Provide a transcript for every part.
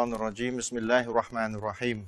الشيطان الرجيم بسم الله الرحمن الرحيم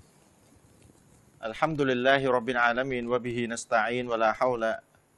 الحمد لله رب العالمين وبه نستعين ولا حول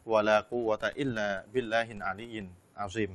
ولا قوة إلا بالله العلي العظيم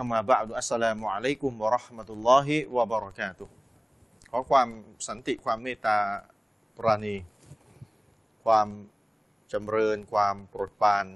أما بعد السلام عليكم ورحمة الله وبركاته ขอความสันติความเมตตาปราณี ความจำเริญความโปรดปราน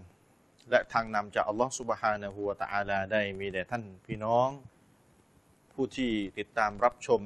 และทางนำจากอัลลอฮฺสุบฮานะฮูวะตะอาลาได้มีแด่ท่านพี่น้อง ผู้ที่ติดตามรับชม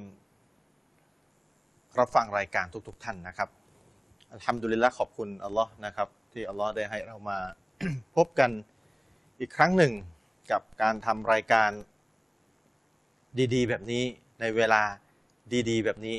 รับฟังรายการทุก ๆท่านนะครับอัลฮัมดุลิลละขอบคุณอัลลอฮ์นะครับ ที่อัลลอฮ์ได้ให้เรามาพบกันอีกครั้งหนึ่งกับการทำรายการดี ๆ แบบนี้ในเวลาดี ๆ แบบนี้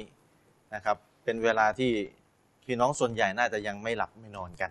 นะครับ เป็นเวลาที่พี่น้องส่วนใหญ่น่าจะยังไม่หลับไม่นอนกัน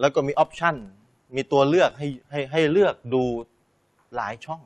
แล้วก็มีออปชันมีตัวเลือกให้ให้ให้เลือกดูหลายช่อง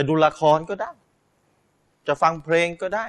จะดูละครก็ได้ จะฟังเพลงก็ได้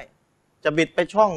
จะบิดไปช่อง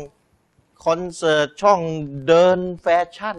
คอนเสิร์ตช่องเดินแฟชั่น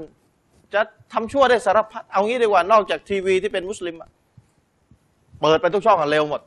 จะทำชั่วได้สารพัดเอางี้ดีกว่านอกจากทีวีที่เป็นมุสลิมเปิดไปทุกช่องอะเร็วหมด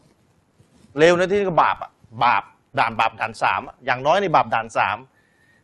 เร็วในที่นี้ก็บาปอะบาปด่านบาปด่านสามอะอย่างน้อยในบาปด่านสาม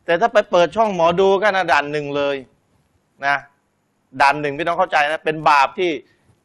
แต่ถ้าไปเปิดช่องหมอดูก็นะด่านหนึ่งเลยนะด่านหนึ่งพี่น้องเข้าใจนะเป็นบาปที่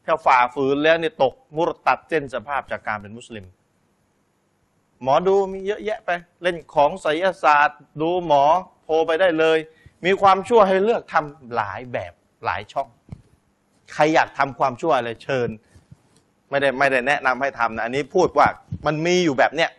ถ้าฝ่าฝืนแล้วเนี่ยตกมุรตัดเส้นสภาพจากการเป็นมุสลิม หมอดูมีเยอะแยะไป เล่นของไสยศาสตร์ ดูหมอโทรไปได้เลย มีความชั่วให้เลือกทำหลายแบบหลายช่อง ใครอยากทำความชั่วอะไรเชิญ ไม่ได้ไม่ได้แนะนำให้ทำนะอันนี้พูดว่ามันมีอยู่แบบเนี้ย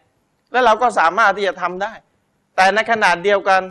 แล้วเราก็สามารถที่จะทำได้ แต่ในขนาดเดียวกัน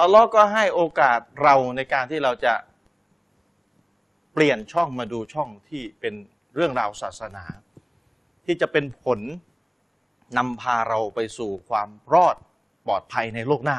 อัลลอฮ์ก็ให้โอกาสเราในการที่เราจะ เปลี่ยนช่องมาดูช่องที่เป็นเรื่องราวศาสนา ที่จะเป็นผลนำพาเราไปสู่ความรอดปลอดภัยในโลกหน้า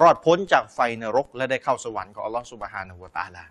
รอดพ้นจากไฟนรก และได้เข้าสวรรค์ของอัลลอฮ์สุบฮานะฮูวะตาลา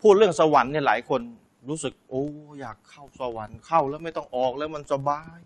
พูดเรื่องสวรรค์เนี่ยหลายคนรู้สึก โอ้อยากเข้าสวรรค์เข้าแล้วไม่ต้องออกแล้วมันสบาย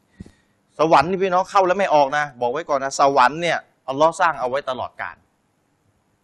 สวรรค์นี่พี่น้องเข้าแล้วไม่ออกนะ บอกไว้ก่อนนะ สวรรค์เนี่ยอัลลอฮ์สร้างเอาไว้ตลอดกาล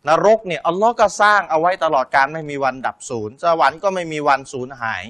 นรกเนี่ยอัลลอฮ์ก็สร้างเอาไว้ตลอดการไม่มีวันดับศูนย์สวรรค์ก็ไม่มีวันสูญหาย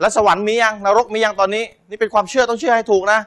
และสวรรค์มียังนรกมียังตอนนี้ นี่เป็นความเชื่อต้องเชื่อให้ถูกนะ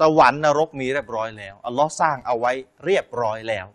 สวรรค์นรกมีเรียบร้อยแล้วอัลลอฮ์สร้างเอาไว้เรียบร้อยแล้ว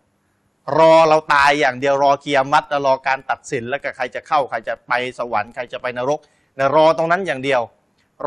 รอเราตายอย่างเดียวรอเกียรมัดรอการตัดสินแล้วก็ใครจะเข้าใครจะไปสวรรค์ใครจะไปนรกนะรอตรงนั้นอย่างเดียว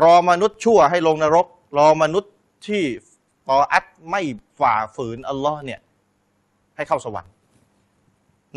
รอมนุษย์ชั่วให้ลงนรก รอมนุษย์ที่ตออัดไม่ฝ่าฝืนอัลลอฮ์เนี่ย ให้เข้าสวรรค์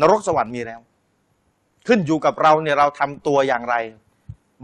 นรกสวรรค์มีแล้ว ขึ้นอยู่กับเราเนี่ยเราทำตัวอย่างไร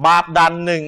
บาปดันหนึ่ง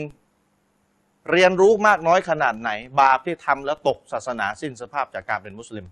เรียนรู้มากน้อยขนาดไหน บาปที่ทำแล้วตกศาสนาสิ้นสภาพจากการเป็นมุสลิม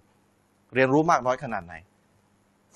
เรียนรู้มากน้อยขนาดไหน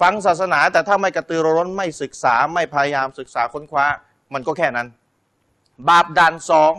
ฟังศาสนาแต่ถ้าไม่กระตือรือร้นไม่ศึกษาไม่พยายามศึกษาค้นคว้า มันก็แค่นั้น บาปดันสอง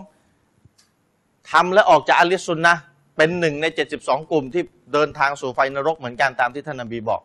ทำและออกจากอัลิสุนนะ เป็นหนึ่งใน 72 กลุ่มที่เดินทางสู่ไฟนรกเหมือนกันตามที่ท่านนบีบอก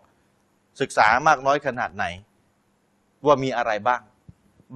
ศึกษามากน้อยขนาดไหน ว่ามีอะไรบ้าง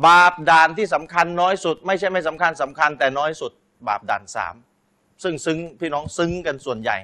บาปด่านที่สำคัญน้อยสุด ไม่ใช่ไม่สำคัญสำคัญแต่น้อยสุด บาปด่านสามซึ่งซึ้งพี่น้องซึ้งกันส่วนใหญ่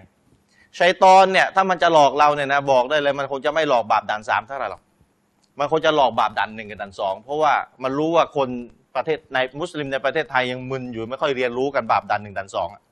ชัยตอนเนี่ยถ้ามันจะหลอกเราเนี่ยนะบอกได้เลยมันคงจะไม่หลอกบาปด่านสามเท่าไหร่หรอกมันคงจะหลอกบาปด่านหนึ่งกับด่านสองเพราะว่ามันรู้ว่าคนประเทศในมุสลิมในประเทศไทยยังมึนอยู่ไม่ค่อยเรียนรู้กันบาปด่านหนึ่งด่านสองอะ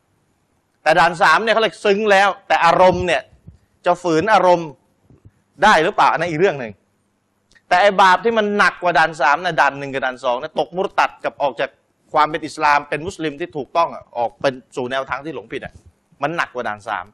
แต่ด่านสามเนี่ยเขาเลยซึ้งแล้ว แต่อารมณ์เนี่ยจะฝืนอารมณ์ได้หรือเปล่าอันนั้นอีกเรื่องหนึ่งแต่ไอบาปที่มันหนักกว่าด่านสามนะด่านหนึ่งกับด่านสองนะตกมุรตัดกับออกจากความเป็นอิสลามเป็นมุสลิมที่ถูกต้องอะออกเป็นสู่แนวทางที่หลงผิดอะมันหนักกว่าด่านสาม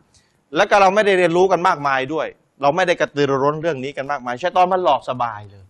แล้วก็เราไม่ได้เรียนรู้กันมากมายด้วย เราไม่ได้กระตือรือร้นเรื่องนี้กันมากมายใช่ตอนมันหลอกสบายเลย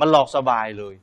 มันหลอกสบายเลย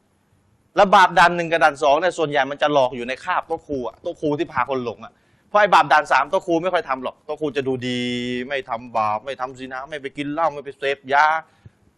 แล้วบาปด่านหนึ่งกับด่านสองเนี่ยส่วนใหญ่มันจะหลอกอยู่ในคาบต๊ะครูอะต๊ะครูที่พาคนหลงอะ ราะไอ้บาปด่านสามโต๊ะครูไม่ค่อยทำหรอกโต๊ะครูจะดูดี ไม่ทำบาปไม่ทำซีนาไม่ไปกินเหล้าไม่ไปเสพยา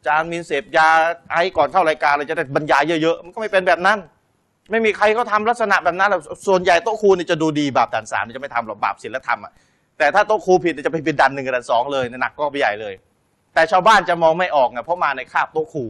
จานมีเสพยาไอ้ก่อนเข้ารายการเลยจะได้บรรยายเยอะๆมันก็ไม่เป็นแบบนั้น ไม่มีใครเขาทำลักษณะแบบนั้นหรอกส่วนใหญ่โต๊ะครูนี่จะดูดีบาปด่านสามนี่จะไม่ทำหรอกบาปศีลธรรมอะแต่ถ้าโต๊ะครูผิดเนี่ยจะไปเป็นด่านหนึ่งกับด่านสองเลยหนักก็ไปใหญ่เลย แต่ชาวบ้านจะมองไม่ออกไงเพราะมาในคาบโต๊ะครู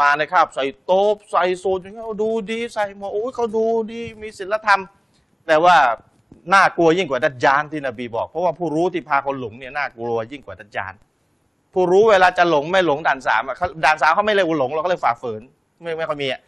มาในคราบใส่โต๊ะใส่โซนอย่างเงี้ยดูดีใส่หมวกโอ้ยเขาดูดีมีศีลธรรม แต่ว่า น่ากลัวยิ่งกว่าดัจจานที่นบีบอก เพราะว่าผู้รู้ที่พาคนหลงเนี่ยน่ากลัวยิ่งกว่าดัจจานผู้รู้เวลาจะหลงไม่หลงด่านสามอะด่านสามเขาไม่เรียหลงเราก็เลยฝ่าฝืน ไม่ไม่ค่อยมีอะ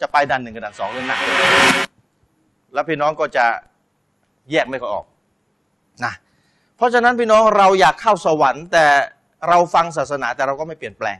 จะไปด่านหนึ่งกับด่านสองเลยหนักแล้วพี่น้องก็จะแยกไม่ค่อยออกนะเพราะฉะนั้นพี่น้องเราอยากเข้าสวรรค์ แต่เราฟังศาสนาแต่เราก็ไม่เปลี่ยนแปลง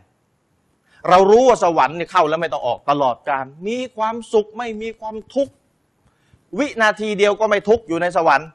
เรารู้ว่าสวรรค์เนี่ยเข้าแล้วไม่ต้องออกตลอดการ มีความสุขไม่มีความทุกข์ วินาทีเดียวก็ไม่ทุกข์อยู่ในสวรรค์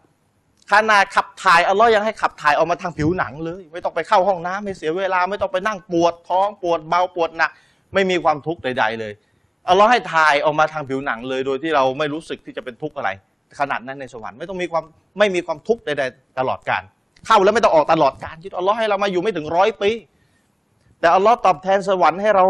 ขนาดขับถ่ายอัลลอฮ์ยังให้ขับถ่ายออกมาทางผิวหนังเลย ไม่ต้องไปเข้าห้องน้ำไม่เสียเวลา ไม่ต้องไปนั่งปวดท้องปวดเบาปวดหนัก ไม่มีความทุกข์ใด ๆ เลยอัลลอฮ์ให้ถ่ายออกมาทางผิวหนังเลย โดยที่เราไม่รู้สึกที่จะเป็นทุกข์อะไร ขนาดนั้นในสวรรค์ไม่ต้องมีความไม่มีความทุกข์ใดๆตลอดการเข้าแล้วไม่ต้องออกตลอดการที่อัลลอฮ์ให้เรามาอยู่ไม่ถึงร้อยปีแต่อัลลอฮ์ตอบแทนสวรรค์ให้เรา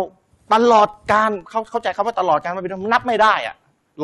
ตลอดการเขาเข้าใจคำว่าตลอดการมันเป็นนับไม่ได้อะ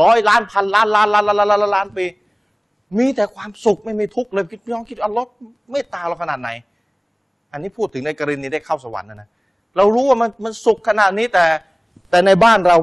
ร้อยล้านพันล้านล้านล้านล้านล้านล้านล้านปี มีแต่ความสุขไม่มีทุกข์เลยพี่น้องคิดอัลลอฮ์เมตตาเราขนาดไหน อันนี้พูดถึงในกรณีได้เข้าสวรรค์นะนะเรารู้ว่ามันมันสุขขนาดนี้แต่แต่ในบ้านเรา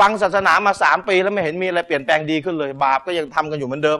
ฟังศาสนามาสามปีแล้วไม่เห็นมีอะไรเปลี่ยนแปลงดีขึ้นเลย บาปก็ยังทำกันอยู่เหมือนเดิม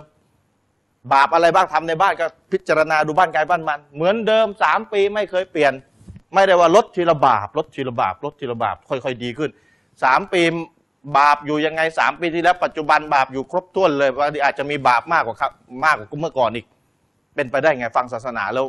บาปอะไรบ้างทำในบ้านก็พิจารณาดูบ้านกายบ้านมัน เหมือนเดิมสามปีไม่เคยเปลี่ยน ไม่ได้ว่าลดทีละบาปลดทีละบาปลดทีละบาปค่อยๆดีขึ้นสามปี บาปอยู่ยังไงสามปีที่แล้วปัจจุบันบาปอยู่ครบถ้วนเลยว่าอาจจะมีบาปมากกว่าครับ มากกว่าเมื่อก่อนอีก เป็นไปได้ไงฟังศาสนาแล้ว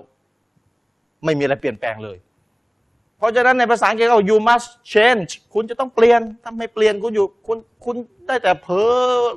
ไม่มีอะไรเปลี่ยนแปลงเลย เพราะฉะนั้นในภาษาอังกฤษเขา you must change คุณจะต้องเปลี่ยนถ้าไม่เปลี่ยนคุณอยู่ คุณคุณได้แต่เพ้อ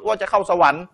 ว่าจะเข้าสวรรค์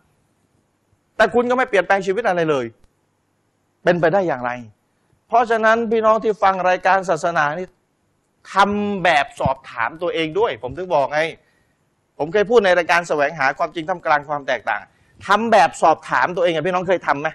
แต่คุณก็ไม่เปลี่ยนแปลงชีวิตอะไรเลย เป็นไปได้อย่างไร เพราะฉะนั้นพี่น้องที่ฟังรายการศาสนานี่ทำแบบสอบถามตัวเองด้วย ผมถึงบอกไง ผมเคยพูดในรายการแสวงหาความจริงท่ามกลางความแตกต่างทำแบบสอบถามตัวเองอะพี่น้องเคยทำไหม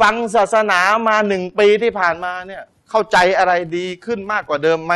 ฟังศาสนามาหนึ่งปีที่ผ่านมาเนี่ยเข้าใจอะไรดีขึ้นมากกว่าเดิมไหม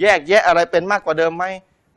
แยกแยะอะไรเป็นมากกว่าเดิมไหม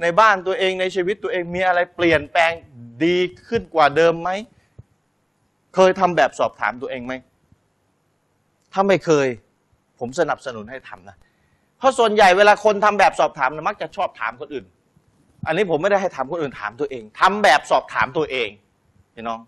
ในบ้านตัวเองในชีวิตตัวเองมีอะไรเปลี่ยนแปลงดีขึ้นกว่าเดิมไหมเคยทำแบบสอบถามตัวเองไหมถ้าไม่เคย ผมสนับสนุนให้ทำนะเพราะส่วนใหญ่เวลาคนทำแบบสอบถามนะมักจะชอบถามคนอื่น อันนี้ผมไม่ได้ให้ถามคนอื่นถามตัวเองทำแบบสอบถามตัวเองพี่น้อง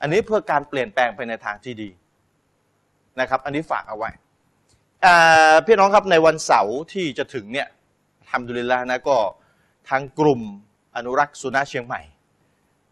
อันนี้เพื่อการเปลี่ยนแปลงไปในทางที่ดีนะครับ อันนี้ฝากเอาไว้พี่น้องครับในวันเสาร์ที่จะถึงเนี่ยทำดุลิลละนะก็ทางกลุ่มอนุรักษ์สุนัขเชียงใหม่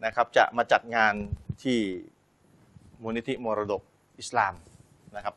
นะครับ จะมาจัดงานที่มูลนิธิมรดกอิสลามนะครับ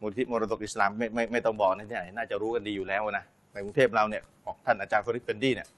มูลที่มรดกอิสลามไม่ไม่ไม่ต้องบอกนะที่ไหนน่าจะรู้กันดีอยู่แล้วนะ ในกรุงเทพเราเนี่ยของท่านอาจารย์ฟริดเฟนดี้เนี่ย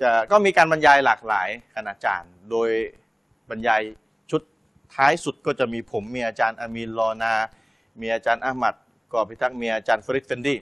จะก็มีการบรรยายหลากหลายคณาจารย์ โดยบรรยายชุดท้ายสุดก็จะมีผมมีอาจารย์อามีนลอนา มีอาจารย์อามัดกอพิทักษ์มีอาจารย์ฟริดเฟนดี้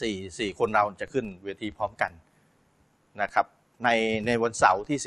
สี่สี่คนเราจะขึ้นเวทีพร้อมกันนะครับ ในในวันเสาร์ที่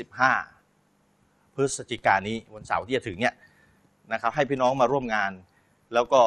15 พฤศจิกายนนี้วันเสาร์ที่จะถึงเนี่ยนะครับให้พี่น้องมาร่วมงาน แล้วก็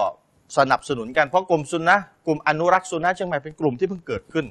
สนับสนุนกันเพราะกลุ่มซุนนะกลุ่มอนุรักษ์ซุนนะเชียงใหม่เป็นกลุ่มที่เพิ่งเกิดขึ้น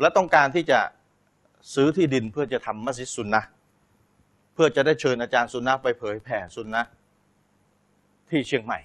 และต้องการที่จะซื้อที่ดินเพื่อจะทำมัสยิดซุนนะเพื่อจะได้เชิญอาจารย์ซุนนะไปเผยแผ่ซุนนะที่เชียงใหม่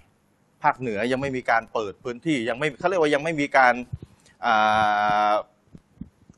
ภาคเหนือยังไม่มีการเปิดพื้นที่ยังไม่เขาเรียกว่ายังไม่มีการ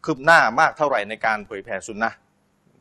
คืบหน้ามากเท่าไหร่ในการเผยแผ่ซุนนะ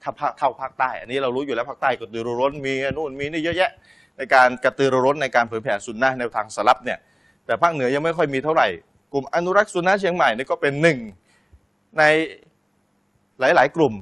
ถ้าภาคเท่าภาคใต้ อันนี้เรารู้อยู่แล้วภาคใต้ก็ดือร้นมีนู่นมีนี่เยอะแยะ ในการกระตือรือร้นในการเผยแผ่สุนนะในทางสลับเนี่ยแต่ภาคเหนือยังไม่ค่อยมีเท่าไหร่ กลุ่มอนุรักษ์สุนนะเชียงใหม่นี่ก็เป็นหนึ่งในหลาย ๆ กลุ่ม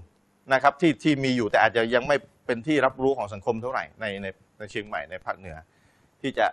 นะครับที่ที่มีอยู่แต่อาจจะยังไม่เป็นที่รับรู้ของสังคมเท่าไหร่ในในในเชียงใหม่ในภาคเหนือ ที่จะ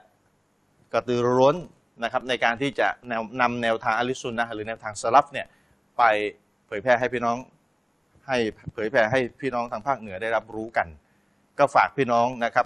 กระตือรือร้นนะครับในการที่จะแนวนำแนวทางอลิสซุนนะหรือแนวทางสลับเนี่ยไปเผยแพร่ให้พี่น้องให้เผยแพร่ให้พี่น้องทางภาคเหนือได้รับรู้กัน ก็ฝากพี่น้องนะครับ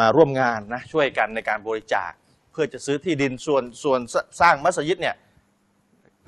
มาร่วมงานนะช่วยกันในการบริจาค เพื่อจะซื้อที่ดินส่วนส่วนสร้างมัสยิดเนี่ย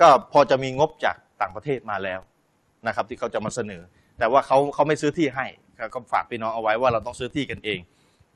ก็พอจะมีงบจากต่างประเทศมาแล้วนะครับ ที่เขาจะมาเสนอ แต่ว่าเขาเขาไม่ซื้อที่ให้ก็ฝากพี่น้องเอาไว้ว่าเราต้องซื้อที่กันเอง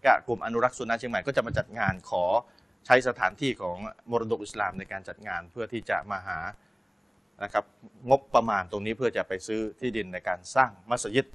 ก็กลุ่มอนุรักษ์สุนนะเชียงใหม่ก็จะมาจัดงานขอใช้สถานที่ของมรดกอิสลามในการจัดงานเพื่อที่จะมาหานะครับงบประมาณตรงนี้เพื่อจะไปซื้อที่ดินในการสร้างมัสยิด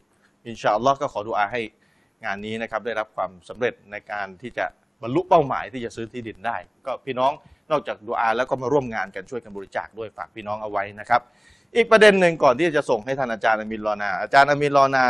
อินชาอัลลอฮ์ก็ขอดุอาให้ งานนี้นะครับได้รับความสำเร็จในการที่จะบรรลุเป้าหมายที่จะซื้อที่ดินได้ ก็พี่น้องนอกจากดูอาแล้วก็มาร่วมงานกันช่วยกันบริจาคด้วยฝากพี่น้องเอาไว้นะครับ อีกประเด็นหนึ่งก่อนที่จะส่งให้ท่านอาจารย์อามินรอนา อาจารย์อามินรอนา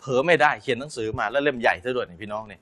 เผลอไม่ได้เขียนหนังสือมาแล้วเล่มใหญ่ซะด้วยนี่พี่น้องเนี่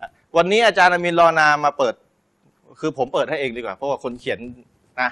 อะวันนี้อาจารย์อามินรอนามาเปิด คือผมเปิดให้เองดีกว่า เพราะว่าคนเขียนนะ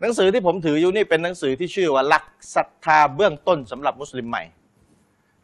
หนังสือที่ผมถืออยู่นี่เป็นหนังสือที่ชื่อว่าหลักศรัทธาเบื้องต้นสำหรับมุสลิมใหม่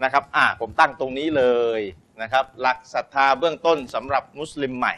นะครับอ่าผมตั้งตรงนี้เลยนะครับ หลักศรัทธาเบื้องต้นสำหรับมุสลิมใหม่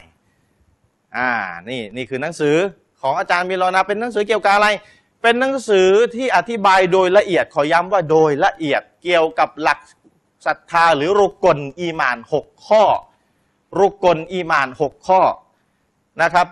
อ่านี่นี่คือหนังสือของอาจารย์มิลอนาเป็นหนังสือเกี่ยวกับอะไร เป็นหนังสือที่อธิบายโดยละเอียดขอย้ำว่าโดยละเอียดเกี่ยวกับหลักศรัทธาหรือรุกลอีมาน 6 ข้อ รุกลอีมาน 6 ข้อนะครับ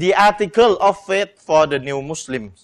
The Article of Faith for the New Muslims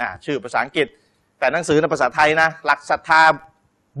อ่าชื่อภาษาอังกฤษ แต่หนังสือในภาษาไทยนะ หลักศรัทธา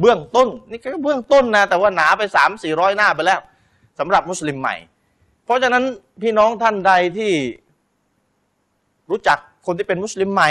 เบื้องต้น นี่ก็เบื้องต้นนะ แต่ว่าหนาไป3 4 0 0หน้าไปแล้วสำหรับมุสลิมใหม่ เพราะฉะนั้นพี่น้องท่านใดที่รู้จักคนที่เป็นมุสลิมใหม่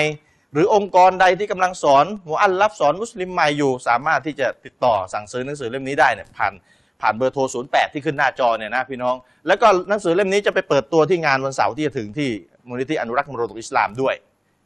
หรือองค์กรใดที่กำลังสอนมุอัลลัฟสอนมุสลิมใหม่อยู่ สามารถที่จะติดต่อสั่งซื้อหนังสือเล่มนี้ได้เนี่ยผ่านผ่านเบอร์โทร 08 ที่ขึ้นหน้าจอเนี่ยนะพี่น้อง แล้วก็หนังสือเล่มนี้จะไปเปิดตัวที่งานวันเสาร์ที่จะถึงที่มูลนิธิอนุรักษ์มรดกอิสลามด้วย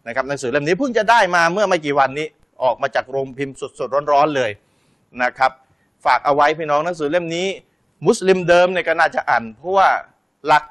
นะครับหนังสือเล่มนี้เพิ่งจะได้มาเมื่อไม่กี่วันนี้ออกมาจากโรงพิมพ์สดๆร้อนๆเลย นะครับ ฝากเอาไว้พี่น้องหนังสือเล่มนี้ มุสลิมเดิมเนี่ยก็น่าจะอ่านเพราะว่าหลัก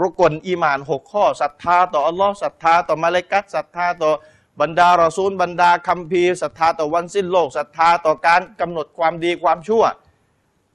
รุกลอีมานหกข้อศรัทธาต่ออัลลอฮ์ศรัทธาต่อมาเลกัตศรัทธาต่อบรรดารอซูลบรรดาคัมภีร์ศรัทธาต่อวันสิ้นโลกศรัทธาต่อการกำหนดความดีความชั่ว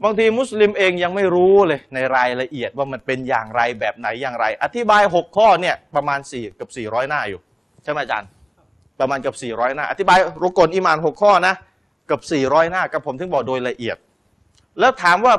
บางทีมุสลิมเองยังไม่รู้เลยในรายละเอียดว่ามันเป็นอย่างไรแบบไหนอย่างไร อธิบาย 6 ข้อเนี่ยประมาณ4กับ400 หน้าอยู่ ใช่ไหมอาจารย์ ประมาณเกับ400หน้า อธิบายรุก่นอีมาน 6 ข้อนะ กับ 400 หน้ากับผมถึงบอกโดยละเอียด แล้วถามว่า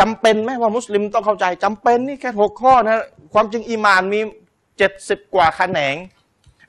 จำเป็นไหมว่ามุสลิมต้องเข้าใจจำเป็นนี่แค่หกข้อนะ ความจริงอีมานมีเจ็ดสิบกว่าแขนง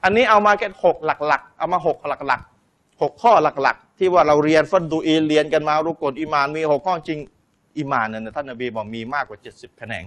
อันนี้เอามาแค่หกหลัก ๆ เอามาหกหลักๆหกข้อหลัก ๆ ที่ว่าเราเรียนฟัรดูอีนเรียนกันมารุก่นอีมานมีหกข้อจริงอีมานเนี่ยท่านนบีบอกมีมากกว่าเจ็ดสิบแขนง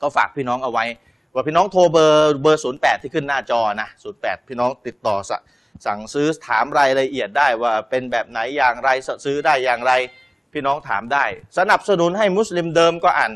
ก็ฝากพี่น้องเอาไว้ ว่าพี่น้องโทรเบอร์เบอร์ศูนย์แปดที่ขึ้นหน้าจอนะศูนย์แปดพี่น้องติดต่อ สั่งซื้อถามรายละเอียดได้ว่าเป็นแบบไหนอย่างไรซื้อได้อย่างไร พี่น้องถามได้ สนับสนุนให้มุสลิมเดิมก็อ่าน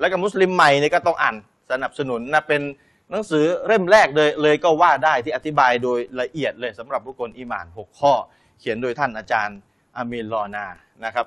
แล้วก็มุสลิมใหม่นี่ก็ต้องอ่านสนับสนุนนะเป็นหนังสือเล่มแรกเลยเลยก็ว่าได้ที่อธิบายโดยละเอียดเลยสำหรับบุคคลอีหมาน 6 ข้อ เขียนโดยท่านอาจารย์อามีลอนานะครับ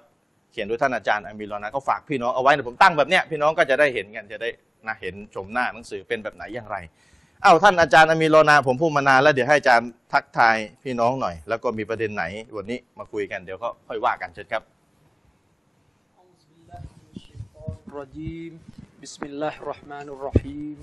เขียนโดยท่านอาจารย์อามีลอนาก็ฝากพี่น้องเอาไว้นะผมตั้งแบบเนี้ยพี่น้องก็จะได้เห็นกันจะได้นะเห็นชมหน้าหนังสือเป็นแบบไหนอย่างไร อ้าวท่านอาจารย์อมีโลนาผมพูดมานานแล้วเดี๋ยวให้อาจารย์ทักทายพี่น้องหน่อย แล้วก็มีประเด็นไหนวันนี้มาคุยกันเดี๋ยวก็ค่อยว่ากันเชิญครับ الرجيم بسم الله الرحمن الرحيم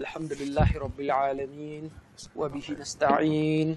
الحمد لله رب العالمين وبه نستعين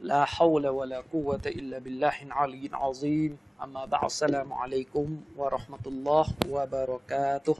لا حول ولا قوة إلا بالله العلي العظيم أما بعد السلام عليكم ورحمة الله وبركاته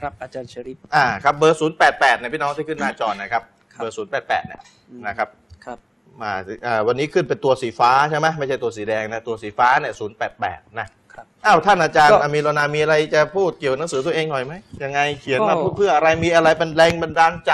ครับอาจารย์ชริปอ่าครับเบอร์ 088เนี่ยพี่น้องที่ขึ้นหน้าจอนะครับ ครับ เบอร์ 088เนี่ยนะครับครับ มาอ่าวันนี้ขึ้นเป็นตัวสีฟ้าใช่ไหมไม่ใช่ตัวสีแดงนะตัวสีฟ้าเนี่ย088นะครับ อ้าวท่านอาจารย์ก็อามีรนามีอะไรจะพูดเกี่ยวกับหนังสือตัวเองหน่อยไหมยังไงเขียนมาก็เพื่อเพื่ออะไรมีอะไรเป็นแรงบันดาลใจ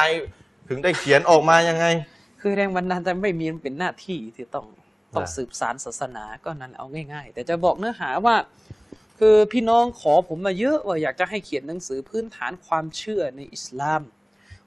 ถึงได้เขียนออกมายังไง คือแรงบันดาลใจไม่มีมันเป็นหน้าที่ที่ต้องต้องอ่าสืบสารศาสนาก็นั้นเอาง่าย ๆ แต่จะบอกเนื้อหาว่า คือพี่น้องขอผมมาเยอะว่าอยากจะให้เขียนหนังสือพื้นฐานความเชื่อในอิสลาม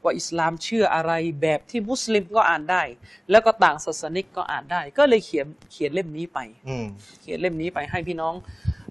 ว่าอิสลามเชื่ออะไรแบบที่มุสลิมก็อ่านได้ แล้วก็ต่างศาสนิกก็อ่านได้ ก็เลยเขียนเขียนเล่มนี้ไปอืมเขียนเล่มนี้ไปให้พี่น้อง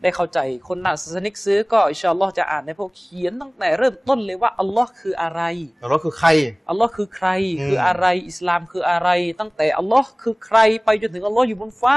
ได้เข้าใจคนต่างศาสนิกซื้อก็อินชาอัลลอฮ์จะอ่านในพวกเขียนตั้งแต่เริ่มต้นเลยว่าอัลลอฮ์คืออะไรแล้วคือใครอัลลอฮ์คือใครอืมคืออะไร อิสลามคืออะไร ตั้งแต่อัลลอฮ์คือใครไปจนถึงอัลลอฮ์อยู่บนฟ้า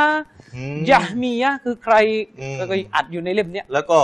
อืมยะฮ์มียะห์คือใครอืมแล้วก็อัดอยู่ในเล่มเนี้ยแล้วก็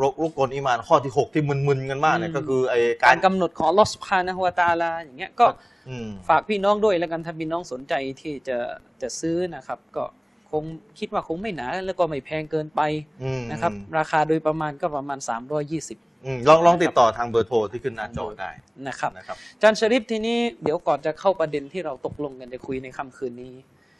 รุกรุกกลอีหมานข้อที่ 6 ที่มึนๆกันมากเนี่ยอืมก็คือไอ้กาการรกำหนดของอัลลอฮ์สุบฮานะฮูวะตะอาลาอย่างเงี้ยก็อืมฝากพี่น้องด้วยแล้วกันถ้าพี่น้องสนใจที่จะจะซื้อนะครับ ก็คงคิดว่าคงไม่หนาแล้วก็ไม่แพงเกินไปอืมนะครับ ราคาโดยประมาณก็ประมาณ 320อืมลองลองติดต่อทางเบอร์โทรที่ขึ้นหน้าจอได้นะครับนะครับอาจารย์ชริฟทีนี้เดี๋ยวก่อนจะเข้าประเด็นที่เราตกลงกันจะคุยในค่ำคืนนี้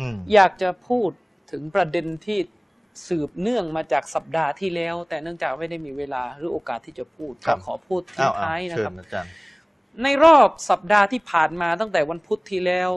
อืมอยากจะพูดถึงประเด็นที่ สืบเนื่องมาจากสัปดาห์ที่แล้ว แต่เนื่องจากไม่ได้มีเวลาหรือโอกาสที่จะพูดครัก็บขอพูดทิ้อ้างวท้ายนะเชิคญรับอาจารย์ในรอบสัปดาห์ที่ผ่านมาตั้งแต่วันพุธที่แล้ว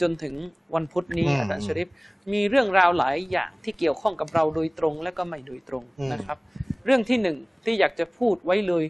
จนถึงวันพุธนี้อืมอาจารย์ชริฟมีเรื่องราวหลายอย่างที่เกี่ยวข้องกับเราโดยตรงและก็ไม่โดยตรงอืมนะครับ เรื่องที่หนึ่งที่อยากจะพูดไว้เลย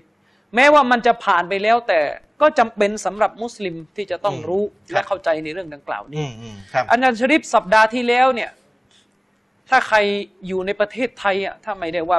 แม้ว่ามันจะผ่านไปแล้วแต่ก็จำเป็นสำหรับมุสลิมที่จะต้องรู้และเข้าใจในเรื่องดังกล่าวนี้อืมอืมครับอาจารย์ชริปสัปดาห์ที่แล้วเนี่ย ถ้าใครอยู่ในประเทศไทยอะถ้าไม่ได้ว่า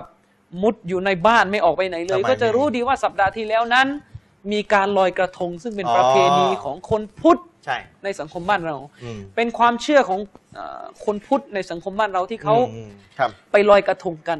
มุดอยู่ในบ้านไม่ออกไปไหนเลยทำไมก็จะไม่รู้ดีว่าสัปดาห์ที่แล้วนั้น มีการลอยกระทงซึ่งเป็นอ๋อประเพณีของคนพุทธใช่ในสังคมบ้านเราอืมเป็นความเชื่อของเออคนพุทธในสังคมบ้านเราที่เขาอืมครับไปลอยกระทงกัน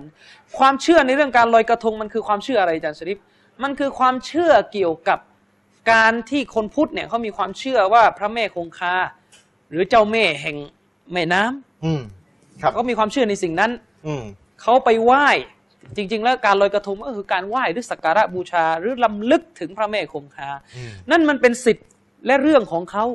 ความเชื่อในเรื่องการลอยกระทงมันคือความเชื่ออะไรอาจารย์ชริปมันคือความเชื่อเกี่ยวกับการที่คนพุทธเนี่ยเขามีความเชื่อว่าพระแม่คงคา หรือเจ้าแม่แห่งแม่น้ำอืม ครับเขามีความเชื่อในสิ่งนั้น อืม เขาไปไหว้จริง ๆ แล้วการลอยกระทงก็คือการไหว้หรือสักการะบูชา หรือลำลึกถึงพระแม่คงคา อืม นั่นมันเป็นสิทธิ์และเรื่องของเขา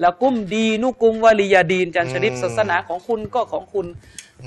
แล้วกุมดีนุกุมวาลียาดีนจันชริปอืมศาสนาของคุณก็ของคุณ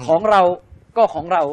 ของเราก็ของเรา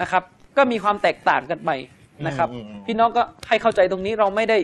นะครับ ก็มีความแตกต่างกันไปนะครับอืมอืม พี่น้องก็ให้เข้าใจตรงนี้เราไม่ได้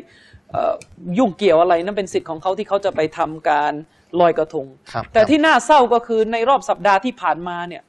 เอ่อยุ่งเกี่ยวอะไรนั่นเป็นสิทธิ์ของเขาที่เขาจะไปทำการลอยกระทง ครับแต่ที่น่าเศร้าก็คือในรอบสัปดาห์ที่ผ่านมาเนี่ย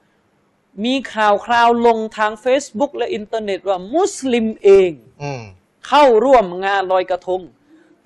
มีข่าวคราวลงทาง Facebook และอินเทอร์เน็ตว่ามุสลิมเองอืมเข้าร่วมงานลอยกระทง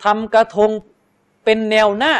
ทำกระทงเป็นแนวหน้า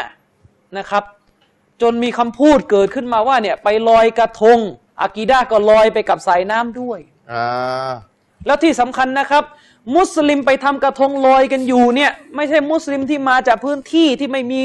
นะครับ จนมีคำพูดเกิดขึ้นมาว่าเนี่ยไปลอยกระทงอากีดาก็ลอยไปกับสายน้ำด้วย อ่าแล้วที่สำคัญนะครับ มุสลิมไปทำกระทงลอยกันอยู่เนี่ย ไม่ใช่มุสลิมที่มาจากพื้นที่ที่ไม่มี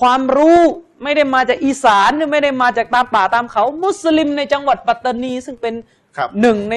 ความรู้ไม่ได้มาจากอีสานหรือไม่ได้มาจากตามป่าตามเขา มุสลิมในจังหวัดปัตตานี ซึ่งเป็นครับหนึ่งใน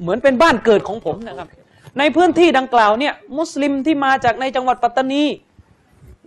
เหมือนเป็นบ้านเกิดของผมนะครับ ในพื้นที่ดังกล่าวเนี่ย มุสลิมที่มาจากในจังหวัดปัตตานี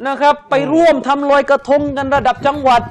นะครับ ไปร่วมทำลอยกระทงกันระดับจังหวัด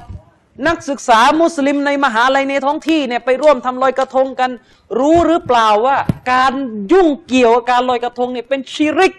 นักศึกษามุสลิมในมหาลัยในท้องที่เนี่ยไปร่วมทำลอยกระทงกัน รู้หรือเปล่าว่า การยุ่งเกี่ยวกับการลอยกระทงเนี่ยเป็นชิริก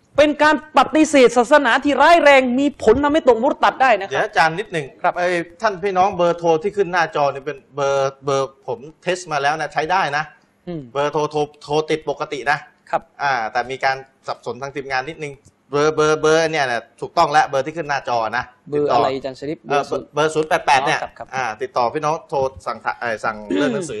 เป็นการปฏิเสธศาสนาที่ร้ายแรงมีผลทำให้ตกมุรตัดได้นะคเดี๋ยวรับอาจารย์นิดหนึ่งครับไอ้ท่านพี่น้องเบอร์โทรที่ขึ้นหน้าจอเนี่ยเป็นเบอร์เบอร์ผม test มาแล้วนะใช้ได้นะ อืมเบอร์โทรโทรโทรติดปกตินะครับ อ่า แต่มีการสับสนทางทีมงานนิดนึงเบอร์เบอร์เบอร์เนี่ยนะถูกต้องแล้วเบอร์ที่ขึ้นหน้าจอนะเบอร์อะไรอาจารย์ชริปเออเบอร์ศูนย์แปดแปดเนี่ยอ๋อครับครับอ่าติดต่อพี่น้องโทรสั่งถเอ่อสั่งเรื่องหนังสือ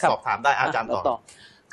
ครับ สอบถามได้อาจารย์แล้วต่อ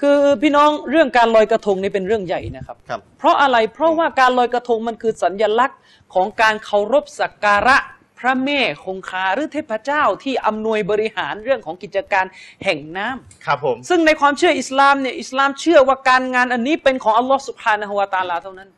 คือพี่น้องเรื่องการลอยกระทงนี่เป็นเรื่องใหญ่นะครับ ครับ เพราะอะไรเพราะว่าการลอยกระทงมันคือสัญญลักษณ์ของการเคารพสักการะพระแม่คงคาหรือเทพเจ้าที่อำนวยบริหารเรื่องของกิจการแห่งน้ำ ครับผม ซึ่งในความเชื่ออิสลามเนี่ยอิสลามเชื่อว่าการงานอันนี้เป็นของอัลลอฮ์สุบฮานะฮุวาตาลาเท่านั้น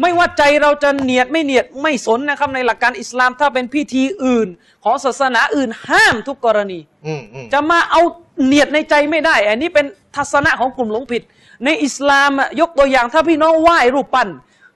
ไม่ว่าใจเราจะเนียดไม่เนียดไม่สนนะครับในหลักการอิสลามถ้าเป็นพิธีอื่น ของศาสนาอื่นห้ามทุกกรณี อืมอืม จะมาเอา เนียดในใจไม่ได้ อันนี้เป็นทัศนะของกลุ่มหลงผิด ในอิสลามยกตัวอย่างถ้าพี่น้องไหว้รูปปั้น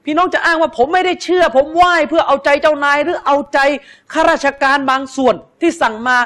พี่น้องจะอ้างว่าผมไม่ได้เชื่อ ผมไหว้เพื่อเอาใจเจ้านาย หรือเอาใจข้าราชการบางส่วนที่สั่งมา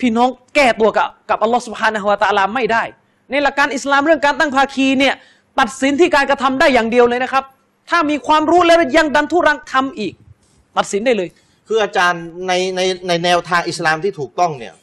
พี่น้องแก้ตัวกับกับอัลลอฮฺสุบฮานะฮุวาตาลาไม่ได้ ในหลักการอิสลามเรื่องการตั้งภาคีเนี่ยตัดสินที่การกระทำได้อย่างเดียวเลยนะครับ ถ้ามีความรู้แล้วยังดันทุรังทำอีก ตัดสินได้เลย คืออาจารย์ในในในแนวทางอิสลามที่ถูกต้องเนี่ย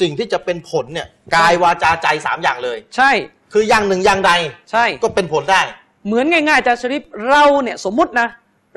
สิ่งที่จะเป็นผลเนี่ยกายวาจาใจสามอย่างเลย ใช่ คืออย่างหนึ่งอย่างใดใช่ ก็เป็นผลได้ เหมือนง่ายๆอาจารย์ชริปเราเนี่ยสมมุตินะ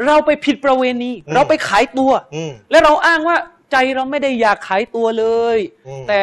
เราไปผิดประเวณีอืมเราไปขายตัว อืม และเราอ้างว่าใจเราไม่ได้อยากขายตัวเลย อืม แต่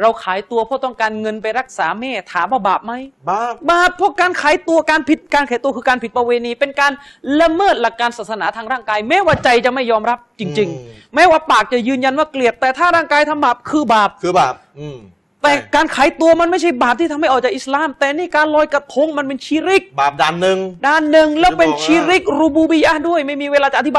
เราขายตัวเพราะต้องการเงินไปรักษาแม่ถามว่าบาปไหมบ้าบาปเพราะการขายตัวการผิดการขายตัวคือการผิดประเวณี เป็นการละเมิดหลักการศาสนาทางร่างกาย แม้ว่าใจจะไม่ยอมรับจริง ๆ แม้ว่าปากจะยืนยันว่าเกลียด แต่ถ้าร่างกายทำบาปคือบาปคือบาปอืม แต่การขายตัวมันไม่ใช่บาปที่ทำให้ออกจากอิสลาม แต่นี่การลอยกระทงมันเป็นชีริก บาปดันหนึ่งด้านหนึ่งแล้วเป็นจะบอกว่าชีริกรูบูบียะห์ด้วย ไม่มีเวลาจะอธิบ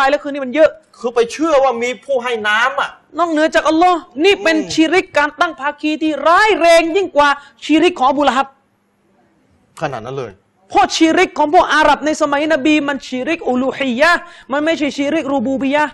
ายแล้วคืนนี้มันเยอะ คือไปเชื่อว่ามีผู้ให้น้ำอะนอกเหนือจากอัลลอฮ์นี่เป็นอืมชีริกการตั้งภาคีที่ร้ายแรงยิ่งกว่าชีริกของอบูละฮับขนาดนั้นเลยเพราะชีริกของพวกอาหรับในสมัยนบีมันชีริกอูลูฮียะห์มันไม่ใช่ชีริกรูบูบียะห์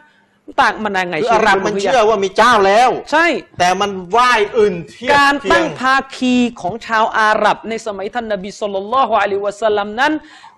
ต่างมันยังไงคือชีอาริกหรับรูมันบูบียะเชื่อห์ว่ามีเจ้าแล้ว ใช่ แต่มันไหว้อื่นเทียบการเทียตั้งงภาคีของชาวอาหรับ ในสมัยท่านนบีสุลต่านละฮ์อะลัยฮิวะสัลลัมนั้น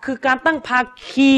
คือการตั้งภาคี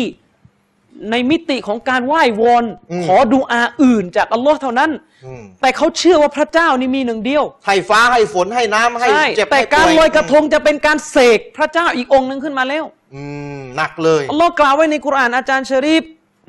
ในมิติของการไหว้วอนขอดูอาอื่นจากอัลลอฮ์เท่านั้นอืมแต่เขาเชื่อว่าพระเจ้านี่มีหนึ่งเดียว ให้ฟ้าให้ฝนให้น้ำให้ใช่เจ็บแต่ให้การป่วลอยกระทงจะเป็นการเสกพระเจ้าอีกองค์หนึ่งขึ้นมาแล้วอืมหนักเลยอัลลอฮ์กล่าวไว้ในกุรอานอาจารย์ชะรีฟ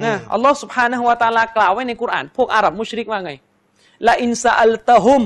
นะอืมอัลลอฮ์สุบฮานะฮุวาตะอาลากล่าวไว้ในกุรอาน พวกอาหรับมุชริกว่าไงوَلَئِن سَأَلْتَهُم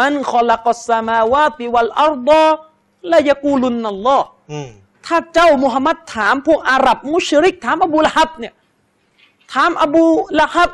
مَّنْ خَلَقَ السَّمَاوَاتِ وَالْأَرْضَ لَيَقُولُنَّ اللَّهُอืมถ้าเจ้ามุฮัมมัดถามพวกอาหรับมุชริก ถามอบูละฮับเนี่ยถามอบูละฮับ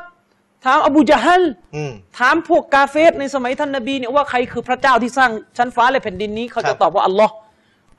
ถามอบูจาฮัลอืมถามพวกกาเฟรในสมัยท่านนบีเนี่ยว่าใครคือพระเจ้าที่สร้างชั้นฟ้าและแผ่นดินนี้เขาครัจะบตอบว่าอัลลอฮ์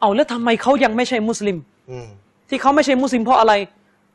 เอาแล้วทำไมเขายังไม่ใช่มุสลิมอืมที่เขาไม่ใช่มุสลิมเพราะอะไร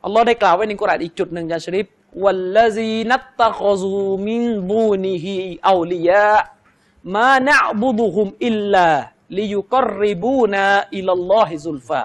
อัลลอฮ์ได้กล่าวไว้ในกุรอานอีกจุดหนึ่งจาชริปوالذين اتخذوا من دونه أولياء ما نعبدهم إلا ليقربونا إلى الله زلفى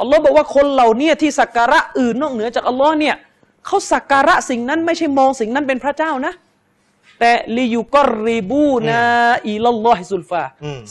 อัลลอฮ์บอกว่าคนเหล่านี้ที่สักการะอื่นนอกเหนือจากอัลลอฮ์เนี่ยเขาสักการะสิ่งนั้นไม่ใช่มองสิ่งนั้นเป็นพระเจ้านะ แต่ ليقربونا إلى الله زلفى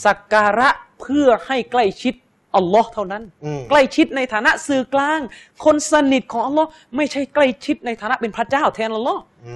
สักการะเพื่อให้ใกล้ชิด อัลลอฮ์เท่านั้นอืมใกล้ชิดในฐานะสื่อกลาง คนสนิทของอัลลอฮ์ไม่ใช่ใกล้ชิดในฐานะเป็นพระเจ้าแทนอัลลอฮ์อื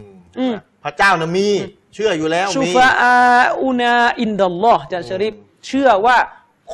มอืมพระเจ้านะมี เชื่ออยู่แล้วชูมีฟาอาอูนาอินดัลลอฮ์อาจารย์ชะริฟเชื่อว่า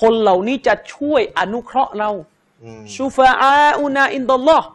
คนเหล่านี้จะช่วยอนุเคราะห์เราอืมชูฟาอาอูนาอินดัลลอฮ์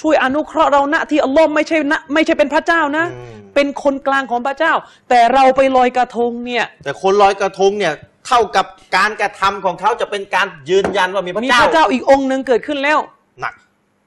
ช่วยอนุเคราะห์เราณที่อัลลอฮ์ไม่ใช่นะไม่ใช่เป็นพระเจ้านะอืมเป็นคนกลางของพระเจ้า แต่เราไปลอยกระทงเนี่ย แต่คนลอยกระทงเนี่ย เท่ากับการกระทำของเขาจะเป็นการยืนยันว่ามีพระมีเจ้าพระเจ้าอีกองค์หนึ่งเกิดขึ้นแล้ว หนัก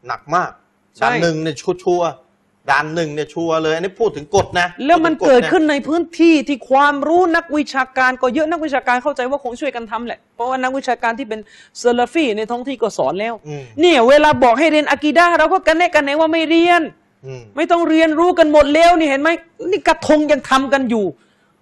หนักมากใช่ ด่านหนึ่งเนี่ยชัวชัวร์ๆด่านหนึ่งเนี่ยชัวร์เลยอันนี้พูดถึงกฎนะแล้วมันพูเกิถึดงฎะขึ้นในพื้นที่ที่ความรู้นักวิชาการก็เยอะนักวิชาการเข้าใจว่าคงช่วยกันทำแหละ เพราะว่านักวิชาการที่เป็นเซลฟีในท้องที่ก็สอนแล้ว อืมเนี่ยเวลาบอกให้เรียนอะกีดะห์เราก็กันแน่กันแน่ว่าไม่เรียน อืมไม่ต้องเรียนรู้กันหมดแล้วนี่เห็นไหมนี่กระทงยังทำกันอยู่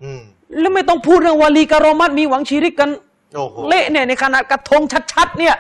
อืม แล้วไม่ต้องพูดเรื่องวาลีการอมัดมีหวังชีริกกันโอ้โหเละเนี่ยในขนาดกระทงชัดๆ เนี่ย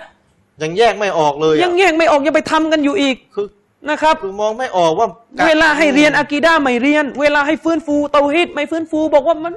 ยังแยกไม่ออกเลยอะยังแยกไม่ออกยังไปทำกันอยู่อีกคือนะครับคือมองไม่ออกว่า เวลาให้เรียนอะกีดะห์ไม่เรียน เวลาให้ฟื้นฟูเตาฮิดไม่ฟื้นฟู บอกว่ามัน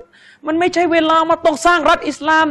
มันไม่ใช่เวลามาต้องสร้างรัฐอิสลาม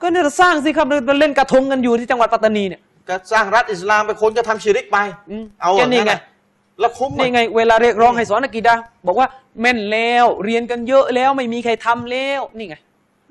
ก็เนี่ยสร้างสิครับเราเล่นกระทงกันอยู่ที่จังหวัดปัตตานีเนี่ยก็สร้างรัฐอิสลามไปคนก็ทำชิริกไปอืมเอาก็นี่ไงอย่างะ แล้วคุ้มอะนี่ไงเวลาเรียกร้องให้สอนอะกีดะห์บอกว่าแม่นแล้วเรียนกันเยอะแล้วไม่มีใครทำแล้วนี่ไง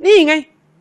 นี่ไง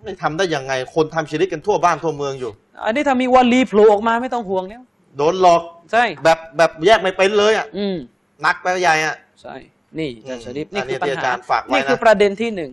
ไม่ทำได้ยังไง คนทำชิริกกันทั่วบ้านทั่วเมืองอยู่ อันนี้ถ้ามีวาลีโผล่ออกมาไม่ต้องห่วงแล้ว โดนหลอกใช่ แบบแบบแยกไม่เป็นเลยอะอืมหนักไปใหญ่อะ ใช่ นี่อาจารย์ชริปอืมนี่คืออันนี้ปัญที่อาหาจารย์ฝากไว้นะ นี่คือประเด็นที่หนึ่ง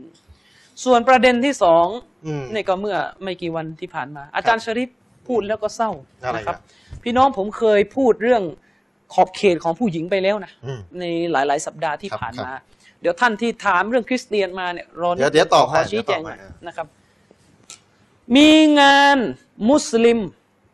ส่วนประเด็นที่สองอืม นี่ก็เมื่อไม่กี่วันที่ผ่านมา อาจารย์ชริปพูดแล้วก็เศร้าอะไรนะครับอะพี่น้องผมเคยพูดเรื่อง ขอบเขตของผู้หญิงไปแล้วนะอืมในหลาย ๆ สัปดาห์ที่ครับผ่านครับมา เดี๋ยวท่านที่ถามเรื่องคริสเตียนมาเนี่ยรอนิเดี๋ยวเดี๋ยวตอบขให้อชี้แจงเดี๋ยวตอบให้นะครับ มีงานมุสลิม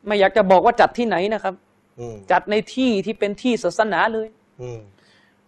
ไม่อยากจะบอกว่าจัดที่ไหนนะครับอืมจัดในที่ที่เป็นที่ศาสนาเลยอืม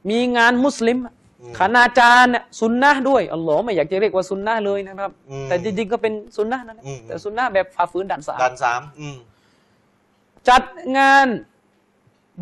มีงานมุสลิมอืมคณาจารย์เนี่ยซุนนะห์ด้วยอัลลอฮ์ไม่อยากจะเรียกว่าซุนนะห์เลยนะครับอืมแต่จริงๆก็เป็นซุนนะห์นั่นแหละอืมแต่ซุนนะห์แบบฝ่าฝืนด่านสามด่านสามอืมจัดงาน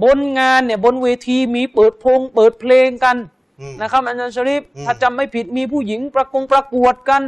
บนงานเนี่ยบนเวทีมีเปิดพงเปิดเพลงกันอืมนะครับอาจารย์ชริฟอืมถ้าจำไม่ผิดมีผู้หญิงประกงประกวดกัน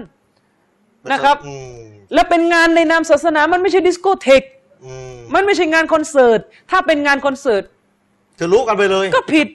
นะครับอืมและเป็นงานในนามศาสนามันไม่ใช่ดิสโกเทกอืมมันไม่ใช่งานคอนเสิร์ตถ้าเป็นงานคอนเสิร์ตจะรู้กันไปเลย ก็ผิด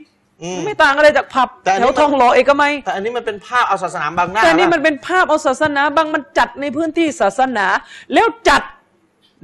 อืมไม่ต่างอะไรจากผับแต่อันแถนี้วทองหล่อเอกมัยแต่อันนี้มันเป็นภาพเอาศาสนาบังหน้าแต่นี่มันะเป็นภาพเอาศาสนาบางมันจัดในพื้นที่ศาสนา แล้วจัด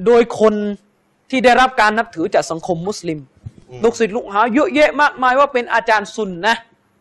โดยคนที่ได้รับการนับถือจากสังคมมุสลิมอืม ลูกศิษย์ลูกหาเยอะแยะมากมายว่าเป็นอาจารย์ซุนนะ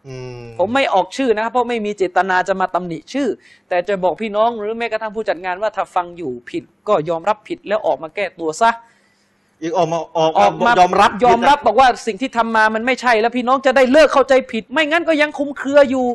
อืมผมไม่ออกชื่อนะครับเพราะไม่มีเจตนาจะมาตำหนิชื่อ แต่จะบอกพี่น้องหรือแม้กระทั่งผู้จัดงานว่าถ้าฟังอยู่ผิดก็ยอมรับผิดแล้วออกมาแก้ตัวซะอีกออกมาออกออกมายอมรับยอมรับผิดะบอกว่าสิ่งที่ทำมามันไม่ใช่แล้วพี่น้องจะได้เลิกเข้าใจผิด ไม่งั้นก็ยังคลุมเครืออยู่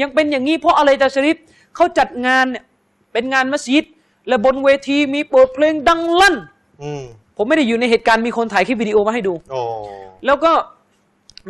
ยังเป็นอย่างนี้เพราะอะไรจะชริปเขาจัดงานเนี่ยเป็นงานมัสยิด และบนเวทีมีเปิดเพลงดังลั่นอืม ผมไม่ได้อยู่ในเหตุการณ์มีคนถ่ายคลิปวิดีโอมาให้ดู โอ้แล้วก็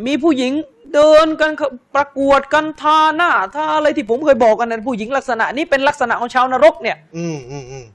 มีผู้หญิงเดินกันประกวดกันทาหน้าทาอะไรที่ผมเคยบอกกันนะผู้หญิงลักษณะนี้เป็นลักษณะของชาวนรกเนี่ย อืมอืมอืม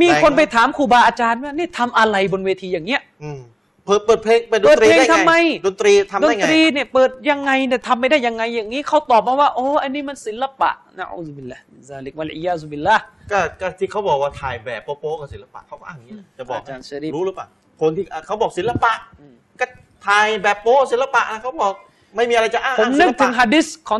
มีแรงนะคนไปถามครูบาอาจารย์ว่านี่ทำอะไรบนเวทีอย่างเงี้ย อืม เปิดเปิดเพลงเป็นดเปินดตรีเพลงได้ทำไมไงดนตรีทำดได้นไงตรีเนี่ยเปิดยังไงเนี่ยทำไม่ได้ยังไงอย่างนี้เขาตอบมาว่าโอ้อันนี้มันศิลปะนะอูซุบิลละซาลิกวัลอียาซุบิลละก็ก็ที่เขาบอกว่าถ่ายแบบโป๊ะๆกับศิลปะเขาก็อ้างอย่างนี้นะจะบอกอาจารย์ชะริฟรู้หรือเปล่าคนที่เขาบอกศิลปะอืมก็ถ่ายแบบโป๊ะศิลปะนะเขาบอกไม่มีอะไรจะอ้างผมอ้างนึกศิลปะถึงฮะดิษของ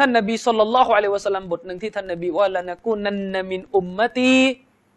ท่านนบีสุลต่านละฮ์อะลัยฮิวะสัลลัมบทหนึ่งที่ท่านนบีว่าละนะกุนันนมินอุมมะตี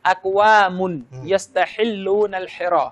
อักวามุนยัสตะฮิลลูนัลฮิรอ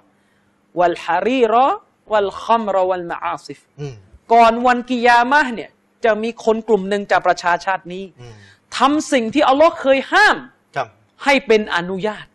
วัลฮารีรอ วัลคัมรอวัลมะอาซิฟอืมก่อนวันกิยามะห์เนี่ย จะมีคนกลุ่มหนึ่งจากประชาชาตินี้อืมทำสิ่งที่อัลลอฮ์เคยห้ามครับให้เป็นอนุญาต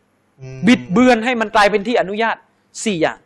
อืมบิดเบือนให้มันกลายเป็นที่อนุญาตสี่อย่าง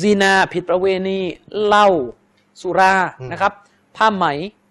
ซีนาผิดประเวณีเหล้าสุรานะครับ ผ้าไหม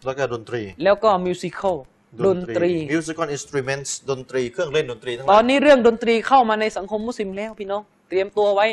แล้วก็ดนตรี แล้วก็มิวสิควลดนตรี musical instruments ดนตรีเครื่องเล่นดนตรีทั้งหตลาอนยนี้เรื่องดนตรีเข้ามาในสังคมมุสลิมแล้วพี่น้อง เตรียมตัวไว้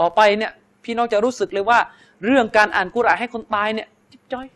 ต่อไปเนี่ย พี่น้องจะรู้สึกเลยว่า เรื่องการอ่านกุรอานให้คนตายเนี่ย จิ๊บจ้อย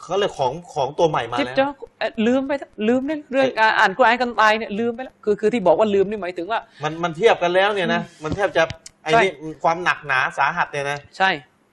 เขาเลยของของตัวใหม่มาจิ๊บแล้วจ้อยเอ่อลืมไปเถอะลืมเนี่ยเรื่องการอ่านกุรอานให้คนตายเนี่ยลืมไปแล้วคือคือที่บอกว่าลืมนี่หมายถึงว่า มันมันเทียบกันแล้วเนี่ยนะ มันแทบจะไอ้ใช่นี่ความหนักหนาสาหัสเนี่ยนะใช่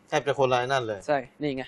แทบจะคนละไอ้นั่นเลย ใช่นี่ไง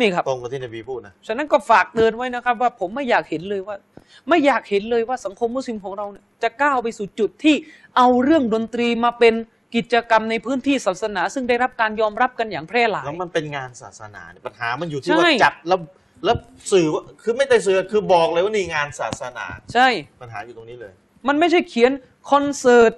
นี่ครับ ตรงกับที่นบีพูดนะ ฉะนั้นก็ฝากเตือนไว้นะครับ ว่าผมไม่อยากเห็นเลยว่า ไม่อยากเห็นเลยว่าสังคมมุสลิมของเราเนี่ยจะก้าวไปสู่จุดที่เอาเรื่องดนตรีมาเป็น กิจกรรมในพื้นที่ศาสนา ซึ่งได้รับการยอมรับกันอย่างแพร่หลาย แล้วมันเป็นงานศาสนาเนี่ยปัญหามันอยู่ที่ใช่ ว่าจัดแล้วแล้วสื่อว่าคือไม่ได้สื่อคือบอกเลยว่านี่งานศาสนา ใช่ ปัญหาอยู่ตรงนี้เลย มันไม่ใช่เขียนคอนเสิร์ต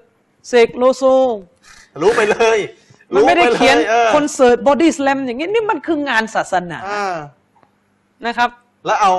เสกโลโซ รู้ไปเลยมันไม่ได้รู้ปลเขียนออคอนเสิร์ตบอดี้สแลมอย่างนี้นี่มันคืองานศาสนาอ่านะครับ แล้วเอา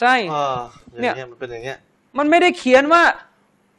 ใช่ เอออเนี่ย่ายงเงี้ยมันเป็นอย่างเงี้ย มันไม่ได้เขียนว่า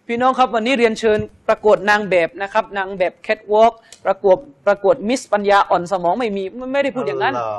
พี่น้องครับวันนี้เรียนเชิญประกวดนางแบบนะครับ นางแบบแคทวอล์กประกวดประกวด Miss ปัญญาอ่อนสมองไม่มีมันไม่ได้พูดอย่างนั้นเหรอ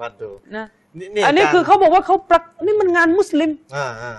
บัดดูนะนี่อันนี้อาจารย์คือเขาบอกว่าเขาประนี่มันงานมุสลิมอ่าอ่า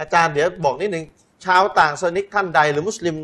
อาจารย์เดี๋ยวบอกนิดหนึ่งชาวต่างศาสนิกท่านใด หรือมุสลิม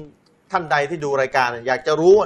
ท่านใดที่ดูรายการเนี่ยอยากจะรู้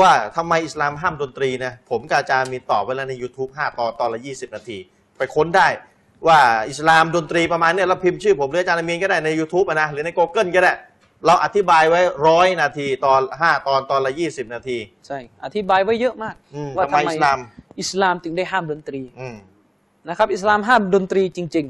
ว่าทำไมอิสลามห้ามดนตรีนะผมกับอาจารย์มีตอบไว้แล้วใน YouTube 5ตอนตอนละ 20 นาที ไปค้นได้ ว่าอิสลามดนตรีประมาณเนี้ยเราพิมพ์ชื่อผมหรืออาจารย์อามีนก็ได้ใน YouTube อะนะหรือใน Google ก็ได้ เราอธิบายไว้ร้อยนาทีตอน5ตอนตอนละ20นาที ใช่ อธิบายไว้เยอะมาก อืมว่าทำทำไมไมอิสลาม อิสลามถึงได้ห้ามดนตรีอืมนะครับ อิสลามห้ามดนตรีจริง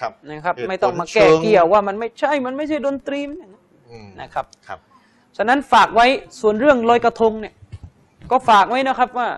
ครับๆ นะครับ เหตุผลไม่ต้องมาเชิแก้งเกี่ยวว่ามันไม่ใช่มันไม่ใช่ดนตรีมันอย่างนั้นอืมนะครับ ครับ ฉะนั้นฝากไว้ส่วนเรื่องลอยกระทงเนี่ย ก็ฝากไว้นะครับว่า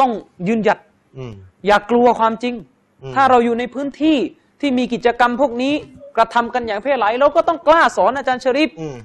ต้องยืนหยัดอืม อย่ากลัวความจริงอืม ถ้าเราอยู่ในพื้นที่ที่มีกิจกรรมพวกนี้กระทำกันอย่างแพร่หลายเราก็ต้องกล้าสอนอาจารย์ชริปอืม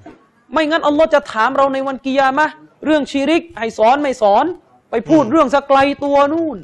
ไม่งั้นอัลลอฮ์จะถามเราในวันกิยามะห์เรื่องชีริกให้สอนไม่สอน ไปพูดอืมเรื่องสกไกลตัวนู่น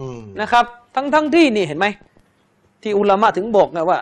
อืมนะครับ ทั้งทั้งที่นี่เห็นไหมที่อุลามะถึงบอกไงว่า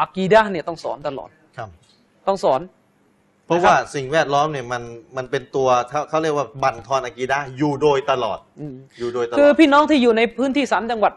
อากีดะห์เนี่ยต้องสอนตลอดครับต้องสอน เพราะนะครับว่าสิ่งแวดล้อมเนี่ยมันมันเป็นตัวเขาเขาเรียกว่าบั่นทอนอากีดะห์อยู่โดยตลอดอืมอยู่โดยตลอดคือพี่น้องที่อยู่ในพื้นที่สามจังหวัด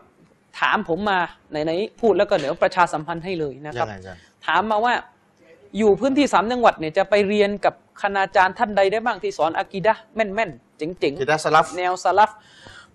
ถามผมมาไหนๆพูดแล้วก็เดี๋ยวประชาสัมพันธ์ให้เลยนะคยัรับงไงอาจารย์ถามมาว่าอยู่พื้นที่สามจังหวัดเนี่ยจะไปเรียนกับคณาจารย์ท่านใดได้บ้างที่สอนอากีดะห์แม่นๆเจ๋งกีดะห์สลับๆแนวสลับ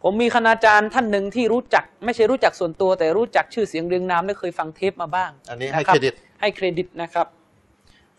ผมมีคณาจารย์ท่านหนึ่งที่รู้จัก ไม่ใช่รู้จักส่วนตัว แต่รู้จักชื่อเสียงเรียงนามและเคยฟังเทปมาบ้าง อันนี้ให้ะเครดิตให้เครดิตนะครับ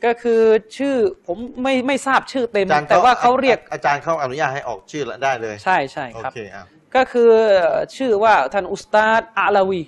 ก็คือชื่อผมไม่ไม่ทราบชื่อเต็มอาจารย์แต่ว่าเขาเรียกอาจารย์เขาอนุญาตให้ออกชื่อได้เลย ใช่ใช่โอครับเคอะ ก็คือชื่อว่าท่านอุสตาดอาลาวี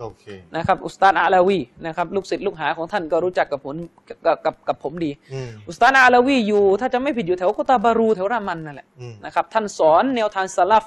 โอเคนะครับอุสตาดอาลาวีนะครับลูกศิษย์ลูกหาของท่านก็รู้จักกับผมกับกับกับผมดีอืมอุสตาดอาลาวีอยู่ ถ้าจะไม่ผิดอยู่แถวโกตาบารูแถวรามันนั่นแหละอืมนะครับท่านสอนแนวทางสลัฟ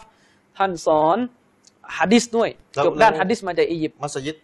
ท่านสอนฮะดิษด้วยแล้วจบด้านแล้วฮะดิษมาจากอียิปต์มัสยิด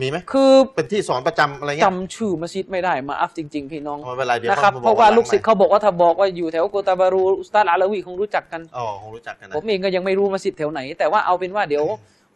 มีไหมคือเป็นที่สอนประจำอะไรเงี้ย จำชื่อมัสยิดไม่ได้ maaf จริง ๆ พี่น้องไม่เป็นไรเดี๋ยวนะครับขมเพราะว่าหงลูกศิษย์ใหม่เขาบอกว่าถ้าบอกว่าอยู่แถวโกตาบารูอุสตาดอาลาวีคงรู้จักกัน อ๋อคงรู้จักกันนะผมเองก็ยังไม่รู้มัสยิดแถวไหน แต่ว่าเอาเป็นว่าเดี๋ยว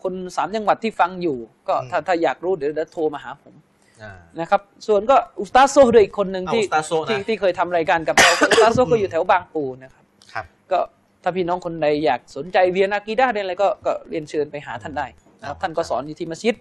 คนสามจังหวัดที่ฟังอยู่ ก็อืมถ้าถ้าอยากรู้เดี๋ยวเดี๋ยวโทรมาหาผมอ่า นะครับส่วนก็อุสตาดโซด้วยอีกคนหนึ่งเอาที่อุสตาดโซนะ ที่ที่เคยทำรายการกับเราก็อุสตาดโซก็อยู่แถวบางปูนะครับ ครับ ก็ถ้าพี่น้องคนใดอยากสนใจเรียนอากีดะห์เรียนอะไรก็ก็เรียนเชิญไปหาท่านได้นะครับท่านก็สอนอยู่ที่มัสยิด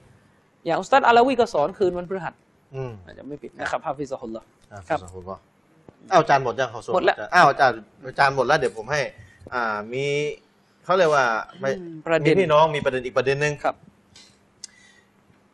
อย่างอุสตาดอาลาวีก็สอนคืนวันพฤหัสอืมอาจจะไม่ผิดนะครับฮาฟิซะฮุลลอฮ์อะครับขอบคุณว่าอ้าวอาจารย์หมดยังเขาส่งหมดแล้วอ้าวอาจารย์อาจารย์หมดแล้วเดี๋ยวผมให้ อ่ามีเขาเรียกว่าไม่อืมประเด็มีนพี่น้องมีประเด็นอีกประเด็นหนึ่งครับ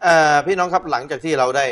เอ่อพี่น้องครับหลังจากที่เราได้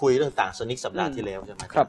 คุยเรื่องต่างสนิกสัปดาห์อืมที่แล้วใช่ไหมครับ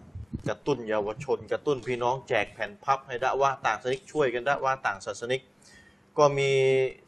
กระตุ้นเยาวชน กระตุ้นพี่น้องแจกแผ่นพับให้ดะว่าต่างสนิกช่วยกันดะว่าต่างศาสนิก ก็มี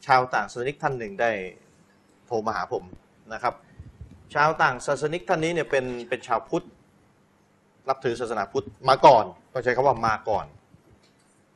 ชาวต่างศาสนิกท่านหนึ่งได้โทรมาหาผมนะครับ ชาวต่างศาสนิกท่านนี้เนี่ยเป็นเป็นชาวพุทธนับถือศาสนาพุทธมาก่อนต้องใช้คำว่ามาก่อน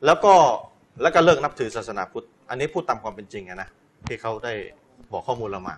แล้วก็แล้วก็เลิกนับถือศาสนาพุทธ อันนี้พูดตามความเป็นจริงอะนะที่เขาได้บอกข้อมูลเรามา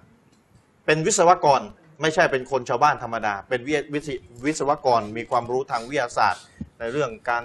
เป็นวิศวกรไม่ใช่เป็นคนชาวบ้านธรรมดา เป็นวิวิศวิศวกรมีความรู้ทางวิทยาศาสตร์ ในเรื่องการ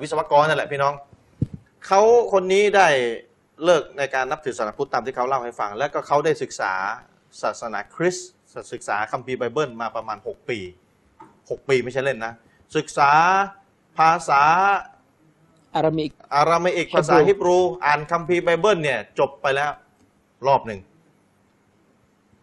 วิศวกรนั่นแหละพี่น้องเขาคนนี้ได้เลิกในการนับถือศาสนาพุทธตามที่เขาเล่าให้ฟัง แล้วก็เขาได้ศึกษาศาสนาคริสต์ ศึกษาคัมภีร์ไบเบิลมาประมาณ 6 ปี 6 ปีไม่ใช่เล่นนะ ศึกษาภาษาอารามิกอารามิกภาษาฮิบรู อ่านคัมภีร์ไบเบิลเนี่ย จบไปแล้วรอบหนึ่ง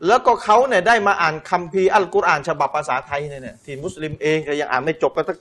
แล้วก็เขาเนี่ยได้มาอ่านคัมภีร์อัลกุรอาน ฉบับภาษาไทยเนี่ยเนี่ยที่มุสลิมเองก็ยังอ่านไม่จบก็จะ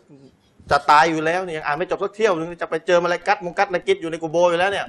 จะตายอยู่แล้วเนี่ยยังอ่านไม่จบสักเที่ยวนึงจะไปเจอมาลากัดมุงกัดนากิดอยู่ในกูโบอยู่แล้วเนี่ย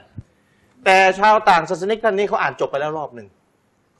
แต่ชาวต่างศาสนิกท่านนี้เขาอ่านจบไปแล้วรอบหนึ่ง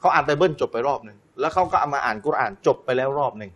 เขาอ่านไบเบิลจบไปรอบหนึ่ง แล้วเขาก็เอามาอ่านกุรอานจบไปแล้วรอบหนึ่ง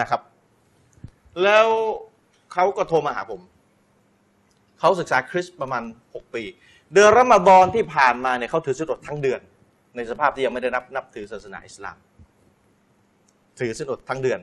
นะครับ แล้วเขาก็โทรมาหาผม เขาศึกษาคริสต์ประมาณหกปี เดือนรอมฎอนที่ผ่านมาเนี่ยเขาถือศีลอดทั้งเดือน ในสภาพที่ยังไม่ได้นับนับถือศาสนาอิสลาม ถือศีลอดทั้งเดือน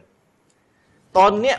ตอนเนี้ย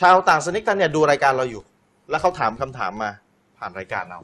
ชาวต่างศาสนิกท่านเนี่ยดูรายการเราอยู่ แล้วเขาถามคำถามมาผ่านรายการเรา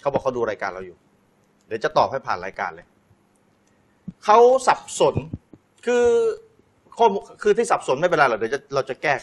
เขาบอกเขาดูรายการเราอยู่ เดี๋ยวจะตอบให้ผ่านรายการเลย เขาสับสนคือข้อมูลคือที่สับสนไม่เป็นไรหรอกเดี๋ยวจะเราจะแก้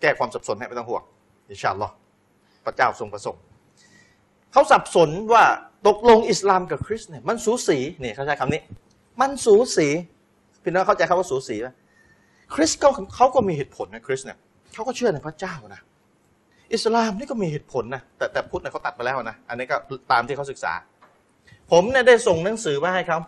แก้ความสับสนให้ไม่ต้องห่วงอินชาอัลลอฮ์พระเจ้าทรงประสงค์เขาสับสนว่าตกลงอิสลามกับคริสต์เนี่ยมันสูสีนี่เขาใช้คำนี้ มันสูสีพี่น้องเข้าใจคำว่าสูสีไหมคริสต์ก็เขาก็มีเหตุผลนะคริสต์เนี่ยเขาก็เชื่อในพระเจ้านะอิสลามนี่ก็มีเหตุผลนะแต่แต่พุทธเนี่ยเขาตัดไปแล้วนะอันนี้ก็ตามที่เขาศึกษา ผมเนี่ยได้ส่งหนังสือมาให้เขา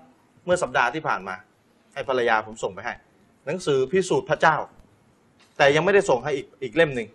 มื่อสัปดาห์ที่ผ่านมา ให้ภรรยาผมส่งไปให้ หนังสือพิสูจน์พระเจ้า แต่ยังไม่ได้ส่งให้อีกอีกเล่มหนึ่ง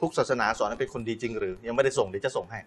ทุกศาสนาสอนให้เป็นคนดีจริงหรือ ยังไม่ได้ส่งเดี๋ยวจะส่งให้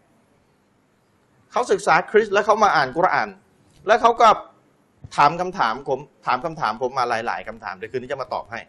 เขาศึกษาคริสต์แล้วเขามาอ่านกุรอาน แล้วเขาก็ถามคำถามผมถามคำถามผมมาหลาย ๆคำถามเดี๋ยวคืนนี้จะมาตอบให้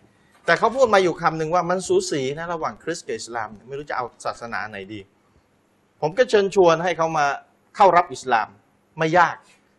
แต่เขาพูดมาอยู่คำหนึ่งว่ามันสูสีนะระหว่างคริสต์กับอิสลาม ไม่รู้จะเอาศาสนาไหนดี ผมก็เชิญชวนให้เขามาเข้ารับอิสลามไม่ยาก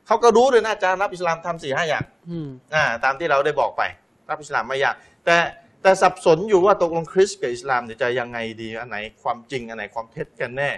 เขาก็รู้เลยนะอาจารย์รับอิสลามทำสี่ห้าอย่างอืมอ่าตามที่เราได้บอกไป รับอิสลามไม่ยากแต่แต่สับสนอยู่ว่าตกลงคริสต์กับอิสลามเนี่ยจะยังไงดีอันไหนความจริงอันไหนความเท็จกันแน่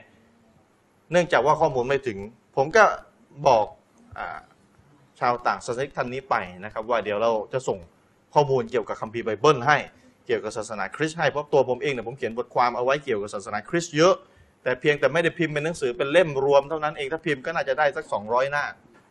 เนื่องจากว่าข้อมูลไม่ถึง ผมก็บอกอาชาวต่างศาสนิกท่านนี้ไปนะครับ ว่าเดี๋ยวเราจะส่งข้อมูลเกี่ยวกับคัมภีร์ไบเบิลให้เกี่ยวกับศาสนาคริสต์ให้เพราะตัวผมเองเนี่ยผมเขียนบทความเอาไว้เกี่ยวกับศาสนาคริสต์เยอะ แต่เพียงแต่ไม่ได้พิมพ์เป็นหนังสือเป็นเล่มรวมเท่านั้นเองถ้าพิมพ์ก็น่าจะได้สัก 200 หน้า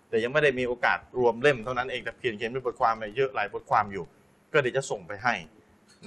แต่ยังไม่ได้มีโอกาสรวมเล่มเท่านั้นเองแต่เขียนเขียนเป็นบทความเนี่ยเยอะหลายบทความอยู่ ก็เดี๋ยวจะส่งไปให้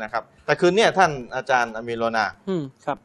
นะครับ แต่คืนเนี้ท่านอาจารย์อามีโรนาอืมครับ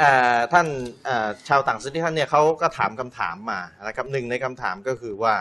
อ่าท่านอ่าชาวต่างชาติท่านเนี่ยเขาก็ถามคำถามมานะครับหนึ่งในคำถามก็คือว่า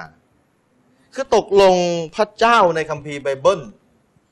คือตกลงพระเจ้าในคัมภีร์ไบเบิล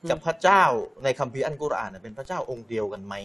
กับพระเจ้าในคัมภีร์อันกุรอานเนยเป็นพระเจ้าองค์เดียวกันไหม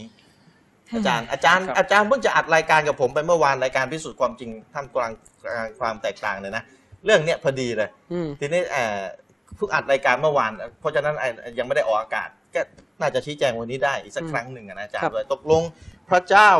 อาจารย์อาจารย์ครับอาจารย์เพิ่งจะอัดรายการกับผมไปเมื่อวานรายการพิสูจน์ความจริงท่ามกลางความแตกต่างเนี่ยนะ เรื่องเนี้ยพอดีเลย อืม ทีนี้เอ่อเพิ่งอัดรายการเมื่อวาน เพราะฉะนั้นเอ่อยังไม่ได้ออกอากาศ ก็น่าจะชี้แจงวันนี้ได้อีกสักอืมครั้งหนึ่งอะนะอาจารครัย์บว่าตกลงพระเจ้า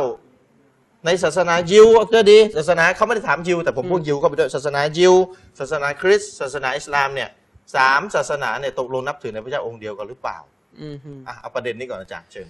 ในศาสนายิวก็ดี ศาสนาเขาไม่ได้ถามยิว แต่ผมพูดยิวก็ไปด้วยศาสนายิว ศาสนาคริสต์ศาสนาอิสลามเนี่ยสามศาสนาเนี่ยตกลงนับถือในพระเจ้าองค์เดียวกันหรือเปล่าอืมฮึอะเอาประเด็นนี้ก่อนอาจารย์เชิญ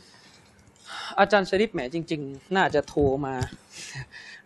อาจารย์ชริปแหมจริง ๆ น่าจะโทรมา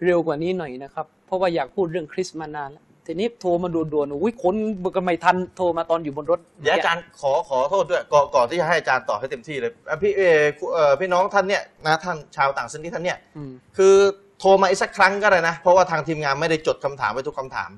เร็วกว่านี้หน่อยนะครับ เพราะว่าอยากพูดเรื่องคริสต์มานานแล้ว ทีนี้โทรมาด่วนๆอุ้ยคนก็ไม่ทันโทรมาตอนอยู่บนรถเดี๋ยวอาจารย์ขอขอโทษด้วยก่อนก่อนที่จะให้อาจารย์ตอบให้เต็มที่เลยอะพี่เออเอ่อพี่น้องท่านเนี่ยนะท่านชาวต่างชาติท่านเนี่ย อืม คือโทรมาอีกสักครั้งก็ได้นะ เพราะว่าทางทีมงานไม่ได้จดคำถามไว้ทุกคำถาม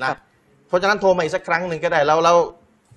นะครับ เพราะฉะนั้นโทรมาอีกสักครั้งหนึ่งก็ได้แล้วเรา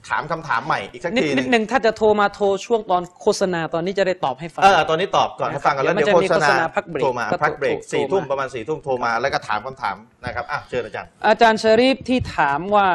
ถามคำถามใหม่อีกสักนิดทีหนินึ่ดงหนึ่งถ้าจะโทรมาโทรช่วงตอนโฆษณาตอนนี้จะได้ตอบให้ฟัง เออตอนนี้ตอบก่อนให้ฟังกันแล้วเดี๋เดี๋ยยววโฆมันจะมีษณาโฆษณาพักเบรกโทรมาก็พักเบรกโทรสี่ทุ่มโทรมาประมาณสี่ทุ่มโทรมาแล้วก็ถามคำถามนะครับอะเชิญอาจารย์ อาจารย์ชริปที่ถามว่า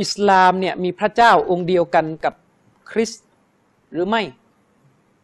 อิสลามเนี่ยมีพระเจ้าองค์เดียวกันกับคริสต์หรือไม่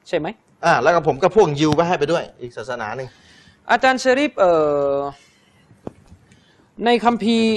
ใช่ไหม อ่าแล้วก็ผมก็พ่วงยิวไปให้ไปด้วย อีกศาสนาหนึ่งอาจารย์ชริปเอ่อในคัมภีร์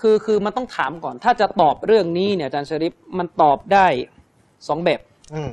คือคือมันต้องถามก่อน ถ้าจะตอบเรื่องนี้เนี่ยอาจารย์ชริปมันตอบได้สองแบบอืม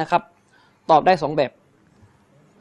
นะครับ ตอบได้สองแบบ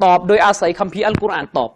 ตอบโดยอาศัยคัมภีร์อัลกุรอานตอบ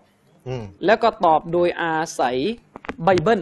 อืมแล้วก็ตอบโดยอาศัยไบเบิล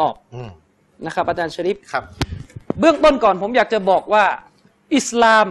ตอบอืมนะครับ อาจารย์ชริปครับ เบื้องต้นก่อนผมอยากจะบอกว่า อิสลาม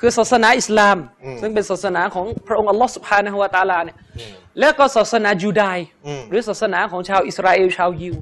คือศาสนาอิสลาม อืม ซึ่งเป็นศาสนาของพระองค์อัลลอฮฺสุบฮานะฮุวาตาลาเนี่ย อืม แล้วก็ศาสนายูดายอืมหรือศาสนาของชาวอิสราเอลชาวยิว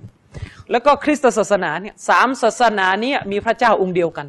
แล้วก็คริสตศาสนาเนี่ยสามศาสนาเนี้มีพระเจ้าองค์เดียวกัน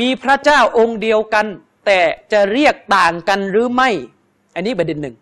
มีพระเจ้าองค์เดียวกัน แต่จะเรียกต่างกันหรือไม่ อันนี้ประเด็นหนึ่ง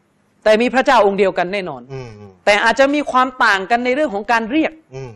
แต่มีพระเจ้าองค์เดียวกันแน่นอนอืมอืมแต่อาจจะมีความต่างกันในเรื่องของการเรียกอืม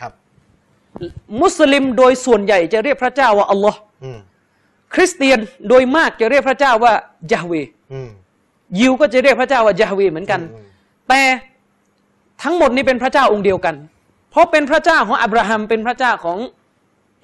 ครับ มุสลิมโดยส่วนใหญ่จะเรียกพระเจ้าว่าอัลลอฮ์อืมคริสเตียนโดยมากจะเรียกพระเจ้าว่ายาเวห์อืม ยิวก็จะเรียกพระเจ้าว่ายาเวห์เหมือนกันอืมแต่ทั้งหมดนี้เป็นพระเจ้าองค์เดียวกัน เพราะเป็นพระเจ้าของอับราฮัม เป็นพระเจ้าของ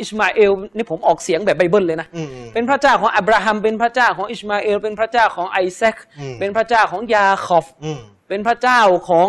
อิสมาเอลนี่ผมออกเสียงแบบไบเบิลเลยนะอืมอืมเป็นพระเจ้าของอับราฮัม เป็นพระเจ้าของอิสมาเอล เป็นพระเจ้าของไอแซคอืมเป็นพระเจ้าของยาคอบอืมเป็นพระเจ้าของ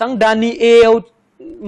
ทั้งดานิเอล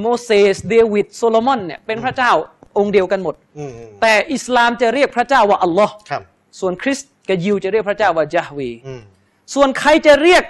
โมเสส เดวิด โซโลมอนเนี่ยเป็นพระเจ้าองค์เดียวกันหมดอืมอืมแต่อิสลามจะเรียกพระเจ้าว่าอัลลอฮ์ครับส่วนคริสต์กับยิวจะเรียกพระเจ้าว่ายะฮ์เวห์อืม ส่วนใครจะเรียก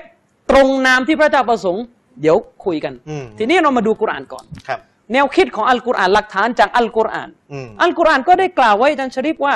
ตรงนามที่พระเจ้าประสงค์ เดี๋ยวคุยกันอืมทีนี้เรามาดูกุรอานก่อนครับ แนวคิดของอัลกุรอานหลักฐานจากอัลกุรอานอืมอัลกุรอานก็ได้กล่าวไว้อาจารย์ชริฟว่า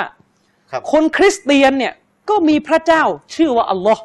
ครับคนคริสเตียนเนี่ยก็มีพระเจ้าชื่อว่าอัลลอฮ์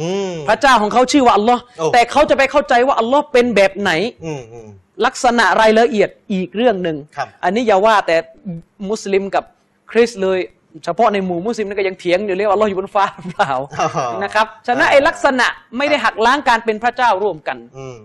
อืมพระเจ้าของเขาชื่อว่าอัลลอฮ์โอ้แต่เขาจะไปเข้าใจว่าอัลลอฮ์เป็นแบบไหนอืมอืมลักษณะรายละเอียดอีกเรื่องหนึ่งครับอันนี้อย่าว่าแต่มุสลิมกับคริสต์เลย เฉพาะในหมู่มุสลิมนี่ก็ยังเถียงอยู่เลยว่าอัลลอฮ์อยู่บนฟ้าหรือเปล่าอ๋อนะครับฉะนั้นไอ้ลักษณะไม่ได้หักล้างการเป็นพระเจ้าร่วมกันอืม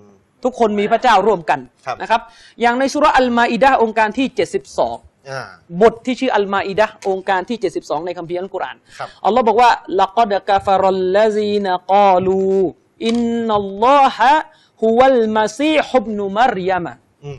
ทุกคนมีพระเจ้าร่วมกันครับนะครับ อย่างในสุราะห์อัลมาอิดะห์องค์การที่ 72อ่าบทที่ชื่ออัลมาอิดะห์โองการที่ 72 ในคัมภีร์อัลกุรอานครับอัลลอฮ์บอกว่าلقد كفر الذين قالوا إن الله هو المسيح ابن مريمอืม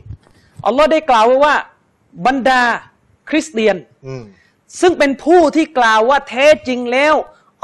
อัลลอฮ์ได้กล่าวไว้ว่าบรรดาคริสเตียนอืม ซึ่งเป็นผู้ที่กล่าวว่าแท้จริงแล้ว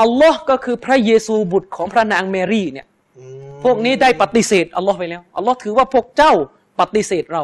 อัลลอฮ์ก็คือพระเยซูบุตรของพระนางเมรีเนี่ยอืมพวกนี้ได้ปฏิเสธอัลลอฮ์ไปแล้วอัลลอฮ์ถือว่าพวกเจ้าปฏิเสธเรา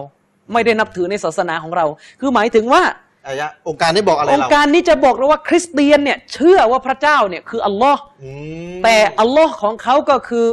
ไม่ได้นับถือในศาสนาของเรา คือหมายถึงว่าอายะองค์การนี้บอกอะไรองเราค์การนี้จะบอกเราว่าคริสเตียนเนี่ยเชื่อว่าพระเจ้าเนี่ยคืออัลลอฮ์อืมแต่อัลลอฮ์ของเขาก็คือ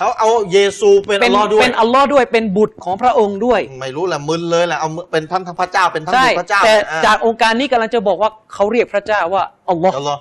เขาเอาเยซูเป็นเป็อันลลอฮ์ด้วยเป็นอัลลอฮ์ด้วยเป็นบุตรของพระองค์ด้วย ไม่รู้แหละมึนเลยแหละเอาเป็นทั้งทั้งพระเจ้าเป็นทั้งใช่บุตรพระเจ้าแต่อ่จากองค์การนี้กำลังจะบอกว่าเขาเรียกพระเจ้าว่าอัลลอฮ์อัลลอฮ์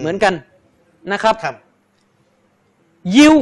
เหมือนกันนะครับครับ ยิว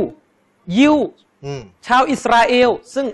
ยิวอืมชาวอิสราเอล ซึ่ง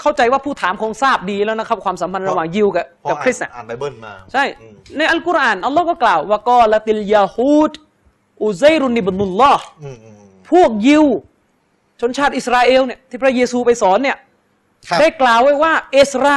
เข้าใจว่าผู้ถามคงทราบดีแล้วนะครับ ความสัมพันธ์ระหว่างยิวกับเพราะกับคริสต์อ่านอ่านไบเบิลมา ใช่อืมในอัลกุรอานอัลลอฮ์ก็กล่าวว่ากอละติลยาฮูดอุไซรุนนิบนุลลอฮ์อืมอืมพวกยิว ชนชาติอิสราเอลเนี่ยที่พระเยซูไปสอนเนี่ยครับได้กล่าวไว้ว่าเอสรา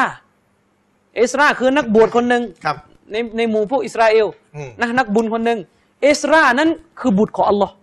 เอสราคือนักบวชคนหนึ่งครับในในหมู่พวกอิสราเอลอืมนะนักบุญคนหนึ่งเอสรานั้นคือบุตรของอัลลอฮ์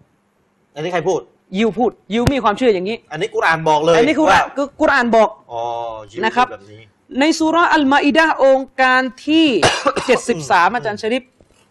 อันนี้ใครพูด ยิวพูด ยิวมีความเชื่ออย่างนี้ อันนี้กุรอานบอกเลย อันนี้คือว่าว่าคือกุรอานบอกอ๋อยิวนะครับแบบนี้ในสุราะห์อัลมาอิดะห์โองการที่ 73 อาจารย์ชริฟ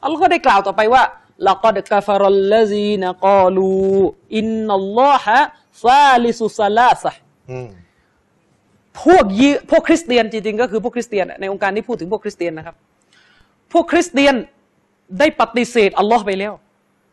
อัลลอฮ์ก็ได้กล่าวต่อไปว่าلقد كفر الذين قالوا إن الله ثالث ثلاثةอืมพวกยิพวกคริสเตียนจริงๆก็คือพวกคริสเตียน ในโองการนี้พูดถึงพวกคริสเตียนนะครับ พวกคริสเตียนได้ปฏิเสธอัลลอฮ์ไปแล้ว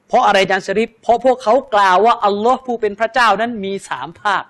เพราะอะไรอาจารย์ชริฟเพราะพวกเขากล่าวว่าอัลลอฮ์ผู้เป็นพระเจ้านั้นมีสามภาค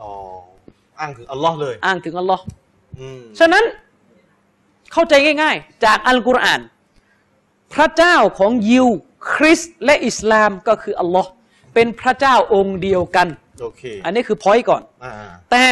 อ๋ออ้างถึงอัลลอฮ์เลย อ้างถึงอัลลอฮ์อืมฉะนั้นเข้าใจง่าย ๆ จากอัลกุรอาน พระเจ้าของยิว คริสต์และอิสลามก็คืออัลลอฮ์เป็นพระเจ้าองค์เดียวกัน โอเค อันนี้คือ point ก่อน อ่าแต่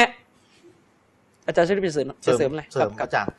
อาจารย์ชริฟจะเสริมจะเสริมอะไรเสริมครับอาจารย์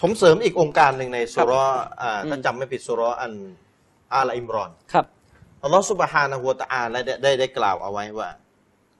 ผมเสริมอีกโองการหนึ่งในสุราะห์อ่าอืมถ้าจำไม่ผิดสุราะห์อันอาลอิมรอน ครับอัลลอฮฺสุบฮานะฮูวะตะอาลาได้ได้ได้กล่าวเอาไว้ว่า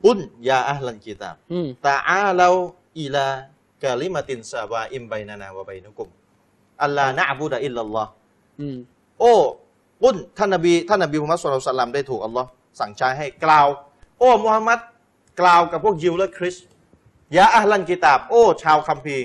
قل يا أهل الكتاب อืม تعالوا إلى كلمة سواء بيننا وبينكم ألا نعبد إلا اللهอืมโอ้อุนท่านนบีท่านนบีมุฮัมมัดสุลลัลสลัมได้ถูกอัลลอฮ์สั่งใช้ให้กล่าว โอ้มุฮัมมัดกล่าวกับพวกยิวและคริสต์ยาอัลลันกิตาบ โอ้ ชาวคัมภีร์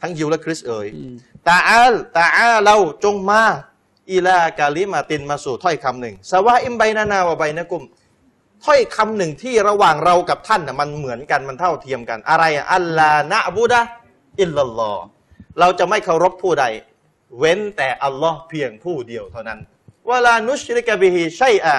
ทั้งยิวและคริสต์เอ๋ยอืมตาอัลตาอาเราจงมาอิลากาลิมาตินมาสู่ถ้อยคำหนึ่งสวาอิมไบนานาวะไบนะกุมถ้อยคำหนึ่งที่ระหว่างเรากับท่านน่ะมันเหมือนกันมันเท่าเทียมกัน อะไรอะอัลลานะบูดะอิลลัลลอฮ์เราจะไม่เคารพผู้ใด เว้นแต่อัลลอฮ์เพียงผู้เดียวเท่านั้นวลานุชริกะบิฮิชัยอะ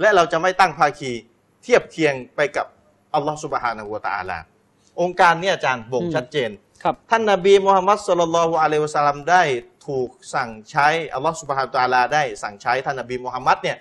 และเราจะไม่ตั้งภาคี เทียบเทียงไปกับอัลลอฮ์สุบฮานะฮูวะตะอาลา องค์การเนี้อาจารย์บ่งอืมชัดเจน ครับ ท่านนบีมุฮัมมัดสุลลัลลอฮุอะลัยฮิวะสัลลัมได้ถูกสั่งใช้อัลลอฮฺสุบฮานะฮูวะตะอาลาได้สั่งใช้ท่านนบีมุฮัมมัดเนี่ย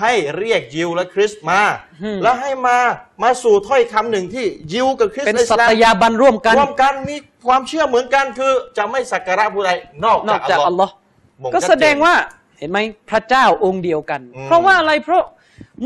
ให้เรียกยิวและคริสต์มาอืมแล้วให้มามาสู่ถ้อยคำหนึ่งที่ยิวกับคริสต์เป็นและอิสัสลาตมยาบันร่วมกันร่วมกันมีความเชื่อเหมือนกันคือจะไม่สักการะผู้ใดนอกนอจากกจากอัอัลลลลออฮ์ฮ์บ่ก็ชัแสเจนดงว่าเห็นไหมพระเจ้าองค์เดียวกันอืมเพราะว่าอะไรเพราะ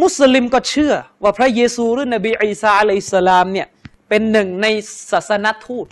มุสลิมก็เชื่อว่าพระเยซูหรือนบีอีสาอะลัยฮิสสลามเนี่ยเป็นหนึ่งในศาสนทูต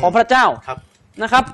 ของพระเจ้าครับนะครับ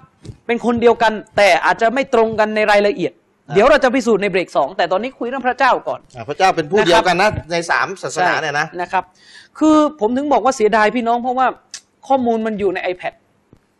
เป็นคนเดียวกันแต่อาจจะไม่ตรงกันในรายละเอียดอ่าเดี๋ยวเราจะพิสูจน์ในเบรกสองแต่ตอนนี้คุยเรื่องพระเจ้าก่อนอ่าพระเจ้าเป็นผู้เดียวกันนะในสามศาสนาเนี่ยนะใช่นะครับ คือผมถึงบอกว่าเสียดายพี่น้องเพราะว่าข้อมูลมันอยู่ใน iPad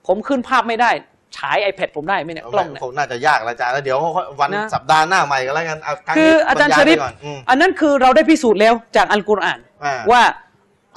ผมขึ้นภาพไม่ได้ ฉาย iPad ผมได้ไหมเนี่ยกล้องเนี่ยคงน่าจะยากแล้วอาจารย์แล้วเดี๋ยววันนะสัปดาห์หน้าใหม่กันแล้วกันเอาครั้งคืนี้ออาจารย์บชยริฟไปก่อนอืมอันนั้นคือเราได้พิสูจน์แล้วจากอัลกุรอานอ่าว่า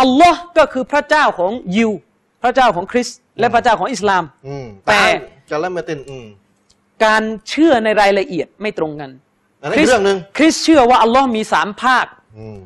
อัลลอฮ์ก็คือพระเจ้าของยิว พระเจ้าของคริสต์และพระเจ้าของอิสลามอืมแต่จะเริ่มมาตินอืมการเชื่อในรายละเอียดไม่ตรงกันอันนั้นอีกเรื่องหนึ่งคริสต์เชื่อว่าอัลลอฮ์มีสามภาคอืม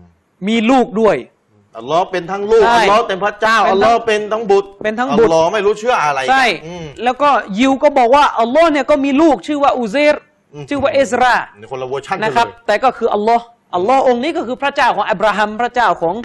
มีลูกด้วย อัลลอฮ์เป็นทั้งลูกใช่อัลลอฮ์เป็นพระเจ้าเป็นทั้งอัลลอฮ์เป็นทั้งบุตรเป็นทั้งบุตร อัลลอฮ์ไม่รู้เชื่ออะไรกันใช่ อืม แล้วก็ยิวก็บอกว่าอัลลอฮ์เนี่ยก็มีลูกชื่อว่าอุเซรอืม ชื่อว่าเอสรานี่คนละเวอร์ชันกันนะครับ เลยแต่ก็คืออัลลอฮ์อัลลอฮ์องค์นี้ก็คือพระเจ้าของอับราฮัมพระเจ้าของ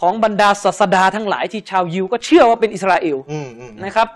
ของบรรดาศาสดาทั้งหลายที่ชาวยิวก็เชื่อว่าเป็นอิสราเอลอืมอืมนะครับ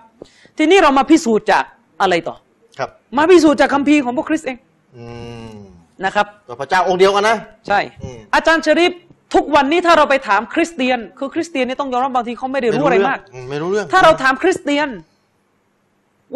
ทีนี้เรามาพิสูจน์จากอะไรต่อ ครับ มาพิสูจน์จากคัมภีร์ของพวกคริสต์เองอืมนะครับตัวพระเจ้าองค์เดียวกันนะ ใช่ อืม อาจารย์ชริป ทุกวันนี้ถ้าเราไปถามคริสเตียน คือคริสเตียนนี่ต้องยอมรับบางทีเขาไม่ได้รู้อะไรมากอืไม่รู้เรื่อง ถ้าเราถามคริสเตียน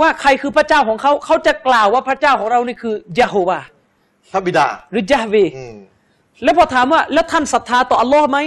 ว่าใครคือพระเจ้าของเขา เขาจะกล่าวว่าพระเจ้าของเรานี่คือยะโฮวาพระบิดา หรือยะเวอืมแล้วพอถามว่า แล้วท่านศรัทธาต่ออัลลอฮ์ไหม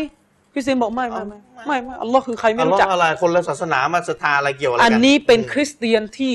คริสเตียนบอกไม่ไม่ไม่ไม่ไม่อัลลอฮ์คือใครไม่อัลลอรู้ฮ์จักอะไรคนละศาสนามาศรัทธาอะไรเกี่ยวอะไรกัอันนี้เป็นคริสเตียนที่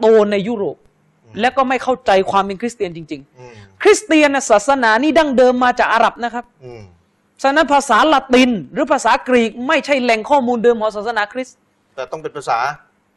โตในยุโรป และก็ไม่เข้าใจความเป็นคริสเตียนจริงอืมๆคริสเตียนน่ะศาสนานี่ดั้งเดิมมาจากอาหรับนะครับอืม ฉะนั้นภาษาละติน หรือภาษากรีกไม่ใช่แหล่งข้อมูลเดิมของศาสนาคริสต์แต่ต้องเป็นภาษา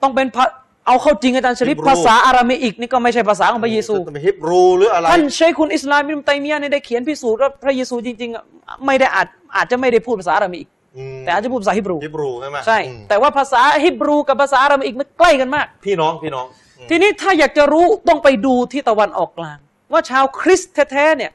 ต้องเป็นภาเอาเข้าจริงอาจารย์ชริปฮิบรูภาษาอาหรามิอีกนี่ก็ไม่ใช่ภาษาของพระเยซูต้องเป็นฮิบรูหรืออะไรท่านใช้คุณอิสลามอิบนุตัยมียะห์เนี่ยได้เขียนพิสูจน์ว่าพระเยซูจริงๆอะไม่ได้อาจอาจจะไม่ได้พูดภาษาอาหรามิอีกอืมแต่อาจจะพูดภาษาฮิบรูฮิบรูใช่ไหมใช่อืมแต่ว่าภาษาฮิบรูกับภาษาอาหรามิอีกมันใกล้กันมาก พี่น้องพี่น้องอืมทีนี้ถ้าอยากจะรู้ต้องไปดูที่ตะวันออกกลาง ว่าชาวคริสต์แท้ๆเนี่ย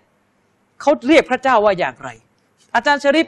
เขาเรียกพระเจ้าว่าอย่างไร อาจารย์ชริป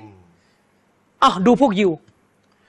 อะดูพวกยิว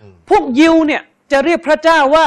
อืมพวกยิวเนี่ย จะเรียกพระเจ้าว่า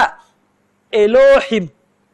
เอโลฮิม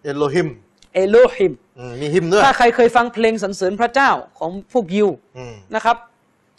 เอโลฮิม เอโลฮิมอืมมีฮิมด้วยถ้าใครเคยฟังเพลงสรรเสริญพระเจ้าของพวกยิวอืมนะครับ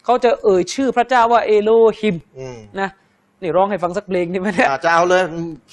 เขาจะเอ่ยชื่อพระเจ้าว่าเอโลฮิมอืมนะนี่ร้องให้ฟังสักเพลงนี่ไหมเนี่ยอาจจะเอาเลย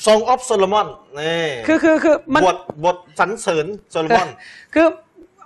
Song of Solomon นี่คือคือคือมันบทบทสรรเสริญโซโลมอนคือ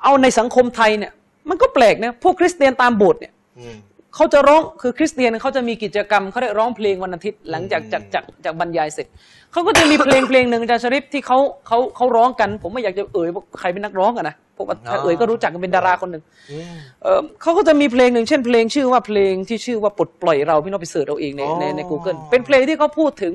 เอาในสังคมไทยเนี่ย มันก็แปลกนะพวกคริสเตียนตามโบสถ์เนี่ยอืม เขาจะร้องคือคริสเตียนเขาจะมีกิจกรรมเขาเรียกร้องเพลงวันอาทิตย์หลังจากอืมจากจากจากบรรยายเสร็จเขาก็จะมีเพลงเพลงหนึ่งอาจารย์ชริปที่เขาเขาเขาร้องกัน ผมไม่อยากจะเอ่ยว่าใครเป็นนักร้องอะนะเพราะว่าถ้าเอ่ยก็รู้จักกันเป็นดาราคนหนึ่งอืมเออเขาก็จะมีเพลงหนึ่งเช่นเพลงชื่อว่าเพลงที่ชื่อว่าปลดปล่อยเราพี่น้องไปเสิร์ชเอาเองในอ๋อในใน Google เป็นเพลงที่เขาพูดถึง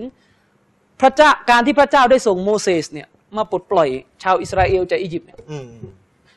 พระเจ้าการที่พระเจ้าได้ส่งโมเสสเนี่ยมาปลดปล่อยชาวอิสราเอลจากอียิปต์เนี่ยอืม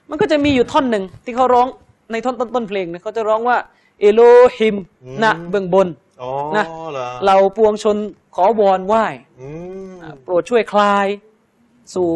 มันก็จะมีอยู่ท่อนหนึ่งที่เขาร้องในท่อนต้นต้นเพลงเนี่ยเขาจะร้องว่า เอโลฮิมณเบื้องบนอ๋อนะเหรอเราปวงชนขอวอนไหว้อืมโปรดช่วยคลาย สู่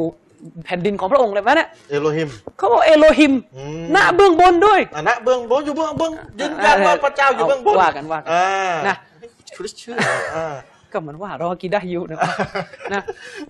แผ่นดินของพระองค์เลยไหมเนี่ยเอโลฮิมเขาบอกเอโลฮิมอืมณเบื้องบนด้วยอันนะเบื้องบนอยู่เบื้องบนยืนยันว่าพระเจ้าอยู่เบื้องบนเอาว่ากันว่ากันอ่นะคริสเชื่ออ่า ก็เหมือนว่าเรากินได้อยู่นะนะ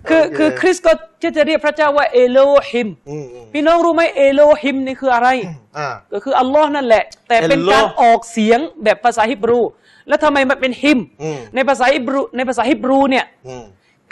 คือคือคริสก็จะจะเรียกพระเจ้าว่าเอโลฮิมอืมอืมพี่น้องรู้ไหมเอโลฮิมนี่คืออะไรอ่าก็คืออัลลอฮ์นั่นแหละ แต่เป็นเอโลการออกเสียงแบบภาษาฮิบรู แล้วทำไมมันเป็นฮิมอืมในภาษาฮิบรูในภาษาฮิบรูเนี่ยอืม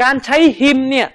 การใช้ฮิมเนี่ย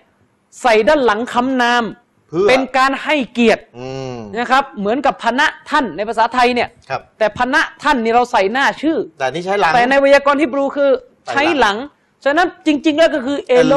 ใส่ด้านหลังคำนามเพื่อเป็นการให้เกียรติอืมนะครับ เหมือนกับพนะท่านในภาษาไทยเนี่ยครับแต่พนะท่านนี่เราใส่หน้าชื่อ แต่นี่ใช้หลังแต่ในไวยากรณ์ฮิบรูคือใช้หลัง ฉะนั้นจริง ๆ แล้วก็คือเอโล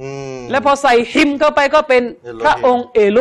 อืมแล้วพอใส่ฮิมเข้าไปก็เป็นเอโลพระองค์เอโล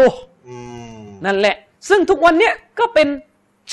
อืมนั่นแหละ ซึ่งทุกวันเนี้ยก็เป็น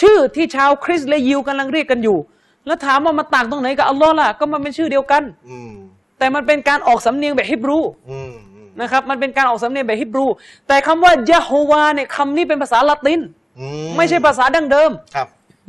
ชื่อที่ชาวคริสต์และยิวกำลังเรียกกันอยู่ แล้วถามว่ามันต่างตรงไหนกับอัลลอฮ์ล่ะก็มันเป็นชื่อเดียวกันอืมแต่มันเป็นการออกสำเนียงแบบฮิบรูอืมอืมนะครับมันเป็นการออกสำเนียงแบบฮิบรู แต่คำว่ายะโฮวาเนี่ยคำนี้เป็นภาษาละตินอืไม่ใช่ภาษาดั้งเดิมครับ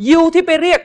ยิวที่ไปเรียก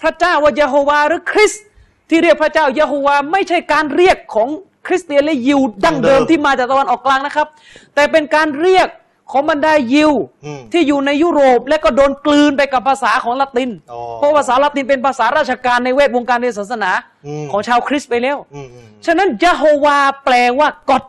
พระเจ้าว่ายะโฮวาหรือคริสต์ ที่เรียกพระเจ้ายะโฮวาไม่ใช่การเรียกของคริสเตียนและยิวดั้งเดิมที่มาจากตะวันออกกลางนะครับ แต่เป็นการเรียกของบรรดายิวอืมที่อยู่ในยุโรปและก็โดนกลืนไปกับภาษาของละตินอ๋อเพราะภาษาละตินเป็นภาษาราชการในเวทวงการเรียนศาสนาอืมของชาวคริสต์ไปแล้วอืมอืมฉะนั้นยะโฮวาแปลว่ากอด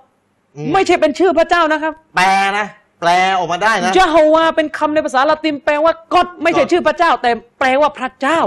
อืมไม่ใช่เป็นชื่อพระเจ้านะครับ แปลนะแปลออกมาได้นะยะโฮวาเป็นคำในภาษาละตินแปลว่ากอดไม่ใช่ชื่อพระเจ้า แต่แปลว่าพระเจ้า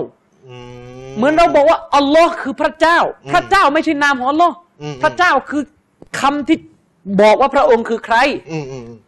อืม เหมือนเราบอกว่าอัลลอฮ์คือพระเจ้าอืมพระเจ้าไม่ใช่นามของอัลลอฮ์อืมพระเจ้าคือคำที่บอกว่าพระองค์คือใครอืมอืมอืม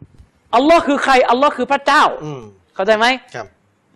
อัลลอฮ์คือใครอัลลอฮ์คือพระเจ้าอืมเข้าใจไหมครับ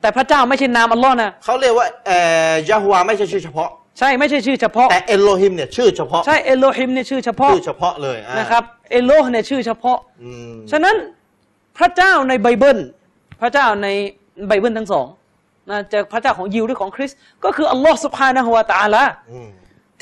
แต่พระเจ้าไม่ใช่นามอัลลอฮ์นะเขาเรียกว่าเอ่อยาฮัวไม่ใช่ชื่อเฉพาะ ใช่ไม่ใช่ชื่อเฉพาะ แต่เอโลฮิมเนี่ยชื่อเฉพาะ ใช่เอโลฮิมเนี่ยชื่อเฉพาะชื่อเฉพาะเลยอ่านะครับเอโลเนี่ยชื่อเฉพาะอืมฉะนั้นพระเจ้าในไบเบิล พระเจ้าในไบเบิลทั้งสอง นะจะพระเจ้าของยิวหรือของคริสต์ก็คืออัลลอฮ์สุบฮานะฮูวะตะอาลาอืม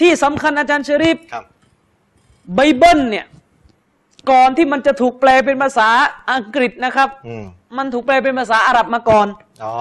ที่สำคัญอาจารย์ชริฟครับไบเบิลเนี่ย ก่อนที่มันจะถูกแปลเป็นภาษาอังกฤษนะครับอืมมันถูกแปลเป็นภาษาอาหรับมาก่อนอ๋อ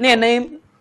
เนี่ยใน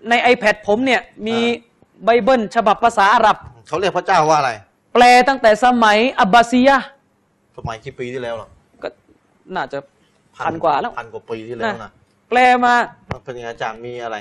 ใน iPad ผมเนี่ยมีอ่าไบเบิลฉบับภาษาอาหรับเขาเรียกพระเจ้าว่าอะไร แปลตั้งแต่สมัยอับบาซียะห์สมัยกี่ปีที่แล้วหรอก็น่าจะพันกว่าแล้วพันกว่าปีที่แล้วนะ แปลมาเป็นยังไงอาจารย์มีอะไร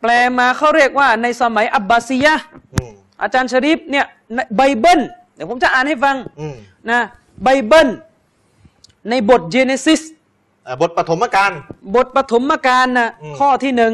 แปลมาเขาเรียกว่าในสมัยอับบาซียะห์อืมอาจารย์ชริฟเนี่ยในไบเบิลเดี๋ยวผมจะอ่านให้ฟังอืมนะไบเบิลในบท Genesis อ่าบทปฐมกาลบทปฐมกาลนะอืมข้อที่หนึ่ง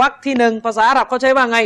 วรรคที่หนึ่งภาษาอาหรับเขาใช้ว่าไง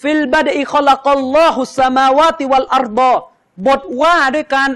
في البدء خلق الله السماوات والأرضบทว่าด้วยการ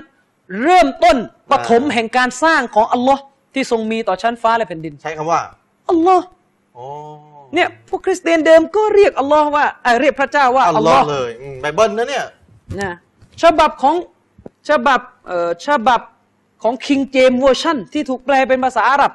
เริ่มต้นปฐมแห่งการสร้างของอัลลอฮ์ที่ทรงมีต่อชั้นฟ้าและแผ่นดิน ใช้คำว่า อัลลอฮ์อ๋อเนี่ยพวกคริสเตียนเดิมก็เรียกอัลลอฮ์ว่าเอ่อเรียกพระเจ้าว่าอัอัลลลลออฮ์ฮ์เลยอืมไบเบิลนะเนี่ยนะฉบับของฉบับเอ่อฉบับของ King James Version ที่ถูกแปลเป็นภาษาอาหรับ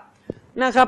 นะครับ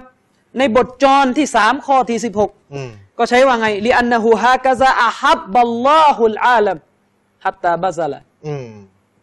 ในบทจอห์นที่สามข้อที่สิบหกอืมก็ใช้ว่าไงلأنه هكذا أحب الله العالمฮัตตาบาซาละอืม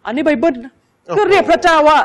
อันนี้ไบเบิลนะโอ้โหก็เรียกพระเจ้าว่า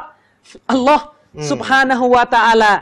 อัลลอฮ์อืมสุบฮานะฮูวาตาอาลา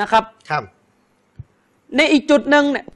นะครับครับ ในอีกจุดหนึ่งเนี่ย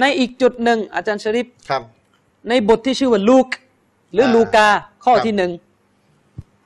ในอีกจุดหนึ่งอาจารย์ชริปครับ ในบทที่ชื่อว่าลูก หรืออาลูกาข้อครับที่หนึ่ง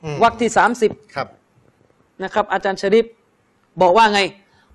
อืมวรรคที่สามสิบครับนะครับ อาจารย์ชริปบอกว่าไง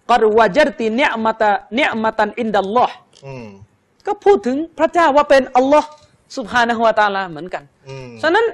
กรวาจรติเนียมตะنعمة عند اللهอืมก็พูดถึงพระเจ้าว่าเป็นอัลลอฮ์สุบฮานะฮูวะตะอาลาเหมือนกันอืมฉะนั้น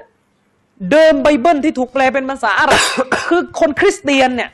เดิมไบเบิลที่ถูกแปลเป็นภาษาอาหรับคือคนคริสเตียนเนี่ย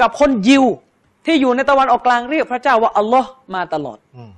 กับคนยิว ที่อยู่ในตะวันออกกลางเรียกพระเจ้าว่าอัลลอฮ์มาตลอดอืม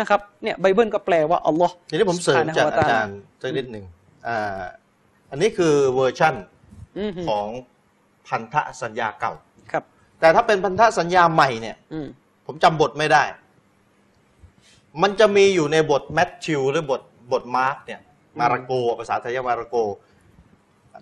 นะครับเนี่ยไบเบิลก็แปลว่าอัลลอฮ์ทีนี้ผมเสริมสุบฮจากนะฮูวะอาตะลจารย์สักนิดหนึ่งอ่าอันนี้คือเวอร์ชั่นอืมฮึของพันธสัญญาเก่าครับ แต่ถ้าเป็นพันธสัญญาใหม่เนี่ยอืมผมจำบทไม่ได้ มันจะมีอยู่ในบทแมทธิวหรือบทบทมาร์กเนี่ย มาระโกภาษาไทยมาระโก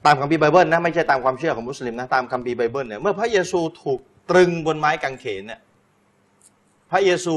ตามคัมภีร์ไบเบิลนะ ไม่ใช่ตามความเชื่อของมุสลิมนะ ตามคัมภีร์ไบเบิลเนี่ย เมื่อพระเยซูถูก ตรึงบนไม้กางเขนเนี่ยพระเยซู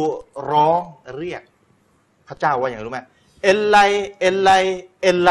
ร้องเรียกพระเจ้าว่าอย่างไรรู้ไหมเอลไลเอลไลเอลไล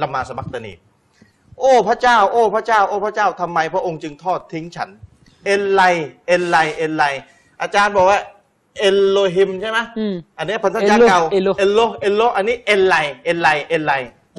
ละมาสมักตานีโอ้พระเจ้า โอ้พระเจ้า โอ้พระเจ้าทำไมพระองค์จึงทอดทิ้งฉัน เอลไลเอลไลเอลไลอาจารย์บอกว่าเอลโลฮิมใช่ไหมอืมอันนี้พันธสัญญาเก่าเอลโลเอลโลเอลโลอันนี้เอลไลเอลไลเอลไล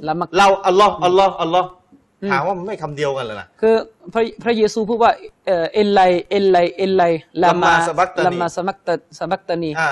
ละมักเราอัลลอฮ์อัลลอฮ์อัลลอฮ์อืม ถามว่ามันไม่คำเดียวกันเลยนะคือพระพระเยซูพูดว่าเอ่อเอลไลเอลไลเอลไลละมาละมาสบักตานีละมาสมักตะสมักตานีอ่า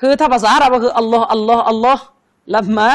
คือถ้าภาษาอาหรับก็คืออัลลอฮ์อัลลอฮ์อัลลอฮ์ละมา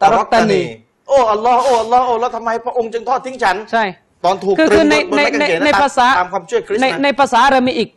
ตารักตานีโอ้อัลลอฮ์โอ้อัลลอฮ์โอ้แล้วทำไมพระองค์จึงทอดทิ้งฉัน ใช่ ตอนถูกคือตรึคืองในบนในไม้กางในเขนในนะตามภาษาตามความเชื่อคริสต์ในนะในภาษาอาหรับมีอีก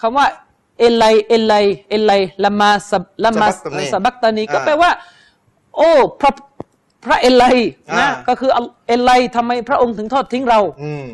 คำว่าเอลไลเอลไลเอลไลละมาสับละมาสะบักตานีสบักตานีก็อ่าแปลว่า โอ้พระ พระเอลไลนะอ่า ก็คืออัลเอลไลทำไมพระองค์ถึงทอดทิ้งเรา อืม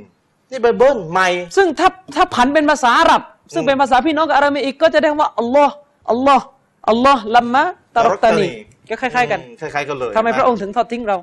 นี่ไบเบิลใหม่ ซึ่งถ้าถ้าผันเป็นภาษาอาหรับ ซึ่งเป็นภาษาพี่น้องกับอาหรับอีกก็จะได้ว่าอัลลอฮ์อัลลอฮ์อัลลอฮ์ละมาตารักตานี ก็คล้าย ๆ กันอืมคล้ายๆกันเลยทำไมพระองค์ถึงทอดทิ้งเรา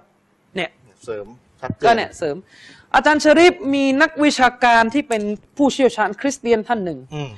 เนี่ยเสริมชัดจก็เนี่ยเสริม อาจารย์ชริฟมีนักวิชาการที่เป็นผู้เชี่ยวชาญคริสเตียนท่านหนึ่ง อืม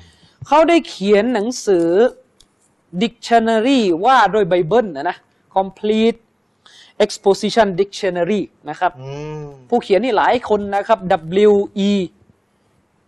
เขาได้เขียนหนังสือ dictionary ว่าโดยไบเบิลนะนะ complete exposition dictionary นะครับอืมผู้เขียนนี่หลายคนนะครับ W E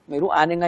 ไม่รู้อ่านยังไง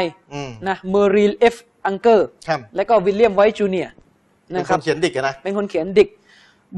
Y อืมนะ Merrill F Unger ครับแล้วก็วิลเลียมไวท์จูเนียร์เป็นนะคครับนเขียนดิกอะนะ เป็นคนเขียนดิก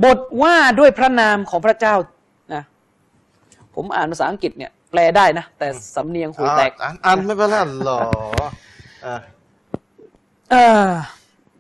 บทว่าด้วยพระนามของพระเจ้านะ ผมอ่านภาษาอังกฤษเนี่ย แปลได้นะ แต่สำเนียงหูแตก อ่านอ่านไม่เป็นไรหรออ่าเออ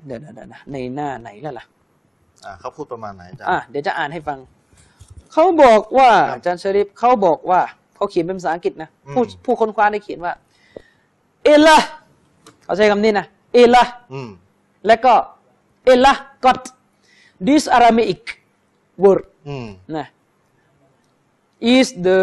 เดี๋ยวเดี๋ยวเดี๋ยวนะในหน้าไหนแล้วล่ะ อ่าเขาพูดประมาณไหนอาจารย์ อะเดี๋ยวจะอ่านให้ฟัง เขาบอกว่าครับอาจารย์ชริฟเขาบอกว่าเขาเขียนเป็นภาษาอังกฤษนะอืม ผู้ผู้ค้นคว้าได้เขียนว่า เอลละเขาใช้คำนี้นะเอลละอืม และก็เอลละ God this Aramaic word อืม นะ is the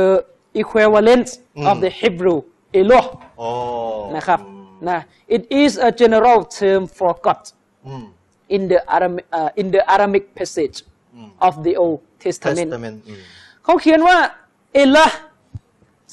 equivalent อืม of the Hebrew Eloh โอ้นะครับนะ it is a general term for God อืม in the Aramaic uh, in the Aramaic passage of the Old Testament Testament อืมเขาเขียนว่าเอลละ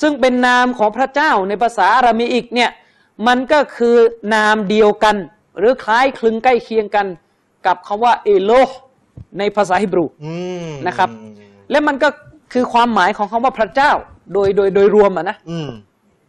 ซึ่งเป็นนามของพระเจ้าในภาษาอาหรามีอีกเนี่ยมันก็คือนามเดียวกัน หรือคล้ายคลึงใกล้เคียงกัน กับคำว่าเอโลในภาษาฮิบรูอืมนะครับ และมันก็คือความหมายของคำว่าพระเจ้า โดยโดยโดยรวมอะนะอืม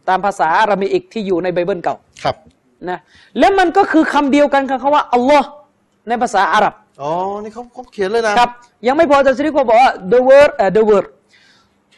ตามภาษาอาหรามีอีกที่อยู่ในไบเบิลเก่าครับนะและมันก็คือคำเดียวกันกับคำว่าอัลลอฮ์ ในภาษาอาหรับอ๋อ นี่เขาเขาเขียนเลยนะครับ ยังไม่พออาจารย์ชริฟบอกว่า the word uh, the word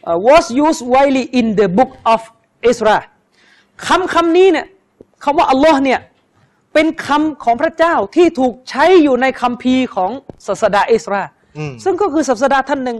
uh, was used widely in the book of Ezra คำคำนี้เนี่ยคำว่าอัลลอฮ์เนี่ยเป็นคำของพระเจ้าที่ถูกใช้อยู่ในคัมภีร์ของศาสดาเอสราอืมซึ่งก็คือศาสดาท่านหนึ่ง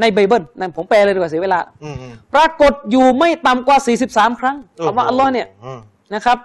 ในไบเบิลนั่นผมแปลเลยดีกว่าเสียเวลาอืมอืมปรากฏอยู่ไม่ต่ำกว่า 43 ครั้งคำว่าอัลลอฮ์เนี่ยอืมนะครับ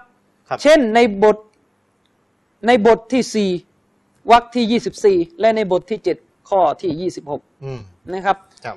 ครับ เช่นในบทในบทที่4 วรรคที่24และในบทที่7ข้อที่26อืมนะครับ ครับ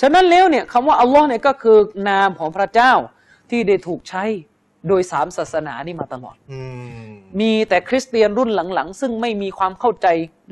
ฉะนั้นแล้วเนี่ยคำว่าอัลลอฮ์เนี่ยก็คือนามของพระเจ้าที่ได้ถูกใช้โดยสามศาสนานี่มาตลอด อืม มีแต่คริสเตียนรุ่นหลังๆ ซึ่งไม่มีความเข้าใจ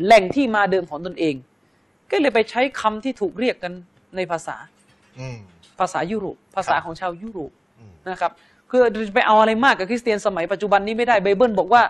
แหล่งที่มาเดิมของตนเอง ก็เลยไปใช้คำที่ถูกเรียกกันในภาษาอืม ภาษายุโรปภาษาครับของชาวยุโรปอืม นะครับคือไปเอาอะไรมากกับคริสเตียนสมัยปัจจุบันนี้ไม่ได้ไบเบิลบอกว่า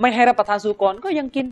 ไม่ให้รับประทานสุกรก็ยังกิน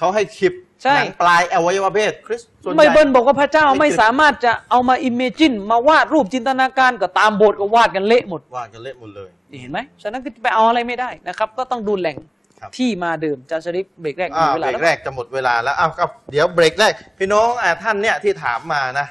เขาให้ขลิบใช่ หนังปลายอวัยวะเพศคริสต์ส่วนใหญ่ ไบเบิลบอกว่าพระเจ้าไม่ไม่กินสามารถจะเอามา imagine มาวาดรูปจินตนาการก็ตามโบสถ์ก็วาดกันเละหมดว่ากันเละหมดเลย นี่เห็นไหมฉะนั้นก็ไปเอาอะไรไม่ได้นะครับ ก็ต้องดูแหล่งครับ ที่มาเดิมจารย์ชริปเบรกแรกอ่ามีเวเบลารกแล้วแรกจะหมดเวลาแล้วอ้าวครับเดี๋ยวเบรกแรก พี่น้องอ่าท่านเนี่ยที่ถามมานะ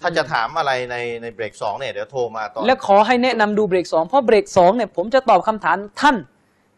ถ้าจะถามอะไรในในเบรกสองเนี่ยเดี๋ยวโทรมาตอน และขอให้แนะนำดูเบรกสองเพราะเบรกสองเนี่ยผมจะตอบคำถามท่าน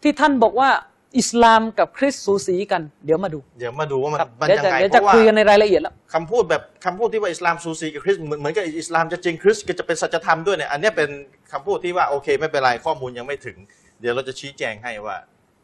ที่ท่านบอกว่า อิสลามกับคริสต์สูสีกัน เดี๋ยวมาดูเดี๋ยวมาดูว่ามันครับมันเดี๋ยวยังจะไงเดี๋ยวเพจะราะว่าคุยกันในรายละเอียดแล้ว คำพูดแบบคำพูดที่ว่าอิสลามซูซีกับคริสต์เหมือนเหมือนกับอิสลามจะจริงคริสต์ก็จะเป็นสัจธรรมด้วยเนี่ยอันเนี้ยเป็นคำพูดที่ว่าโอเคไม่เป็นไรข้อมูลยังไม่ถึง เดี๋ยวเราจะชี้แจงให้ว่า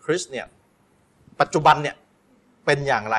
คริสต์เนี่ยปัจจุบันเนี่ยเป็นอย่างไร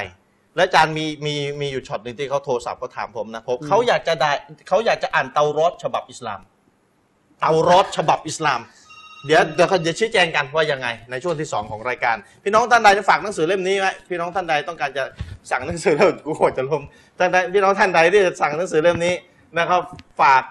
และอาจารย์มีมีมีอยู่ช็อตหนึ่งที่เขาโทรศัพท์เขาถามผมนะผมเขาอยากจะได้เขาอยากจะอ่านเตารอดฉบับอิสลาม เตารอดฉบับอิสลาม เดี๋ยวเดี๋ยวจะชี้แจงกันว่ายังไงในช่วงที่สองของรายการ พี่น้องท่านใดจะฝากหนังสือเล่มนี้ไหมพี่น้องท่านใดต้องการจะสั่งหนังสือเล่มกูโหดจะลมท่านใดพี่น้องท่านใดที่จะสั่งหนังสือเล่มนี้นะครับฝาก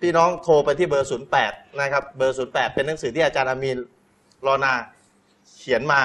พี่น้องโทรไปที่เบอร์ 08 นะครับเบอร์ 08 เป็นหนังสือที่อาจารย์อามีนรอนาเขียนมา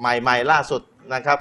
ใหม่ๆล่าสุดนะครับ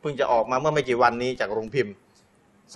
เพิ่งจะออกมาเมื่อไม่กี่วันนี้จากโรงพิมพ์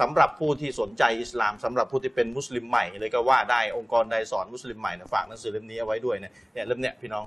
สำหรับผู้ที่สนใจอิสลามสำหรับผู้ที่เป็นมุสลิมใหม่เลยก็ว่าได้องค์กรใดสอนมุสลิมใหม่นะฝากหนังสือเล่มนี้เอาไว้ด้วยเนี่ยเนี่ยเล่มเนี้ยพี่น้อง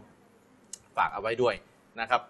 ฝากเอาไว้ด้วยนะครับ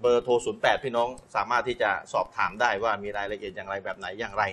เบอร์โทร 08 พี่น้องสามารถที่จะสอบถามได้ว่ามีรายละเอียดอย่างไรแบบไหนอย่างไร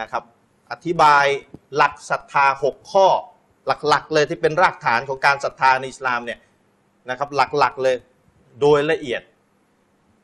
นะครับ อธิบายหลักศรัทธา 6 ข้อหลักๆ เลยที่เป็นรากฐานของการศรัทธาในอิสลามเนี่ยนะครับหลักๆเลยโดยละเอียด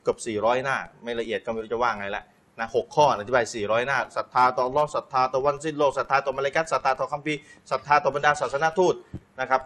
เกือบ400 หน้า ไม่ละเอียดก็ไม่รู้จะว่าไงละ นะหกข้ออธิบาย 400 หน้าศรัทธาต่ออัลลอฮ์ศรัทธาต่อวันสิ้นโลกศรัทธาต่อมาเลกัตศรัทธาต่อคัมภีร์ศรัทธาต่อบรรดาศาสนาทูตนะครับ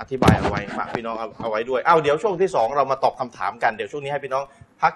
อธิบายเอาไว้ฝากพี่น้องเอาเอาไว้ด้วยเอาเดี๋ยวช่วงที่ 2 เรามาตอบคำถามกันเดี๋ยวช่วงนี้ให้พี่น้องพัก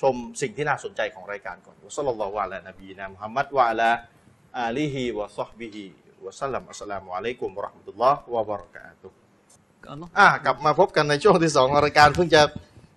ชมสิ่งที่น่าสนใจของรายการก่อนوصلى الله على نبينا محمد وعلى آله وصحبه وسلم السلام عليكم ورحمة الله وبركاته อะกลับมาพบกันในช่วงที่2ของรายการเพิ่งจะ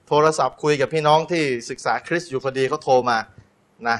โทรศัพท์คุยกับพี่น้องที่ศึกษาคริสต์อยู่พอดีเขาโทรมา นะ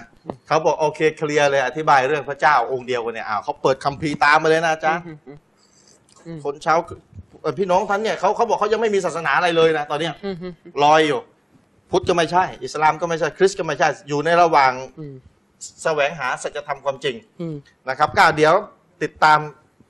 เขาบอกโอเคเคลียร์เลยอธิบายเรื่องพระเจ้าองค์เดียวกันเนี่ยอ้าวเขาเปิดคัมภีร์ตามมาเลยนะจ๊ะอืมอืมอืมคนเช้าเอ่อพี่น้องท่านเนี่ยเขาเขาบอกเขายังไม่มีศาสนาอะไรเลยนะตอนเนี้ยอืมอืมลอยอยู่ พุทธก็ไม่ใช่ อิสลามก็ไม่ใช่คริสต์ก็ไม่ใช่ อยู่ในระหว่างอืมแสวงหาสัจธรรมความจริงอืมนะครับก็เดี๋ยวติดตาม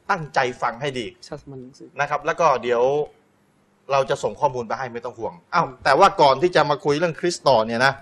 ตั้งใจฟังให้ดีชาติมันหนังสือนะครับ แล้วก็เดี๋ยวเราจะส่งข้อมูลไปให้ไม่ต้องห่วงอ้าวแต่ว่าก่อนที่จะมาคุยเรื่องคริสต์ต่อเนี่ยนะ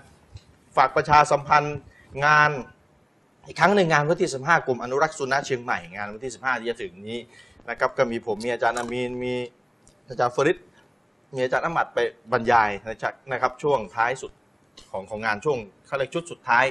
ฝากประชาสัมพันธ์งานอีกครั้งหนึ่งงานวันที่ 15 กลุ่มอนุรักษ์สุนัขเชียงใหม่งานวันที่ 15 ที่จะถึงนี้นะครับก็มีผมมีอาจารย์อามีนมีอาจารย์ฟริดมีอาจารย์อมัดไปบรรยายนะครับช่วงท้ายสุดของของงานช่วงเขาเรียกชุดสุดท้าย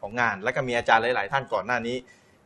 ของงาน แล้วก็มีอาจารย์หลาย ๆ ท่านก่อนหน้านี้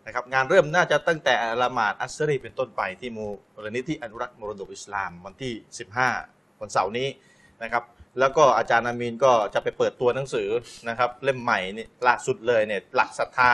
นะครับงานเริ่มน่าจะตั้งแต่ละหมาดอัสซรีเป็นต้นไปที่มูลนิธิอนุรักษ์มรดกอิสลาม วันที่ 15 วันเสาร์นี้นะครับ แล้วก็อาจารย์อามีนก็จะไปเปิดตัวหนังสือนะครับ เล่มใหม่นี่ล่าสุดเลยเนี่ยหลักศรัทธา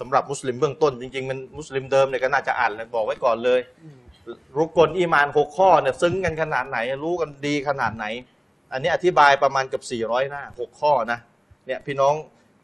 สำหรับมุสลิมเบื้องต้น จริงๆมันมุสลิมเดิมเนี่ยก็น่าจะอ่านเลยบอกไว้ก่อนเลย รุก่นอีมานหกข้อเนี่ยซึ้งกันขนาดไหน รู้กันดีขนาดไหน อันนี้อธิบายประมาณกับ 400 หน้า 6 ข้อนะเนี่ยพี่น้อง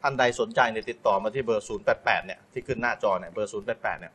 ท่านใดสนใจเนี่ยติดต่อมาที่เบอร์ 088 เนี่ยที่ขึ้นหน้าจอเนี่ยเบอร์ 088 เนี่ย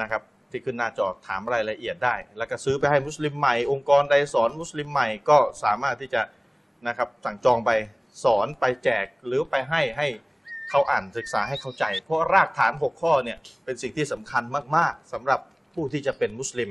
นะครับที่ขึ้นหน้าจอถามรายละเอียดได้ แล้วก็ซื้อไปให้มุสลิมใหม่ องค์กรใดสอนมุสลิมใหม่ก็สามารถที่จะ นะครับ สั่งจองไปสอนไปแจกหรือไปให้ให้เขาอ่านศึกษาให้เข้าใจ เพราะรากฐาน 6 ข้อเนี่ยเป็นสิ่งที่สำคัญมาก ๆสำหรับผู้ที่จะเป็นมุสลิม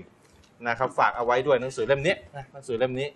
นะครับฝากเอาไว้ด้วยหนังสือเล่มนี้นะหนังสือเล่มนี้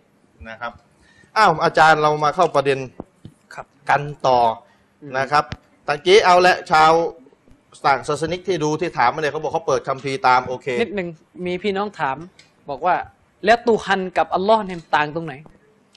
นะครับอ้าวอาจารย์เรามาเข้าประเด็นครับกันต่อนะครับตะกี้เอาละชาวต่างศาสนิกที่ดูที่ถามมาเนี่ยเขาบอกเขาเปิดคัมภีร์ตามโอเคนิดหนึ่งมีพี่น้องถามบอกว่า แล้วตูฮันกับอัลลอฮ์เนี่ยต่างตรงไหน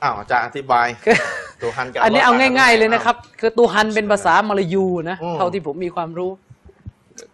อ้าวอาจารย์อธิบายคือตัวฮันกับอันนี้เอาลฮ์ง่าย ๆเลยนะครับ คือตูฮันเป็นภาษามลายูนะอืมเท่าที่ผมมีความรู้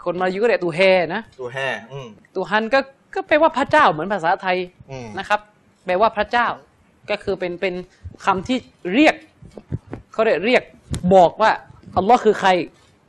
คนมาลายูก็เรียกตูแฮนะตัวแห่อืมตูฮันก็ก็แปลว่าพระเจ้าเหมือนภาษาไทยอืมนะครับ แปลว่าพระเจ้าก็คือเป็นเป็นคำที่เรียกเขาเรียกเรียกบอกว่าอัลลอฮ์คือใคร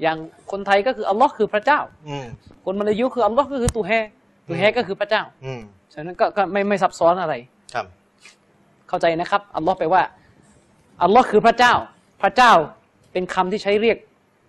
อย่างคนไทยก็คืออัลลอฮ์คือพระเจ้าอืมคนมาลายูคืออัลลอฮ์ก็คือตูแฮตูแฮก็คือพระเจ้าอืมฉะนั้นก็ก็ไม่ไม่ซับซ้อนอะไรครับ เข้าใจนะครับ อัลลอฮ์แปลว่า อัลลอฮ์คือพระเจ้า พระเจ้าเป็นคำที่ใช้เรียก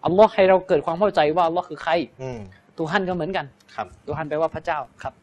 อัลลอฮ์ให้เราเกิดความเข้าใจว่าอัลลอฮ์คือใครอืมตูฮันก็เหมือนกันครับตูฮันแปลว่าพระเจ้าครับ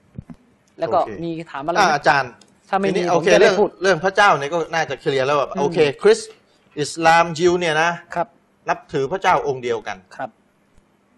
แล้วก็โอเคมีถามอะไรอ่าไหมอาจารย์ถ้าไม่ทีมีนี้ผโอมเคจะได้เรื่องพูดเรื่องพระเจ้าเนี่ยก็น่าจะเคลียร์แล้วแบบอืมโอเค คริสต์อิสลามยิวเนี่ยนะครับนับถือพระเจ้าองค์เดียวกันครับ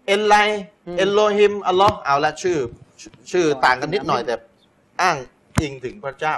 เอ็นไลอืมเอ็นโลฮิมอัลลอฮ์เอาละชื่อ ชื่อชื่ออ๋อต่างกันนิดหน่อยอามินแต่อ้างอิงถึงพระเจ้า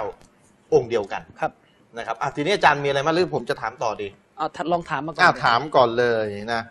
องค์เดียวกันครับนะครับอะทีนี้อาจารย์มีอะไรมาหรือผมจะถามต่อดีเอาทัดลองถามมาก่อนอ้าวถามก่อนเลยนะ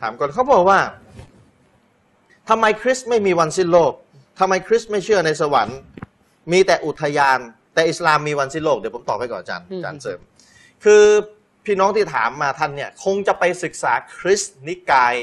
ถามก่อนเขาบอกว่าทำไมคริสต์ไม่มีวันสิ้นโลกทำไมคริสต์ไม่เชื่อในสวรรค์ มีแต่อุทยาน แต่อิสลามมีวันสิ้นโลกเดี๋ยวผมตอบให้ก่อนอาจารย์อาจารย์เสริม คือพี่น้องที่ถามมาท่านเนี่ย คงจะไปศึกษาคริสต์นิกาย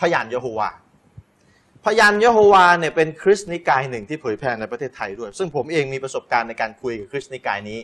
พยานเยโฮวา พยานเยโฮวาเนี่ยเป็นคริสต์นิกายหนึ่งที่เผยแพร่ในประเทศไทยด้วย ซึ่งผมเองมีประสบการณ์ในการคุยกับคริสต์นิกายนี้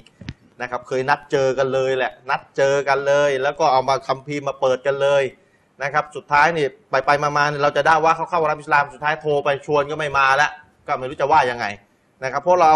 นะครับ เคยนัดเจอกันเลยแหละ นัดเจอกันเลย แล้วก็เอามาคัมภีร์มาเปิดกันเลยนะครับ สุดท้ายนี่ไปไปมาๆเนี่ยเราจะได้ว่าเขาเข้ารับอิสลาม สุดท้ายโทรไปชวนก็ไม่มาแล้ว ก็ไม่รู้จะว่ายังไงนะครับ เพราะเรา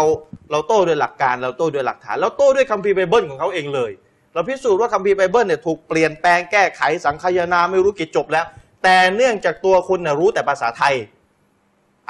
เราโต้ด้วยหลักการ เราโต้ด้วยหลักฐาน เราโต้ด้วยคัมภีร์ไบเบิลของเขาเองเลย เราพิสูจน์ว่าคัมภีร์ไบเบิลเนี่ยถูกเปลี่ยนแปลงแก้ไขสังคายนาไม่รู้กี่จบแล้ว แต่เนื่องจากตัวคุณน่ะรู้แต่ภาษาไทย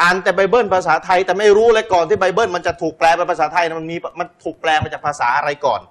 อ่านแต่ไบเบิลภาษาไทย แต่ไม่รู้เลยก่อนที่ไบเบิลมันจะถูกแปลเป็นภาษาไทยมันมีมันถูกแปลมาจากภาษาอะไรก่อน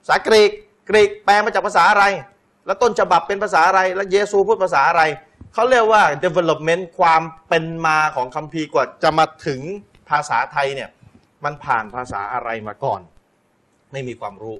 ภาษากรีกกรีกแปลมาจากภาษาอะไร แล้วต้นฉบับเป็นภาษาอะไร แล้วเยซูพูดภาษาอะไรเขาเรียกว่า development ความเป็นมาของคัมภีร์กว่าจะมาถึงภาษาไทยเนี่ยมันผ่านภาษาอะไรมาก่อน ไม่มีความรู้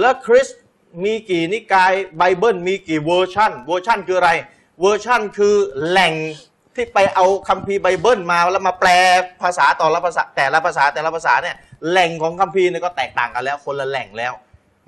แล้วคริสต์มีกี่นิกายไบเบิลมีกี่เวอร์ชันเวอร์ชันคืออะไร เวอร์ชันคือแหล่งที่ไปเอาคัมภีร์ไบเบิลมาแล้วมาแปลภาษาแต่ละภาษาแต่ละภาษาแต่ละภาษาเนี่ยแหล่งของคัมภีร์เนี่ยก็แตกต่างกันแล้วคนละแหล่งแล้ว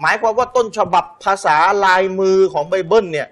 หมายความว่าต้นฉบับภาษาลายมือของไบเบิลเนี่ย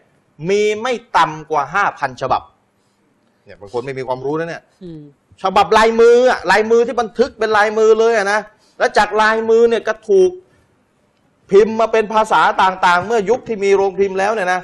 มีไม่ต่ำกว่า5,000ฉบับเนี่ยบางคนไม่มีความรู้นะเนี่ยอืมฉบับลายมืออะลายมือที่บันทึกเป็นลายมือเลยอะนะแล้วจากลายมือเนี่ยก็ถูก พิมพ์มาเป็นภาษาต่างๆ เมื่อยุคที่มีโรงพิมพ์แล้วเนี่ยนะ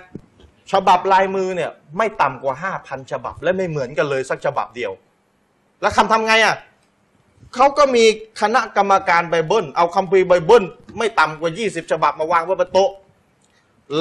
ฉบับลายมือเนี่ย ไม่ต่ำกว่า5,000ฉบับ และไม่เหมือนกันเลยสักฉบับเดียว แล้วคำทำไงอะเขาก็มีคณะกรรมการไบเบิลเอาคัมภีร์ไบเบิลไม่ต่ำกว่า 20 ฉบับมาวางไว้บนโต๊ะ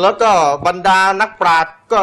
แล้วก็บรรดานักปราชญ์ก็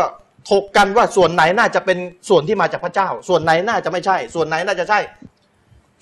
ถกกันว่าส่วนไหนน่าจะเป็นส่วนที่มาจากพระเจ้า ส่วนไหนน่าจะไม่ใช่ ส่วนไหนน่าจะใช่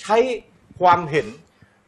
ใช้ความเห็น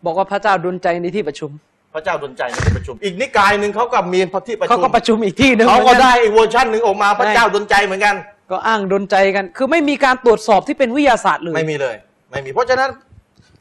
บอกว่าพระเจ้าดลใจในที่ประชุม ระเจ้าดลใจในที่ประชุม อีกนิกายหนึ่งเขาก็มีพระที่ประเขาชุมก็ประชุมอีกที่หนึ่งเขาหมืก็อนน ได้อีกเวอร์ชันหนึ่งออกมาพระเจ้าดลใจเหมือนกัน ก็อ้างดลใจกัน คือไม่มีการตรวจสอบที่เป็นวิทยาศาสตร์เลย ไม่มีเลย ไม่มี เพราะฉะนั้น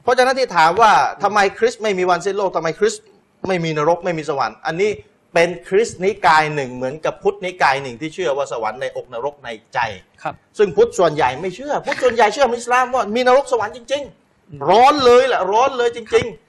เพราะฉะนั้นที่ถามว่าทำไมคริสต์ไม่มีวันสิ้นโลกทำไมคริสต์ไม่มีนรกไม่มีสวรรค์ อันนี้เป็นคริสต์นิกายหนึ่งเหมือนกับพุทธนิกายหนึ่งที่เชื่อว่าสวรรค์ในอกนรกในใจ ครับ ซึ่งพุทธส่วนใหญ่ไม่เชื่อ พุทธส่วนใหญ่เชื่ออิสลามว่ามีนรกสวรรค์จริง ๆ ร้อนเลยแหละร้อนเลยจริง ๆ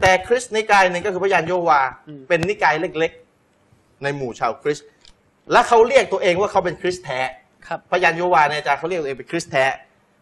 แต่คริสต์นิกายหนึ่งก็คือพยานเยโฮวาอืมเป็นนิกายเล็กๆ ในหมู่ชาวคริสต์และเขาเรียกตัวเองว่าเขาเป็นคริสต์แท้ครับพระยานโยวาเนี่ยอาจารย์เขาเรียกตัวเองเป็นคริสต์แท้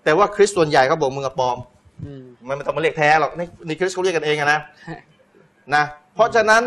แต่ว่าคริสต์ส่วนใหญ่เขาบอกมึงอะปลอมอืมมันไม่ต้องมาเรียกแท้หรอกในในคริสต์เขาเรียกกันเองอะนะนะเพราะฉะนั้น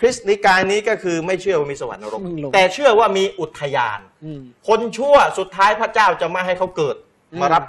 คริสต์นิกายนี้ก็คือไม่เชื่อว่ามีสวรรค์นรกมึงหลงแต่เชื่อว่ามีอุทยานอืมคนชั่วสุดท้ายพระเจ้าจะไม่ให้เขาเกิดอืมมารับ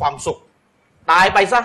ความสุข ตายไปซะ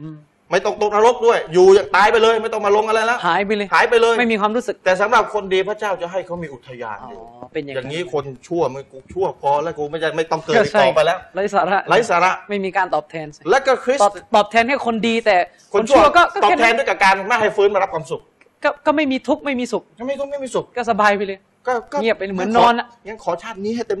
อืม ไม่ต้องตกนรกด้วย อยู่อย่างตายไปเลย ไม่ต้องมาลงอะไรแล้วหายไปเลยหายไปเลยไม่มีความรู้สึก แต่สำหรับคนดีพระเจ้าจะให้เขามีอุทยานอ๋ออยู่เป็นอย่างอย่างนั้นนี้คนชั่วมันกูชั่วพอแล้วกูไม่จะไม่ต้องเกิดก็อีกใช่ต่อไปแล้วไร้สาระไร้สาระไม่มีการตอบแทนและก็คริสตอบตอบแทนแค่คนดีแต่คนชั่วก็ก็ตอบค่แทนด้วยกับการไม่ให้ฟื้นมารับความสุขก็ก็ไม่มีทุกข์ไม่มีสุขไม่ต้องไม่มีสุขก็สบายไปเลย ก็ก็เงียบไปเลยเหมือนขนอนอะงั้นขอชาตินี้ให้เต็ม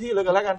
ที่เลยกันแล้วกัน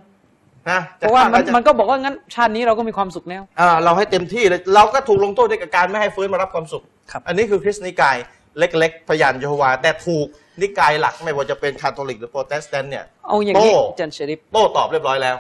นะเพราะว่ามันจะมันก็บอกว่างั้นชาตินี้เราก็มีความสุขแล้วอ่าเราให้เต็มที่เลยเราก็ถูกลงโทษด้วยกับการไม่ให้ฟื้นมารับความสุขครับอันนี้คือคริสต์นิกายเล็กๆ พยานเยโฮวา แต่ถูกนิกายหลักไม่ว่าจะเป็นคาทอลิกหรือโปรเตสแตนต์เนี่ยเอาอย่างนี้โต้อาจารย์ชริปโต้ตอบเรียบร้อยแล้ว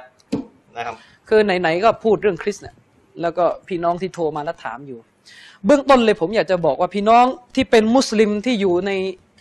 นะครับคือไหนๆก็พูดเรื่องคริสต์เนี่ยแล้วก็พี่น้องที่โทรมาแล้วถามอยู่ เบื้องต้นเลยผมอยากจะบอกว่าพี่น้องที่เป็นมุสลิมที่อยู่ใน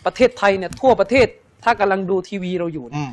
ประเทศไทยเนี่ยทั่วประเทศถ้ากำลังดูทีวีเราอยู่เนี่ยอืม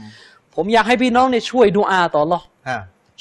ผมอยากให้พี่น้องเนี่ยช่วยดุอาต่ออัลลอฮ์อ่า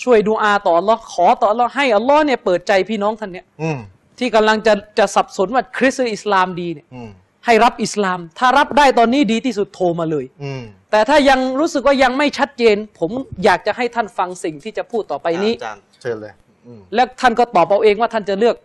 ช่วยดุอาต่ออัลลอฮ์ขอต่ออัลลอฮ์ให้อัลลอฮ์เนี่ยเปิดใจพี่น้องท่านเนี่ยอืมที่กำลังจะจะสับสนว่าคริสต์หรืออิสลามดีเนี่ยอืมให้รับอิสลาม ถ้ารับได้ตอนนี้ดีที่สุดโทรมาเลยอืมแต่ถ้ายังรู้สึกว่ายังไม่ชัดเจน ผมอยากจะให้ท่านฟังสิ่งที่จะพูดต่อไปนี้อาจารย์เชิญเลยอืมและท่านก็ตอบเอาเองว่าท่านจะเลือก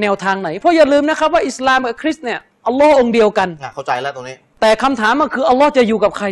แนวทางไหน เพราะอย่าลืมนะครับว่าอิสลามกับคริสต์เนี่ยอัลลอฮ์องค์เดียวกันอะเข้าใจแล้วตรงนี้ แต่คำถามมันคืออัลลอฮ์จะอยู่กับใคร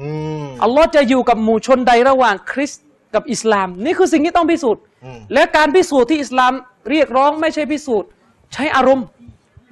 อืมอัลลอฮ์จะอยู่กับหมู่ชนใดระหว่างคริสต์ กับอิสลาม นี่คือสิ่งที่ต้องพิสูจน์อืมและการพิสูจน์ที่อิสลามเรียกร้องไม่ใช่พิสูจน์ ใช้อารมณ์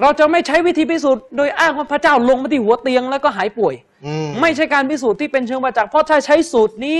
เราจะไม่ใช้วิธีพิสูจน์โดยอ้างว่าพระเจ้าลงมาที่หัวเตียงแล้วก็หายป่วยอืมไม่ใช่การพิสูจน์ที่เป็นเชิงประจักษ์เพราะถ้าใช้สูตรนี้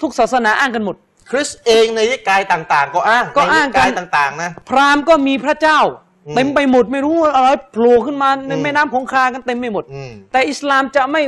ทุกศาสนาอ้างกันหมด คริสต์เองในนิกายต่าง ๆ ก็อ้างก็อ้างในนิกายกันต่างๆนะพราหมณ์ก็มีพระเจ้าอืมเต็มไปหมดไม่รู้อะไรโผล่ขึ้นมาในอืมแม่น้ำคงคากันเต็มไปหมดอืมแต่อิสลามจะไม่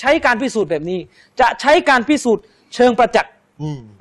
ใช้การพิสูจน์แบบนี้ จะใช้การพิสูจน์เชิงประจักษ์อืมครับ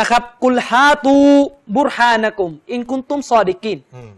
นะครับ กุลฮาตูบุรฮานะกุม อินกุนตุมซอดิกินอืม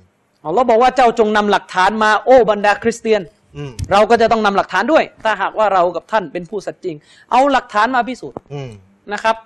อัลลอฮ์บอกว่าเจ้าจงนำหลักฐานมาโอ้บรรดาคริสเตียนอืมเราก็จะต้องนำหลักฐานด้วย ถ้าหากว่าเรากับท่านเป็นผู้สัตย์จริง เอาหลักฐานมาพิสูจน์อืมนะครับ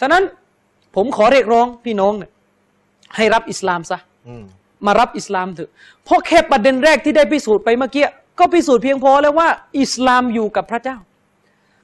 ฉะนั้นผมขอเรียกร้องพี่น้องเนี่ยให้รับอิสลามซะอืมมารับอิสลามเถอะเพราะแค่ประเด็นแรกที่ได้พิสูจน์ไปเมื่อกี้ก็พิสูจน์เพียงพอแล้วว่า อิสลามอยู่กับพระเจ้า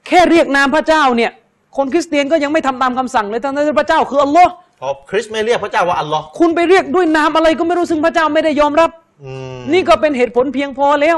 แค่เรียกนามพระเจ้าเนี่ย คนคริสเตียนก็ยังไม่ทำตามคำสั่งเลยทั้งที่พระเจ้าคืออัลลอฮ์พอคริสต์ไม่เรียกพระเจ้าว่าอัลลอฮ์คุณไปเรียกด้วยนามอะไรก็ไม่รู้ซึ่งพระเจ้าไม่ได้ยอมรับอืมนี่ก็เป็นเหตุผลเพียงพอแล้ว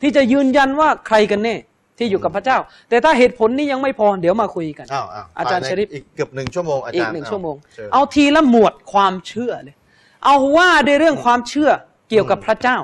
ที่จะยืนยันว่าใครกันแน่ที่อยู่กับพระเจ้า แต่ถ้าเหตุผลนี้ยังไม่พอเดี๋ยวมาคุยกันอ้าวอ้าวอาจารย์ภในชริฟอีกเกือบหนึ่งชั่วโมงอาอีจากรย์หนึ่งชั่วโมงชิญเอาทีละหมวดความเชื่อเลย เอาว่าด้วยเรื่องความเชื่อเกี่ยวกับพระเจ้า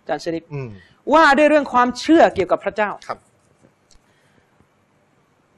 อาจารย์ชริฟอืมว่าด้วยเรื่องความเชื่อเกี่ยวกับพระเจ้าครับ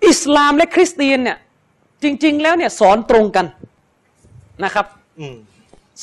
อิสลามและคริสเตียนเนี่ย จริง ๆ แล้วเนี่ยสอนตรงกันนะครับอืม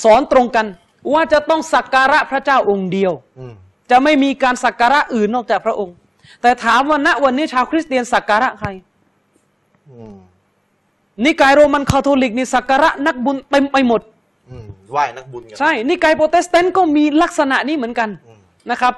สอนตรงกัน ว่าจะต้องสักการะพระเจ้าองค์เดียวอืมจะไม่มีการสักการะอื่นนอกจากพระองค์ แต่ถามว่าณวันนี้ชาวคริสเตียนสักการะใครอืมนิกายโรมันคาทอลิกนี่สักการะนักบุญเต็มไปหมดอืมไหว้นักบุญกันใช่นิกายโปรเตสแตนต์ก็มีลักษณะนี้เหมือนกันอืมนะครับ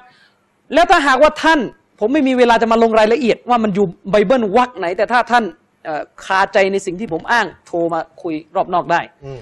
แล้วถ้าหากว่าท่าน ผมไม่มีเวลาจะมาลงรายละเอียดว่ามันอยู่ไบเบิลวรรคไหน แต่ถ้าท่านเอ่อคาใจในสิ่งที่ผมอ้าง โทรมาคุยรอบนอกได้อืม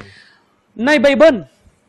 ในไบเบิล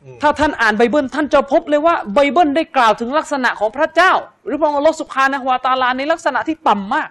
อืมถ้าท่านอ่านไบเบิลท่านจะพบเลยว่าไบเบิลได้กล่าวถึงลักษณะของพระเจ้า หรือพระองค์อัลลอฮฺ سبحانه وتعالىในลักษณะที่ต่ำมาก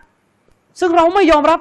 ซึ่งเราไม่ยอมรับ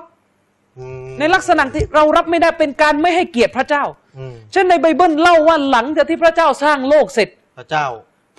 อืมในลักษณะที่เรารับไม่ได้เป็นการไม่ให้เกียรติพระเจ้าอืมเช่นในไบเบิลเล่าว่าหลังจากที่พระเจ้าสร้างโลกเสร็จ พระเจ้า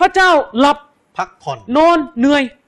พระเจ้าหลับพักผ่อนนอนเหนื่อยอืม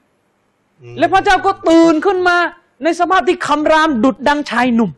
และพระเจ้าก็ตื่นขึ้นมา ในสภาพที่คำรามดุดดังชายหนุ่ม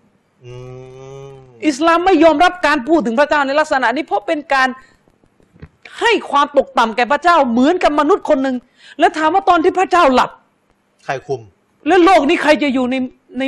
อืมอิสลามไม่ยอมรับการพูดถึงพระเจ้าในลักษณะนี้เพราะเป็นการให้ความตกต่ำแก่พระเจ้าเหมือนกับมนุษย์คนหนึ่งแล้วถามว่าตอนที่พระเจ้าหลับ ใครคุม แล้วโลกนี้ใครจะอยู่ในใน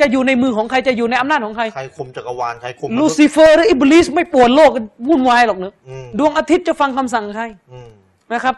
จะอยู่ในมือของใครจะอยู่ในอำนาจของใคร ใครคุมจักรวาลใครคุมลูซิเฟอร์หรืออิบลิสไม่ปวดโลกวุ่นวายหรอกเนอะอืมดวงอาทิตย์จะฟังคำสั่งใครอืมนะครับ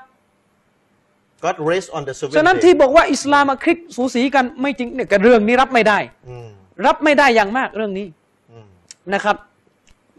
God raised on the seventh ฉะนั้น day ที่บอกว่าอิสลามกับคริสต์สูสีกันไม่จริงเนี่ยกับเรื่องนี้รับไม่ได้ อืมรับไม่ได้อย่างมากเรื่องนี้อืมนะครับ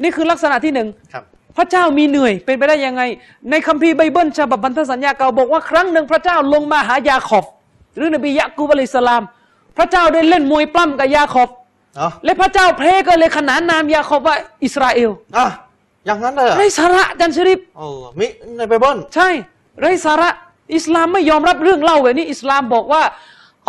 นี่คือลักษณะที่หนึ่ง ครับ พระเจ้ามีเหนื่อยเป็นไปได้ยังไง ในคัมภีร์ไบเบิลฉบับพันธสัญญาเก่าบอกว่าครั้งหนึ่งพระเจ้าลงมาหายาขอบ หรือนบียะกูบอะลัยฮิสสลาม พระเจ้าได้เล่นมวยปล้ำกับยาขอบ เนาะและพระเจ้าเพลก็เลยขนานนามยาขอบว่าอิสราเอลอะอย่างนั้นเลยเหรอไรสาระจันชริปอ๋อมิในไบเบิล ใช่ไรสาระ อิสลามไม่ยอมรับเรื่องเล่าแบบนี้ อิสลามบอกว่า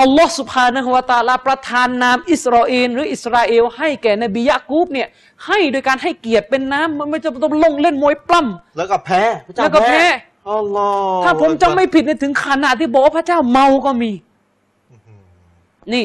อัลลอฮ์สุภานะฮุวาตาลาประทานนามอิสราเอลหรืออิสราเอล ให้แก่นบียะกูบเนี่ยให้โดยการให้เกียรติเป็นน้ำมันไม่จะต้องลงเล่นมวยปล้ำแล้วก็แพ้พระเจ้าแล้วก็แพ้อัลลอฮ์ถ้าผมจำไม่ผิดเนี่ยถึงขนาดที่บอกว่าพระเจ้าเมาก็มีนี่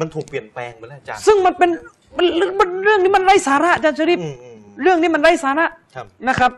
มันถูกเปลี่ยนแปลงไปแล้วอาจารย์ซึ่งมันเป็นมันมันเรื่องนี้มันไร้สาระอาจารย์ชริปอืมอืมเรื่องนี้มันไร้สาระครับนะครับ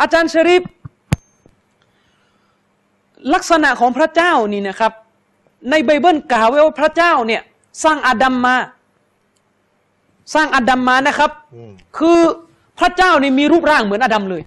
อาจารย์ชริป ลักษณะของพระเจ้านี่นะครับ ในไบเบิลกล่าวไว้ว่าพระเจ้าเนี่ยสร้างอาดัมมา สร้างอาดัมมานะครับอืมคือพระเจ้านี่มีรูปร่างเหมือนอาดัมเลย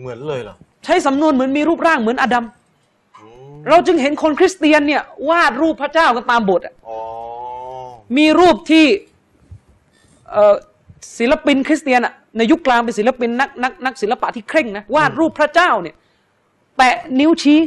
เหมือนเลยเหรอใช้สำนวนเหมือนมีรูปร่างเหมือนอาดัมอืมเราจึงเห็นคนคริสเตียนเนี่ยวาดรูปพระเจ้ากันตามบทอะอ๋อมีรูปที่เอ่อศิลปินคริสเตียนอะในยุคกลางเป็นศิลปินนักนักนักศิลปะที่เคร่งนะวาดรูปพระเจ้าเนี่ย แตะนิ้วชี้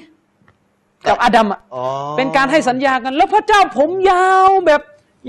กับอาดัมอะอ๋อเป็นการให้สัญญากัน แล้วพระเจ้าผมยาวแบบ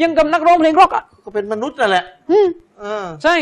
ยังกับนักร้องเพลงร็อกอะก็เป็นมนุษย์นั่นแหละอืมเออใช่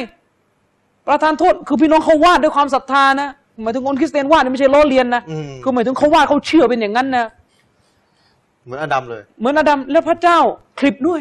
ประธานโทษคือพี่น้องเขาวาดด้วยความศรัทธานะหมายถึงคนคริสเตียนวาดเนี่ยไม่ใช่ล้อเลียนนะอืมคือหมายถึงเขาวาดเขาเชื่อเป็นอย่างนั้นนะเหมือนอดัมเลย เหมือนอาดัมแล้วพระเจ้าคลิปด้วย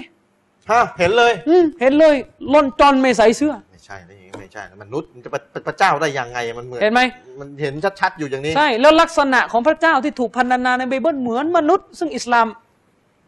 ฮะเห็นเลย อืมเห็นเลยล่อนจอนไม่ใส่เสื้อ ไม่ใช่นะอย่างนี้ไม่ ใช่นะมนุษย์มันจะเป็นพระเจ้าได้ยังไงมันเหมือนเห็นไหมมันเห็นชัดๆอยู่อย่างนี้ใช่แล้วลักษณะของพระเจ้าที่ถูกพรรณนาในไบเบิลเหมือนมนุษย์ ซึ่งอิสลาม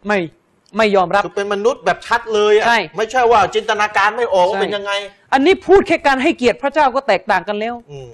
ไม่ไม่ยอมรับคือเป็นมนุษย์แบบชัดเลยอะใช่ไม่ใช่ว่าจินตนาการไม่ออกว่าใช่เป็นยังไง อันนี้พูดแค่การให้เกียรติพระเจ้าก็แตกต่างกันแล้วอืม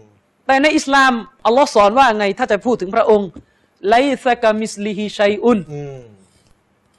แต่ในอิสลามอัลลอฮ์สอนว่าไงถ้าจะพูดถึงพระองค์ليس كمثله شيءอืม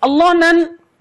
อัลลอฮ์นั้น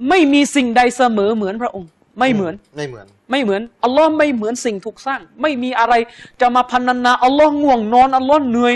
ไม่มีสิ่งใดเสมอเหมือนพระองค์ ไม่เหมือนไม่เหมือน ไม่เหมือนอัลลอฮ์ไม่เหมือนสิ่งถูกสร้าง ไม่มีอะไรจะมาพันนาอัลลอฮ์ง่วงนอนอัลลอฮ์เหนื่อย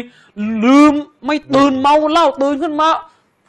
ลืมไม่ตื่นเมาเหล้าตื่นขึ้นมา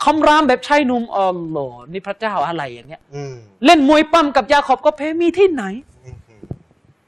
คำรามแบบชายหนุ่มอัลลอฮ์นี่พระเจ้าอะไรอย่างเงี้ยอืมเล่นมวยปั้มกับยาขอบก็แพ้มีที่ไหนอืมอืม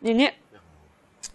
อย่างเงี้ย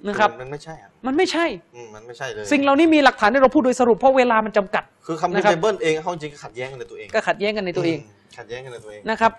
นะครับมันไม่ใช่อะมันไม่ใช่อืมมันไม่ใช่เลยสิ่งเหล่านี้มีหลักฐานที่เราพูดโดยสรุปเพราะเวลามันจำกัด คือคำนะที่ครับไบเบิลเองเขาจริงๆขัดแย้งกันในตัวเองก็ขัดแย้งกันในตัวเองม ขัดแย้งกันในตัวเองนะครับ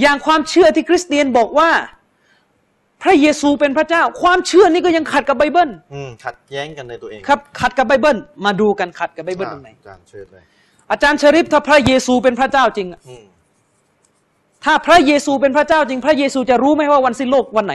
อย่างความเชื่อที่คริสเตียนบอกว่า พระเยซูเป็นพระเจ้า ความเชื่อนี้ก็ยังขัดกับไบเบิลอืมขัดแย้งกันในตัวเองครับ ขัดกับไบเบิลมาดูกันขัดกับไบเบิลตรงไหนอาจารย์เชิญเลยอาจารย์ชริฟถ้าพระเยซูเป็นพระเจ้าจริงอะอืมถ้าพระเยซูเป็นพระเจ้าจริง พระเยซูจะรู้ไหมว่าวันสิ้นโลกวันไหน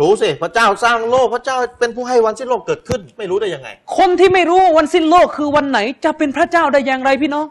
รู้สิพระเจ้าสร้างโลกพระเจ้าเป็นผู้ให้วันสิ้นโลกเกิดขึ้น ไม่รู้ได้ยังไง คนที่ไม่รู้ว่าวันสิ้นโลกคือวันไหน จะเป็นพระเจ้าได้อย่างไรพี่น้อง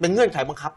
เป็นเงื่อนไขบังคับ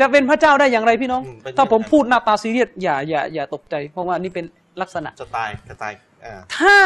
จะเป็นพระเจ้าได้อย่างไรพี่น้องอืมเป็นถ้าผมพูดหน้าตาซีเรียสอย่าอย่าอย่าตกใจ เพราะว่านี่เป็นลักษณะจะตายจะตายอ่าถ้า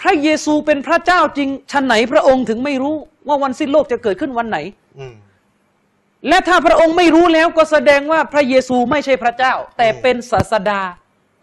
พระเยซูเป็นพระเจ้าจริงชันไหนพระองค์ถึงไม่รู้ว่าวันสิ้นโลกจะเกิดขึ้นวันไหนอืมและถ้าพระองค์ไม่รู้แล้วก็แสดงว่าพระเยซูไม่ใช่พระเจ้า แต่เป็นศาสดา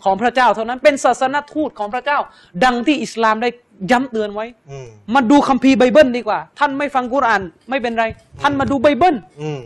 ของพระเจ้าเท่านั้นเป็นศาสนทูตของพระเจ้า ดังที่อิสลามได้ย้ำเตือนไว้อืมมาดูคัมภีร์ไบเบิลดีกว่า ท่านไม่ฟังกุรอานไม่เป็นไร ท่านมาดูไบเบิลอืม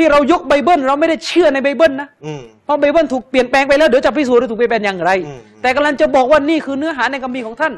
ที่เรายกไบเบิลเราไม่ได้เชื่อในไบเบิลนะอืมเพราะไบเบิลถูกเปลี่ยนแปลงไปแล้วเดี๋ยวจะพิสูจน์ว่าถูกเปลี่ยนแปลงอย่างไรอืมแต่กำลังจะบอกว่านี่คือเนื้อหาในคัมภีร์ของท่าน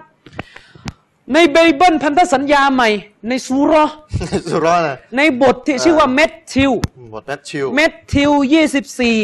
ในไบเบิลพันธสัญญาใหม่ ในซูเราะห์สุรอดนะในบทที่ชื่อว่า Matthew บท Matthew Matthew ยี่สิบสี่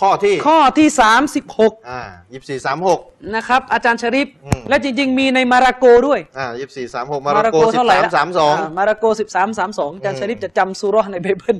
ข้อที่ข้อที่สามสิบหกอ่ายี่สี่สามหก นะครับอาจารย์ชริฟอืม และจริง ๆ มีในมาระโกด้วย อ่ายี่สี่สามหกมาระโกสิบเท่าไหร่สามละสามสองามาระโกสิบสามสามสองอาจารย์ชริฟจะจำซูเราะห์ในไบเบิล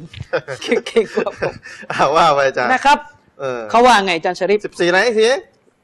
เก่งๆกว่าผมอ่าว่าไปอาจารย์นะครับ เออเขาว่าไงอาจารย์ชริฟ สิบสี่อะไรอีกที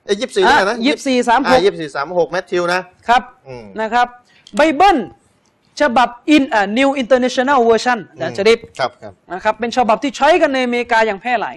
ไอ้ยี่สี่อะไรนะยี่สิบสี่สามหอ่ากยี่สี่สามหก Matthew นะ ครับอืม นะครับไบเบิลฉบับ in a new international version อาจารย์ชริปครับครับ นะครับเป็นฉบับที่ใช้กันในอเมริกาอย่างแพร่หลาย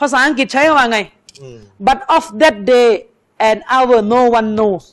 ภาษาอังกฤษใช้คำว่าไงอืม but of that day and hour no one knows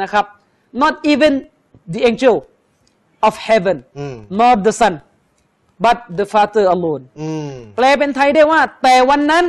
นะครับ not even the angel of heaven อืม nor the son but the father alone อืมแปลเป็นไทยได้ว่า แต่วันนั้น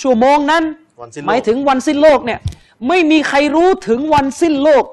ชั่วโมงนั้นวันสิ้นโลกหมายถึงวันสิ้นโลกเนี่ย ไม่มีใครรู้ถึงวันสิ้นโลก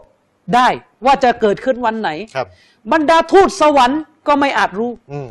ได้ว่าจะเกิดขึ้นวันไหนครับบรรดาทูตสวรรค์ก็ไม่อาจรู้อืม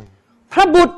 พระบุตร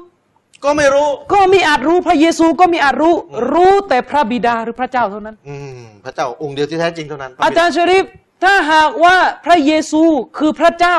ก็ไม่รู้ ก็ไม่อาจรู้พระเยซูก็ไม่อาจรู้ รู้แต่พระบิดาหรือพระเจ้าเท่านั้น อืมพระเจ้าองค์เดียวที่แท้จริงเท่านั้น อาจารย์ชริฟถ้าหากว่าพระเยซูคือพระเจ้า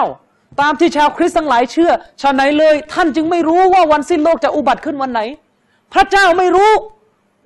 ตามที่ชาวคริสต์ทั้งหลายเชื่อชาไหนเลย ท่านจึงไม่รู้ว่าวันสิ้นโลกจะอุบัติขึ้นวันไหน พระเจ้าไม่รู้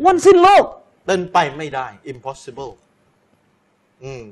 วันสิ้นโลกเป็นไปไม่ได้ impossible อืม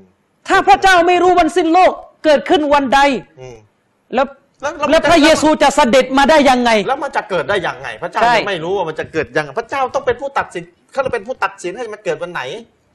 ถ้าพระเจ้าไม่รู้วันสิ้นโลกเกิดขึ้นวันใดอืมแล้ว แล้วแล้วพระเยซูจะเสด็จมาได้ยังไง แล้วมันจะเกิดได้ยังไง พระเจ้าใช่ยังไม่รู้ว่ามันจะเกิดยังไงพระเจ้าต้องเป็นผู้ตัดสินเขาจะเป็นผู้ตัดสินให้มันเกิดวันไหน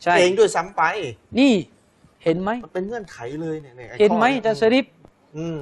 ใช่เองด้วยซ้ำไป นี่เห็นไหมมันเป็นเงื่อนไขเลยเนี่ยยอ้เห็นไหมข้ออาจารย์ชริปอืม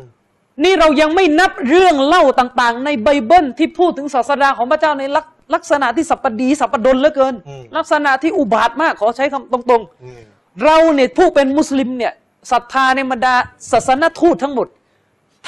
นี่เรายังไม่นับเรื่องเล่าต่าง ๆ ในไบเบิลที่พูดถึงศาสดาของพระเจ้าในลักลักษณะที่สัปปดีสัปปดนเหลือเกิน ลักษณะที่อุบาทมากขอใช้คำตรงอืมๆเราเนี่ยผู้เป็นมุสลิมเนี่ยศรัทธาในบรรดาศาสนทูตทั้งหมด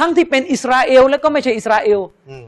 ทั้งที่เป็นอิสราเอล และก็ไม่ใช่อิสราเอลอืม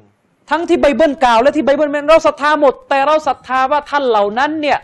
ทั้งที่ไบเบิลกล่าว และที่ไบเบิลเป็นเราศรัทธาหมด แต่เราศรัทธาว่าท่านเหล่านั้นเนี่ย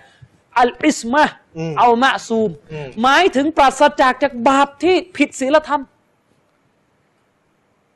العصمة อืม المعصوم อืมหมายถึงปราศจากจากบาปที่ผิดศีลธรรม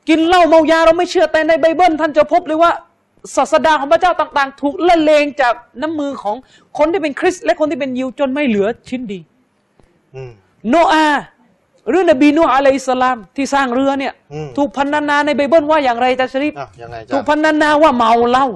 กินเหล้าเมายาเราไม่เชื่อแต่ในไบเบิล ท่านจะพบเลยว่าศาสดาของพระเจ้าต่าง ๆ ถูกละเลงจากน้ำมือของคนที่เป็นคริสต์และคนที่เป็นยิวจนไม่เหลือชิ้นดีอืมโนอา ห์หรือนบีนูอะลัยฮิสสลามที่สร้างเรือเนี่ยอืมถูกพันนานาในไบเบิลว่าอย่างไรจ๊ะชริฟอะยังไงถูจ๊ะกพันนานาว่าเมาเหล้า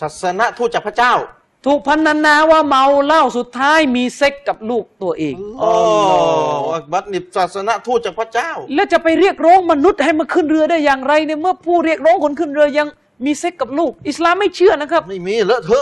ศาสนาทูตจากพระเจ้า ถูกพันนานาว่าเมาเหล้าสุดท้ายมีเซ็กกับลูกตัวเองโอ้อักบัตนิบศาสนาทูตจากพระเจ้า แล้วจะไปเรียกร้องมนุษย์ให้มาขึ้นเรือได้อย่างไรเนี่ยเมื่อผู้เรียกร้องคนขึ้นเรือยังมีเซ็กส์กับลูก อิสลามไม่เชื่อนะครับ ไม่มีเลอะเทอ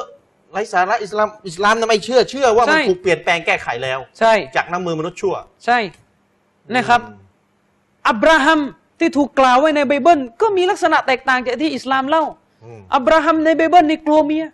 ะไร้สาระอิสลามอิสลามน่ะไม่เชื่อเชื่อว่ามันใช่ถูกเปลี่ยนแปลงแก้ไขแล้ว ใช่ จากน้ำมือมนุษย์ชั่ว ใช่ นะครับ อับราฮัมที่ถูกกล่าวไว้ในไบเบิล ก็มีลักษณะแตกต่างจากที่อิสลามเล่าอืมอับราฮัมในไบเบิลนี่กลัวเมีย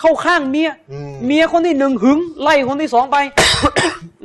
เข้าข้างเมียอืมเมียคนที่หนึ่งหึง ไล่คนที่สองไป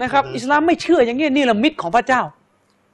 นะครับ อิสลามไม่เชื่ออย่างนี้นี่แหละมิตรของพระเจ้า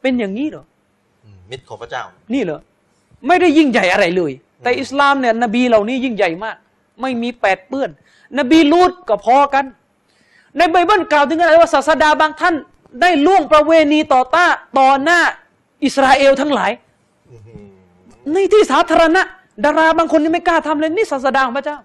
เป็นอย่างนี้เหรออืมมิตรของพระเจ้า นี่เหรอไม่ได้ยิ่งใหญ่อะไรเลย แต่อิสลามเนี่ยนบีเหล่านี้ยิ่งใหญ่มาก ไม่มีแปดเปื้อน นบีลูดก็พอกัน ในไบเบิลกล่าวถึงอะไรว่าศาสดาบางท่าน ได้ล่วงประเวณีต่อต้าต่อหน้า อิสราเอลทั้งหลายอื้อหือในที่สาธารณะ ดาราบางคนยังไม่กล้าทำเลยนี่ศาสดาของพระเจ้า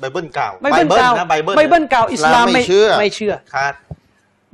ไบเบิลกล่าวไบเบิลกล่าวนะไบเบิลไบเบิลกล่าวอิสลามไม่ไม่เชื่อไม่เชื่อขาด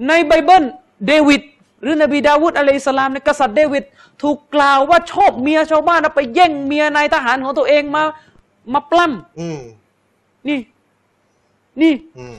ในไบเบิลเดวิดหรือนบีดาวุด عليه السلام ในยกษัตริย์เดวิดถูกกล่าวว่าชอบเมียชาวบ้านแล้วไปแย่งเมียนายทหารของตัวเองมา มาปล้อืมำนี่ นี่อืม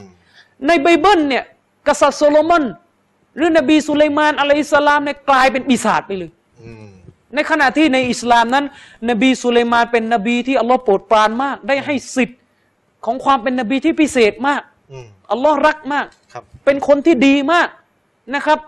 ในไบเบิลเนี่ย กษัตริย์โซโลมอน หรือนบีสุไลมาน عليه السلام เนี่ยกลายเป็นปีศาจไปเลยอืมในขณะที่ในอิสลามนั้น นบีสุไลมานเป็นนบีที่อัลลอฮ์โปรดปรานมาก ได้ให้สิทธิ์ของความเป็นนบีที่พิเศษมากอืมอัลลอฮ์รักมากครับเป็นคนที่ดีมากนะครับ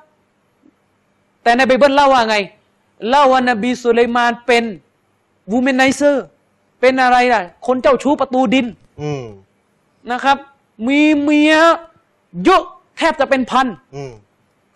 แต่ในไบเบิลเล่าว่าไงเล่าว่านบีสุไลมานเป็น womanizer เป็นอะไรล่ะ คนเจ้าชู้ประตูดินอืมนะครับ มีเมียเยอะแทบจะเป็นพันอืม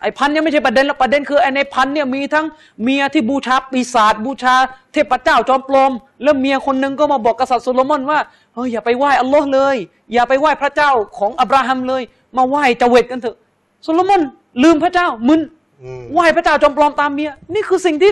ไอ้พันยังไม่ใช่ประเด็นหรอกประเด็นคือไอ้ในพันเนี่ยมีทั้งเมียที่บูชาปีศาจบูชา เทพเจ้าจอมปลอมแล้วเมียคนหนึ่งก็มาบอกกษัตริย์โซโลมอนว่าเฮ้ยอย่าไปไหว้อัลลอฮ์เลย อย่าไปไหว้พระเจ้าของอับราฮัมเลย มาไหว้เจว็ดกันเถอะโซโลมอนลืมพระเจ้ามึนอืมไหว้พระเจ้าจอมปลอมตามเมียนี่คือสิ่งที่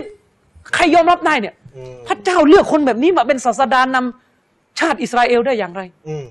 ใครยอมรับได้เนี่ยอืมพระเจ้าเลือกคนแบบนี้มาเป็นศาสดานำชาติอิสราเอลได้อย่างไรอืม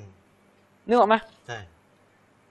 นึกออกไหมใช่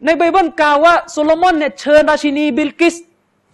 ในไบเบิลกล่าวว่าโซโลมอนเนี่ยเชิญราชินีบิลกิส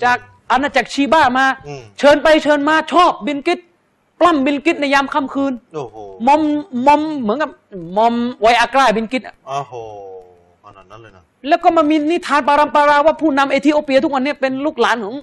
จากอาณาจักร Sheba มา อืม เชิญไปเชิญมาชอบบิลกิสปล้ำบิลกิสในยามค่ำคืน โอ้โหมอมมอมเหมือนกับมอมไวอากราบิลกิสอะโอ้โหขนาดนั้นเลยนะ แล้วก็มามีนิทานปารัมปาราว่าผู้นำเอธิโอเปียทุกวันเนี้เป็นลูกหลานของ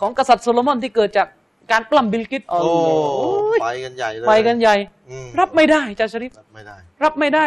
ของกษัตริย์โซโลมอนที่เกิดจากการปล้ำบิลกิสโอ้โอ้ยไปกันใหญ่เลยไปกันใหญ่ อืมรับไม่ได้อาจารย์ชริฟรับไม่ได้ รับไม่ได้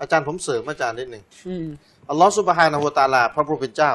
อาจารย์ผมเสริมอาจารย์นิดหนึ่ง อืม อัลลอฮฺ سبحانه وتعالى พระผู้เป็นเจ้า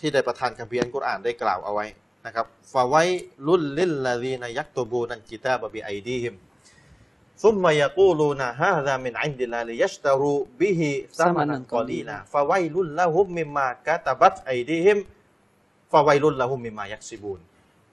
ที่ได้ประทานคัมภีร์อัลกุรอานได้กล่าวเอาไว้นะครับفويل للذين يكتبون الكتاب بأيديهم ثم يقولون هذا من عند الله ليشتروا به ثمنا قليلا فويل لهم مما كتبت أيديهم فويل لهم مما يكسبون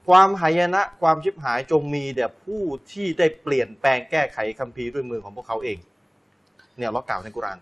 ความหายนะความชิบหายจงมีแด่ผู้ที่ได้เปลี่ยนแปลงแก้ไขคัมภีร์ด้วยมือของพวกเขาเอง เนี่ยเรากล่าวในกุรอาน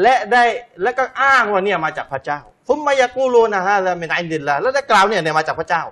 และได้และก็อ้างว่าเนี่ยมาจากพระเจ้าثم يقولون هذا แล้ว من عند الله แล้วได้กล่าวเนี่ยเนี่ยมาจากพระเจ้า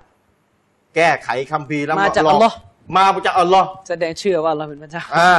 แก้ไขคัมภีร์แล้วมาจากอัลลอฮ์มาจากอัลลอฮ์แสดงเชื่อว่าเราเป็นพระเจ้าอ่า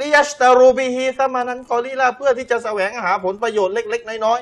ليشتروا به ثمنا قليلا เพื่อที่จะแสวงหาผลประโยชน์เล็ก ๆ น้อย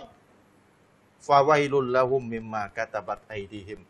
ๆ فويل لهم مما كتبت أيديهم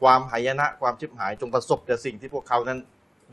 ความหายนะความชิบหายจงประสบแต่สิ่งที่พวกเขานั้น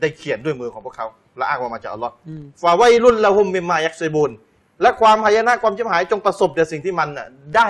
ได้เขียนด้วยมือของพวกเขา และอ้างว่ามาจากอัลลอฮ์อืมفويل لهم مما يكسبون และความหายนะความชิบหายจงประสบแต่สิ่งที่มันได้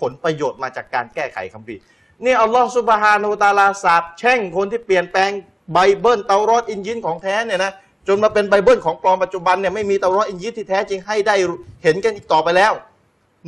ผลประโยชน์มาจากการแก้ไขคัมภีร์นี่อัลลอฮ์สุบฮานูตาลาสาบแช่งคนที่เปลี่ยนแปลงไบเบิลเตารอตอินญีลของแท้เนี่ยนะจนมาเป็นไบเบิลของปลอมปัจจุบันเนี่ยไม่มีเตารอตอินญีลที่แท้จริงให้ได้เห็นกันอีกต่อไปแล้ว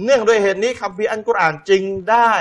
เนื่องด้วยเหตุนี้คัมภีร์อัลกุรอานจึงได้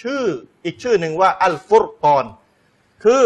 ชื่ออีกชื่อหนึ่งว่าอัลฟุรกอน คือ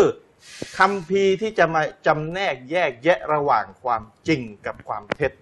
คำพีร์ที่จะมาจำแนกแยกแยะระหว่างความจริงกับความเท็จ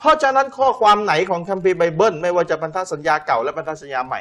เพราะฉะนั้นข้อความไหนของคัมภีร์ไบเบิล ไม่ว่าจะพันธสัญญาเก่าและพันธสัญญาใหม่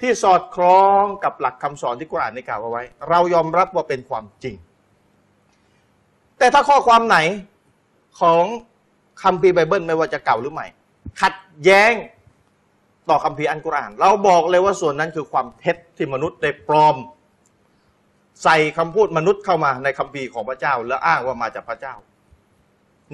ที่สอดคล้องกับหลักคำสอนที่กุรอานได้กล่าวเอาไว้ เรายอมรับว่าเป็นความจริง แต่ถ้าข้อความไหนของคัมภีร์ไบเบิล ไม่ว่าจะเก่าหรือใหม่ ขัดแย้งต่อคัมภีร์อัลกุรอาน เราบอกเลยว่าส่วนนั้นคือความเท็จที่มนุษย์ได้ปลอม ใส่คำพูดมนุษย์เข้ามาในคัมภีร์ของพระเจ้า แล้วอ้างว่ามาจากพระเจ้า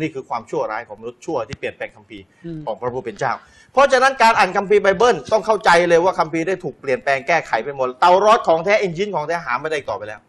นี่คือความชั่วร้ายของมนุษย์ชั่วที่เปลี่ยนแปลงคัมภีร์อืมของพระผู้เป็นเจ้า เพราะฉะนั้นการอ่านคัมภีร์ไบเบิลต้องเข้าใจเลยว่าคัมภีร์ได้ถูกเปลี่ยนแปลงแก้ไขไปหมดเตารอตของแท้อินญีลของแท้หาไม่ได้อีกต่อไปแล้ว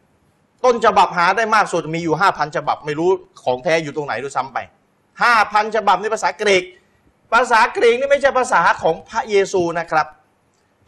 ต้นฉบับหาได้มากสุดมีอยู่ห้าพันฉบับไม่รู้ของแท้อยู่ตรงไหนด้วยซ้ำไปห้าพันฉบับในภาษากรีก ภาษากรีกนี่ไม่ใช่ภาษาของพระเยซูนะครับ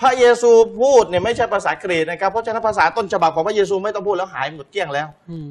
พระเยซูพูดเนี่ยไม่ใช่ภาษากรีกนะครับ เพราะฉะนั้นภาษาต้นฉบับของพระเยซูไม่ต้องพูดแล้วหายหมดเกลี้ยงแล้วอืม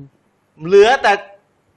เหลือแต่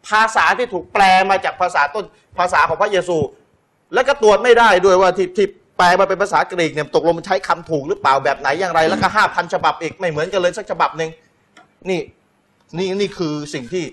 ภาษาที่ถูกแปลมาจากภาษาต้นภาษาของพระเยซู แล้วก็ตรวจไม่ได้ด้วยว่าที่ที่แปลมาเป็นภาษากรีกเนี่ยตกลงมันใช้คำถูกหรือเปล่าแบบไหนอย่างไร แล้วก็ห้าพันฉบับอีกไม่เหมือนกันเลยสักฉบับหนึ่งนี่นี่นี่คือสิ่งที่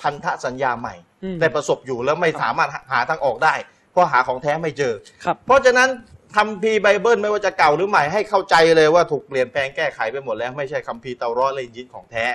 พันธสัญญาใหม่อืมได้ประสบอยู่แล้วไม่สามารถหาทางออกได้ เพราะหาของแท้ไม่เจอครับเพราะฉะนั้นคัมภีร์ไบเบิลไม่ว่าจะเก่าหรือใหม่ให้เข้าใจเลยว่าถูกเปลี่ยนแปลงแก้ไขไปหมดแล้วไม่ใช่คัมภีร์เตารอตและอินญีลของแท้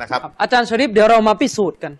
นะครับครับ อาจารย์ชริฟเดี๋ยวเรามาพิสูจน์กัน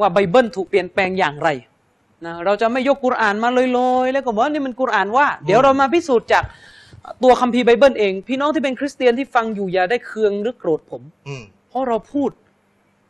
ว่าไบเบิลถูกเปลี่ยนแปลงอย่างไรนะเราจะไม่ยกกุรอานมาลอยๆ แล้วก็บอกว่านี่มันกุรอานว่า เดี๋ยวเรามาพิสูจน์จากตัวคัมภีร์ไบเบิลเอง พี่น้องที่เป็นคริสเตียนที่ฟังอยู่อย่าได้เคืองหรือโกรธผมอืมเพราะเราพูด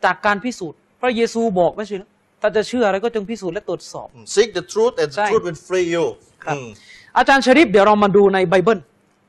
จากการพิสูจน์ พระเยซูบอกไม่ใช่เหรอถ้าจะเชื่ออะไรก็จงพิสูจน์และตรวจสอบ seek the truth and the ใช่ truth will free you ครับอืมอาจารย์ชริปเดี๋ยวเรามาดูในไบเบิล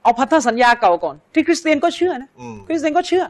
เอาพันธสัญญาเก่าก่อน ที่คริสเตียนก็เชื่อนะอืมคริสเตียนก็เชื่อ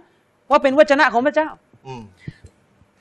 ว่าเป็นวจนะของพระเจ้าอืม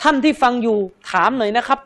ท่านที่ฟังอยู่ถามหน่อยนะครับ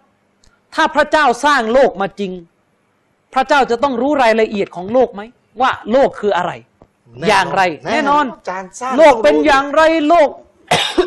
ถ้าพระเจ้าสร้างโลกมาจริง พระเจ้าจะต้องรู้รายละเอียดของโลกไหมว่าโลกคืออะไร อย่างไร แน่นอนจานสร้างโลกเป็นอย่างไรโลก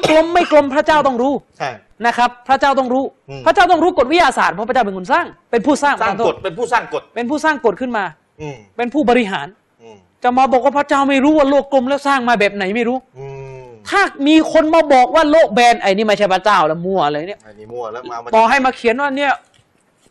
กลมไม่กลมพระเจ้าต้องรู้ใช่นะครับ พระเจ้าต้องรู้อืมพระเจ้าต้องรู้กฎวิทยาศาสตร์เพราะพระเจ้าเป็นคนสร้าง เป็นผู้สร้างสร้างประทนโทกฎษเป็นผู้สร้างกฎเป็นผู้สร้างกฎขึ้นมาอืมเป็นผู้บริหารอืมจะมาบอกว่าพระเจ้าไม่รู้ว่าโลกกลมแล้วสร้างมาแบบไหนไม่รู้อืม ถ้ามีคนมาบอกว่าโลกแบนไอ้นี่ไม่ใช่พระเจ้าแล้วมั่วอะไรเนี่ยอันนี้มั่วแล้วมามาต่อให้มาเขียนว่าเนี่ย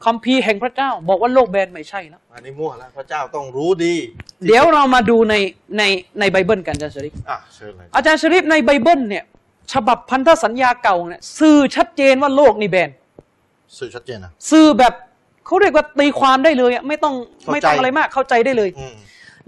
คัมภีร์แห่งพระเจ้า บอกว่าโลกแบนไม่ใช่แล้วอันนี้มั่วแล้วพระเจ้าต้องรู้ดี เดี๋ยวเรามาดูในในในไบเบิลกันอาจารย์ชริฟอะเชิญเลยอาจารย์ชริฟในไบเบิลเนี่ย ฉบับพันธสัญญาเก่าเนี่ยสื่อชัดเจนว่าโลกนี่แบนสื่อชัดเจนนะสื่อแบบเขาเรียกว่าตีความได้เลยอะไม่ต้องเข้าใจไม่ต้องอะไรมากเข้าใจได้เลยอืม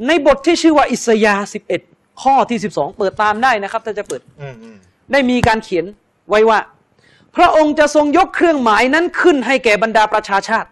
ในบทที่ชื่อว่าอิสยาห์11 ข้อที่12เปิดตามได้นะครับ ถ้าจะเปิดอืมอืมได้มีการเขียนไว้ว่า พระองค์จะทรงยกเครื่องหมายนั้นขึ้นให้แก่บรรดาประชาชาติ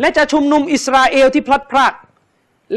และจะชุมนุมอิสราเอลที่พลัดพราก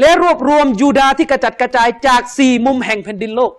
และรวบรวมยูดาห์ที่กระจัดกระจายจากสี่มุมแห่งแผ่นดินโลก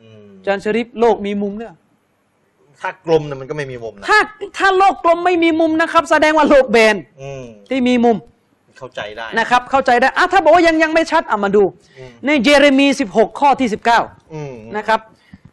อืมอาจารย์ชริปโลกมีมุมเนี่ยถ้ากลมเนี่ยมันก็ไม่มีมุมนะถ้าถ้าโลกกลมไม่มีมุมนะครับ แสดงว่าโลกแบนอืมที่มีมุม เข้าใจได้นะครับ เข้าใจได้อะถ้าบอกว่ายังยังไม่ชัดอะมาดูอืมในเยเรมี 16 ข้อที่ 19อืมนะครับ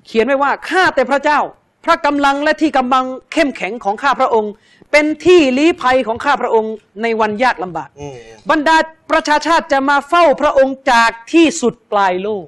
เขียนไว้ว่าข้าแต่พระเจ้า พระกำลังและที่กำบังเข้มแข็งของข้าพระองค์ เป็นที่ลี้ภัยของข้าพระองค์ในวันยากลำบากอืมบรรดาประชาชาติจะมาเฝ้าพระองค์จากที่สุดปลายโลก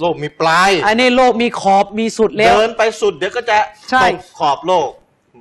โลกมีปลาย อันนี้โลกมีขอบมีสุดแล้ว เดินไปสุดเดี๋ยวก็จะใช่ตกขอบโลก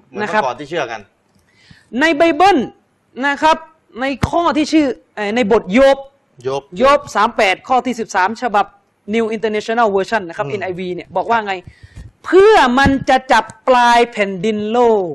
เหมือนนะครับเมื่อก่อนที่เชื่อกัน ในไบเบิลนะครับ ในข้อที่ชื่อเอ่อในบทโยบยบโยบ38ข้อที่13ฉบับ New International Version นะครับอืม NIV เนี่ยบอกว่าไง เพื่อมันจะจับปลายแผ่นดินโลก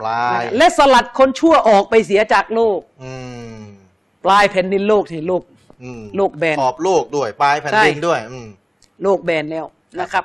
ปลาย และสลัดคนชั่วออกไปเสียจากโลกอืมปลายแผ่นดินโลกที่โลกอืมโลกแบนขอบโลกด้วย ปลายแผ่นดินใช่ด้วยอืมโลกแบนแล้วนะครับ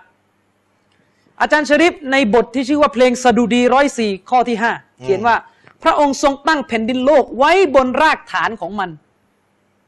อาจารย์ชริปในบทที่ชื่อว่าเพลงสดุดีร้อยสี่ข้อที่ห้าเขียนว่า พระองค์ทรงตั้งแผ่นดินโลกไว้บนรากฐานของมัน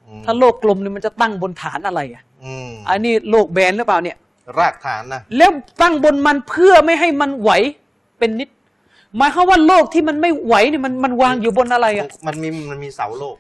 อืมถ้าโลกกลมเนี่ยมันจะตั้งบนฐานอะไรอะอืมอันนี้โลกแบนหรือเปล่าเนี่ย รากฐานนะแล้วตั้งบนมันเพื่อไม่ให้มันไหวเป็นนิตย์ หมายความว่าโลกที่มันไม่ไหวเนี่ยมันมันวางอยู่บนอะไรอะมันมีมันมีเสาโลก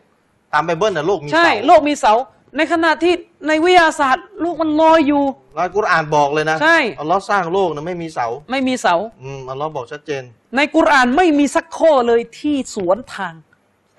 ตามไบเบิลนะโลกมีใช่เสาโลกมีเสา ในขณะที่ในวิทยาศาสตร์โลกมันลอยอยู่แล้วกุรอานบอกเลยนะใช่อัลลอฮ์สร้างโลกนะไม่มีเสา ไม่มีเสาอืมอัลลอฮ์บอกชัดเจน ในกุรอานไม่มีสักข้อเลยที่สวนทาง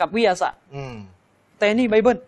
กับวิทยาศาสตร์ อืมแต่นี่ไบเบิล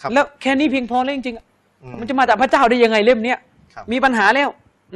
ครับแล้วแค่นี้เพียงพอแล้วจริงๆอะอืมันจะมาจากพระเจ้าได้ยังไงเล่มเนี้ยครับมีปัญหาแล้ว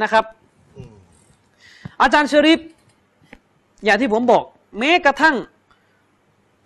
นะครับอืมอาจารย์ชริปอย่างที่ผมบอก แม้กระทั่ง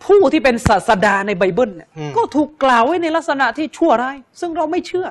ผู้ที่เป็นศาสดาในไบเบิลเนี่ยก็ถูกกล่าวไว้ในลักษณะที่ชั่วร้าย ซึ่งเราไม่เชื่อ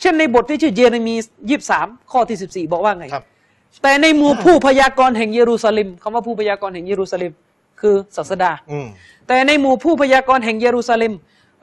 เช่นในบทที่ชื่อเยเรมียีบสามข้อที่สิบสี่บอกว่าไงครับแต่ในหมู่ผู้พยากรณ์แห่งเยรูซาเล็มคำว่าผู้พยากรณ์แห่งเยรูซาเล็มคือศาสดาอืมแต่ในหมู่ผู้พยากรณ์แห่งเยรูซาเล็ม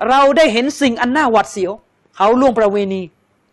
เราได้เห็นสิ่งอันน่าหวาดเสียว เขาล่วงประเวณี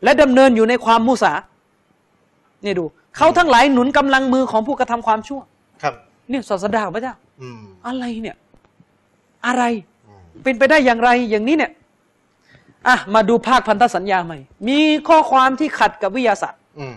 และดำเนินอยู่ในความมุสาเนี่ยดูเขาทั้งหลายหนุนกำลังมือของผู้กระทำความชั่ว ครับ เนี่ยศาสดาของพระเจ้าอืมอะไรเนี่ย อะไรอืมเป็นไปได้อย่างไรอย่างนี้เนี่ยอะมาดูภาคพันธสัญญาใหม่ มีข้อความที่ขัดกับวิทยาศาสตร์อืม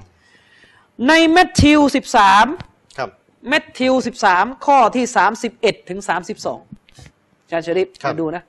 ในแมทธิวสิบสามครับแมทธิวสิบสามข้อที่สามสิบเอ็ดถึงสามสิบสองอาจารย์ชริปครับมาดูนะ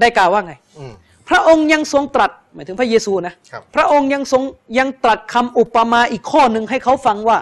ได้กล่าวว่าไงอืมพระองค์ยังทรงตรัสหมายถึงพระเยซูนะครับพระองค์ยังทรงยังตรัสคำอุปมาอีกข้อหนึ่งให้เขาฟังว่า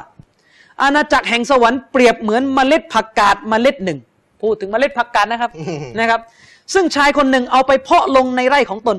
อาณาจักรแห่งสวรรค์เปรียบเหมือนเมล็ดผักกาดเมล็ดหนึ่ง พูดถึงเมล็ดผักกาดนะครับอืมนะครับ ซึ่งชายคนหนึ่งเอาไปเพาะลงในไร่ของตน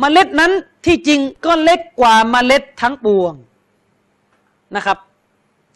เมล็ดนั้นที่จริงก็เล็กกว่าเมล็ดทั้งปวงนะครับ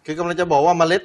คือกำลังจะบอกว่าเมล็ด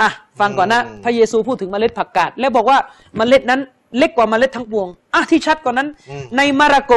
อะฟังก่อนนะอืมพระเยซูพูดถึงเมล็ดผักกาดแล้วบอกว่าเมล็ดนั้นเล็กกว่าเมล็ดทั้งปวงอะที่ชัดกว่านั้นอืมในมาระโก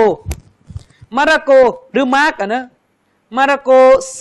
มาระโกหรือมาร์กอะนะมาระโก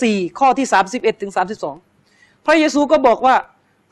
สี่ข้อที่สามสิบเอ็ดถึงสามสิบสอง พระเยซูก็บอกว่า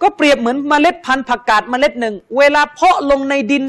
ก็เปรียบเหมือนเมล็ดพันธุ์ผักกาดเมล็ดหนึ่ง เวลาเพาะลงในดิน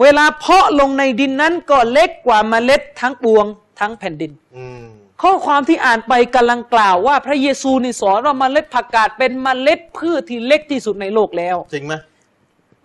เวลาเพาะลงในดินนั้นก็เล็กกว่าเมล็ดทั้งปวงทั้งแผ่นดินอืมข้อความที่อ่านไปกำลังกล่าวว่า พระเยซูนี่สอนว่าเมล็ดผักกาดเป็นเมล็ดพืชที่เล็กที่สุดในโลกแล้ว จริงไหม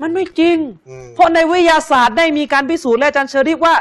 มันไม่จริงอืมเพราะในวิทยาศาสตร์ได้มีการพิสูจน์และอาจารย์เชอรี่ว่า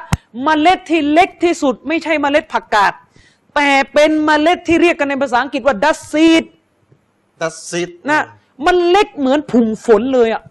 เมล็ดที่เล็กที่สุด ไม่ใช่เมล็ดผักกาดแต่เป็นเมล็ดที่เรียกกันในภาษาอังกฤษว่า dust seed dust seed นะ มันเล็กเหมือนผุ่มฝนเลยอะ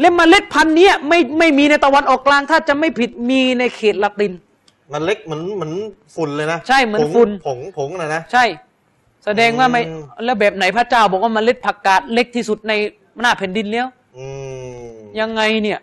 และเมล็ดพันธุ์เนี้ยไม่ไม่มีในตะวันออกกลาง ถ้าจะไม่ผิดมีในเขตละติน มันเล็กเหมือนเหมือนฝุ่นเลยนะใช่เหมือนผงฝุ่น ผงผงนะนะ ใช่ แสดงว่าไม่อืม แล้วแบบไหนพระเจ้าบอกว่าเมล็ดผักกาดเล็กที่สุดในหน้าแผ่นดินแล้ว อืมยังไงเนี่ย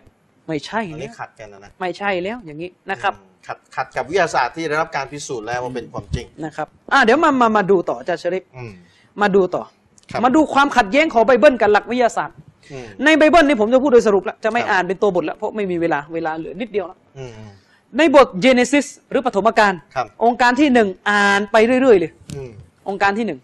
ไม่ใช่อันแล้นี้วขัดกันนะนะไม่ใช่แล้วอย่างนี้นะครับ อืมขัดขัดกับวิทยาศาสตร์ที่ได้รับการพิสูจน์แล้วว่าเป็นความจริงนะครับ อ่าเดี๋ยวมามามาดูต่ออาจารย์ชริปอืมมาดูต่อครับ มาดูความขัดแย้งของไบเบิลกับหลักวิทยาศาสตร์อืมในไบเบิลนี่ผมจะพูดโดยสรุปแล้วจะไม่ครับอ่านเป็นตัวบทแล้วเพราะไม่มีเวลาเวลาเหลือนิดเดียวแล้วอืมอืมในบท Genesis หรือปฐมกาลครับโองการที่หนึ่งอ่านไปเรื่อยๆเลยอืมโองการที่หนึ่ง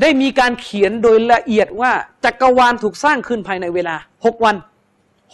ได้มีการเขียนโดยละเอียดว่าจักรวาลถูกสร้างขึ้นภายในเวลาหกวัน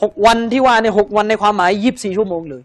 หกวันที่ว่าในยหกวันในความหมายยี่สิบสี่ชั่วโมงเลย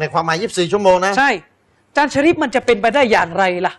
ในความหมาย24ชั่วโมงนะ ใช่อาจารย์ชริปมันจะเป็นไปได้อย่างไรล่ะ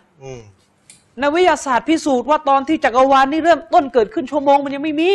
อืมในวิทยาศาสตร์พิสูจน์ว่าตอนที่จักรวาลนี่เริ่มต้นเกิดขึ้นชั่วโมงมันยังไม่มี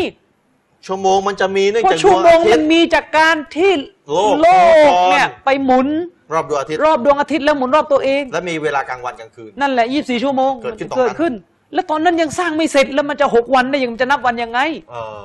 ชั่วโมงมันจะมีเนื่องเพราะจากชั่วโมงดอาทิมัตนย์ มีจากการที่โลกโลกมังกรเนี่ยไปหมุน รอบดวงอาทิตย์รอบดวงอาทิตย์แล้วหมุนรอบตัวเอง และมีเวลากลางวันกลางคืน นั่นแหละยี่สี่ชั่วโมงเกิดขึ้นมัจะเกิดตรงนั้นขึ้น แล้วตอนนั้นยังสร้างไม่เสร็จแล้วมันจะหกวันได้ยังมันจะนับวันยังไง เออ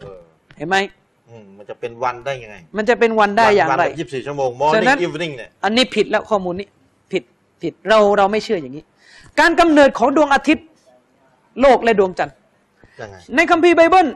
เออเห็นไหม อืมมันจะเป็นวันได้ยังไงมันจะเป็นวันได้อย่างไร ยี่สิบสี่ชั่วโมง ฉะนั้น morning evening เนี่ย อันนี้ผิดแล้วข้อมูลนี้ผิดผิดเราเราไม่เชื่ออย่างนี้ การกำเนิดของดวงอาทิตย์ โลกและดวงจันทร์ยังไงในคัมภีร์ไบเบิล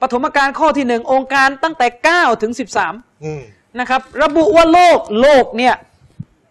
ปฐมกาลข้อที่หนึ่งองค์การตั้งแต่เก้าถึงสิบสามอืมนะครับ ระบุว่าโลกโลกเนี่ย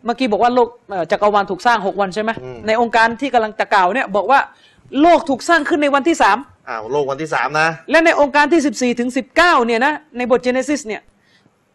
เมื่อกี้บอกว่าโลกเอ่อจักรวาลถูกสร้างหกวันใช่ไหมในองค์การที่กำลังจะกล่าวเนี่ยบอกว่าโลกถูกสร้างขึ้นในวันที่สามอ้าวโลกวันที่สามนะ และในองค์การที่สิบสี่ถึงสิบเก้าเนี่ยนะในบทเจเนซิสเนี่ย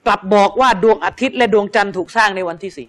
กลับบอกว่าดวงอาทิตย์และดวงจันทร์ถูกสร้างในวันที่สี่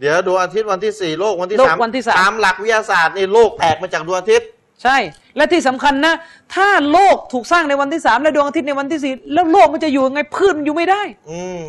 เดี๋ยวดวงอาทิตย์วันที่สี่โลกวันที่โลกสามวันที่สาม ตามหลักวิทยาศาสตร์นี่โลกแตกมาจากดวงอาทิตย์ ใช่ และที่สำคัญนะ ถ้าโลกถูกสร้างในวันที่สามและดวงอาทิตย์ในวันที่สี่แล้วโลกมันจะอยู่ยังไงพืชมันอยู่ไม่ได้ อืม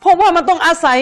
เพราะว่ามันต้องอาศัย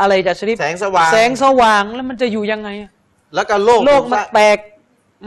อะไรจากชริปแสงสว่าง แสงสว่างแล้วมันจะอยู่ยังไงอะแล้วก็โลก โลกมันถูสร้างแตก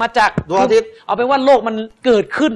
มาจากดวงอาทิตย์ เอาเป็นว่าโลกมันเกิดขึ้น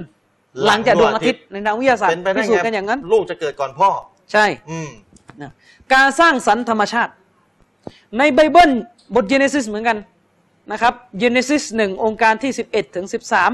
หลังหลังจากดวงอาทิตย์ดวงอาทิตย์ในทางวิทยาศาสตเป็ร์นไปได้พิสูจน์ไงกันอย่างนั้น ลูกจะเกิดก่อนพ่อ ใช่ อืม นะการสร้างสรรค์ธรรมชาติ ในไบเบิลบทเจเนซิสเหมือนกันนะครับเจเนซิสหนึ่งองค์การที่ 11 ถึง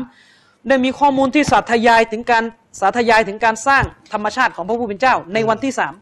13 ได้มีข้อมูลที่สาธยายถึงการสาธยายถึงการสร้างธรรมชาติของพระผู้เป็นเจ้าในวันที่สาม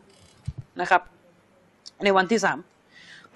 นะครับในวันที่สาม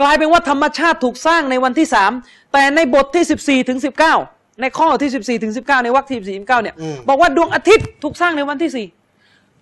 กลายเป็นว่าธรรมชาติถูกสร้างในวันที่สามแต่ในบทที่สิบสี่ถึงสิบเก้าในข้อที่สิบสี่ถึงสิบเก้าในวรรคที่สิบสี่ถึงเก้าเนี่ยอืมบอกว่าดวงอาทิตย์ถูกสร้างในวันที่สี่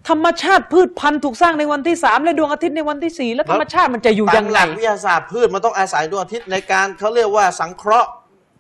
ธรรมชาติพืชพันธุ์ถูกสร้างในวันที่สามและดวงอาทิตย์ในวันที่สี่แล้วธรรมชาติมันจะอยู่ตายัมงหไงลักวิทยาศาสตร์พืชมันต้องอาศัยดวงอาทิตย์ในการเขาเรียกว่าสังเคราะห์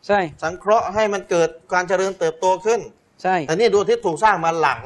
ใช่ สังเคราะห์ให้มันเกิดการเจริญเติบโตขึ้น ใช่แต่นี่ดวงอาทิตย์ถูกสร้างมาหลัง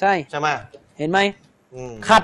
ใช่ใช่ไหมเห็นไหมอืมขัด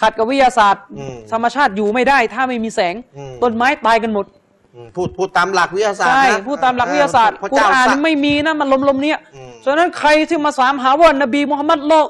ขัดกับวิทยาศาสตร์อืมธรรมชาติอยู่ไม่ได้ ถ้าไม่มีแสงอืมต้นไม้ตายกันหมดอืมพูดพูดตามหลักวิทยาศาสตร์ใช่นะพูดตามหลักวิทยาศาสตร์พระกุรเจ้าอานสั่งไม่มีนะมันลมๆเนี้ยอืมฉะนั้นใครที่มาสามหาว่านบีมุฮัมมัดโลก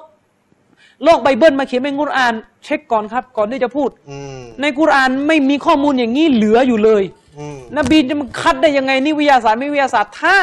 โลกไบเบิลมาเขียนเป็นกุรอาน เช็คก่อนครับ ก่อนที่จะพูดอืมในกุรอานไม่มีข้อมูลอย่างนี้เหลืออยู่เลยอืมนบีจะมาคัดได้ยังไงนี่วิทยาศาสตร์ไม่วิทยาศาสตร์ถ้า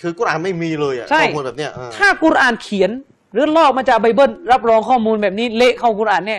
คือกุรอานไม่มีเลยอะใช่ข้อมูลแบบเนี้ยเออถ้ากุรอานเขียน หรือลอกมาจากไบเบิลรับรองข้อมูลแบบนี้เละเข้ากุรอานแน่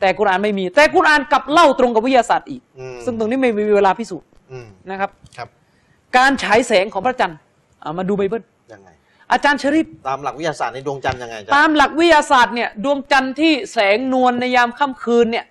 แต่กุรอานไม่มี แต่กุรอานกลับเล่าตรงกับวิทยาศาสตร์อีกอืมซึ่งตรงนี้ไม่มีเวลาพิสูจน์อืมนะครับ ครับ การฉายแสงของพระจันทร์อะมาดูไบเบิลยังไง อาจารย์ชริฟตามหลักวิทยาศาสตร์ในดวงจันทร์ยังไงจ๊ะตามหลักวิทยาศาสตร์เนี่ยดวงจันทร์ที่แสงนวลในยามค่ำคืนเนี่ย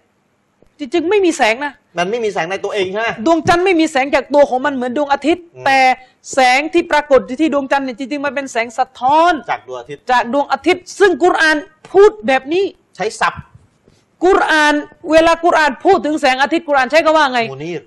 จริงๆ ไม่มีแสงนะ มันไม่มีแสงในตัวเองใช่ไหมดวงจันทร์ไม่มีแสงจากตัวของมันเหมือนดวงอาทิตย์อืมแต่แสงที่ปรากฏอยู่ที่ดวงจันทร์เนี่ยจริงๆมันเป็นแสงสะท้อน จากดวงอาทิตย์จากดวงอาทิตย์ ซึ่งกุรอานพูดแบบนี้ ใช้ศัพท์กุรอาน เวลากุรอานพูดถึงแสงอาทิตย์กุรอานใช้คำว่าไงมูนีร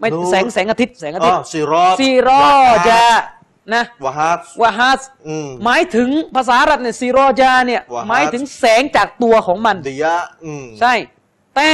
ไม่นูรแสงแสงอาทิตย์แสงอาอ๋ทิตอย์ซีรอดซีรอจา นะวะฮัสวะฮัสอืมหมายถึงภาษาอาหรับเนี่ยซีรอจาเนี่ย วะฮัส หมายถึงแสงจากตัวของมัน ดิยะอืมใช่ แต่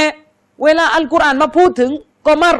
เวลาอัลกุรอานมาพูดถึงกอมาร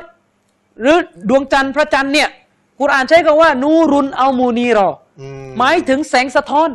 หรือดวงจันทร์พระจันทร์เนี่ยกุรอานใช้คำว่านูรุนอัลมูนีรอ อืมหมายถึงแสงสะท้อน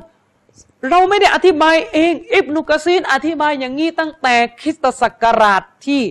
เราไม่ได้อธิบายเอง อิบนุกะซีนอธิบายอย่างนี้ตั้งแต่คริสตศักราชที่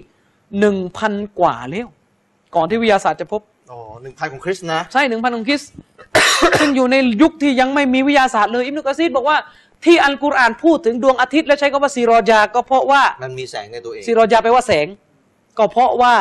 หนึ่งพันกว่าแล้ว ก่อนที่วิทยาศาสตร์จะพบ อ๋อหนึ่งพันของคริสต์นะ ใช่หนึ่งพันของคริสต์ซึ่งอยู่ในยุคที่ยังไม่มีวิทยาศาสตร์เลย อิบนุกะซีดบอกว่าที่อัลกุรอานพูดถึงดวงอาทิตย์ และใช้คำว่าซีรอจาก็เพราะว่ามันมีแสงในตัวเองซีรอจาแปลว่าแสง ก็เพราะว่า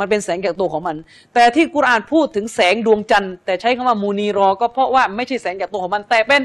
มันเป็นแสงจากตัวของมัน แต่ที่กุรอานพูดถึงแสงดวงจันทร์แต่ใช้คำว่าمنيرا ก็เพราะว่าไม่ใช่แสงจากตัวของมัน แต่เป็น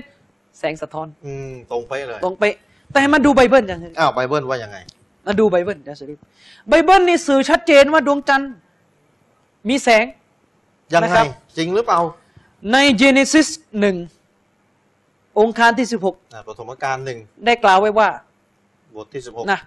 แสงสะท้อน อืมตรงไปเลย ตรงไปะแต่มาดูไบเบิลจังอ้าวไบเบิลว่ายังไงมาดูไบเบิลนะชริฟไบเบิลนี่สื่อชัดเจนว่าดวงจันทร์มีแสง ยังนะไง ครับ จริงหรือเปล่าใน Genesis หนึ่งองค์การที่สิบหกอ่าปฐมกาลหนึ่งได้กล่าวไว้ว่าบทที่สิบหกนะ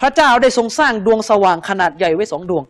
พระเจ้าได้ทรงสร้างดวงสว่างขนาดใหญ่ไว้สองดวง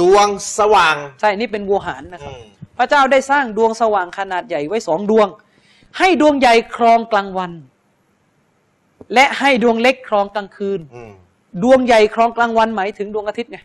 ดวงสว่างใช่นี่เป็นวัวหารนะครับอืมพระเจ้าได้สร้างดวงสว่างขนาดใหญ่ไว้สองดวง ให้ดวงใหญ่ครองกลางวัน และให้ดวงเล็กครองกลางคืน อืมดวงใหญ่ครองกลางวันหมายถึงดวงอาทิตย์ไง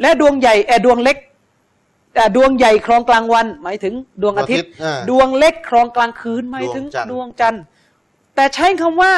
และดวงใหญ่แออดวงเล็กแต่ ดวงใหญ่ครองกลางวัน หมายถึงดวงอาทิตย์อ่าดวงเล็กครองกลางคืนหมายถึงดวงจันทร์ดวงจันทร์แต่ใช้คำว่า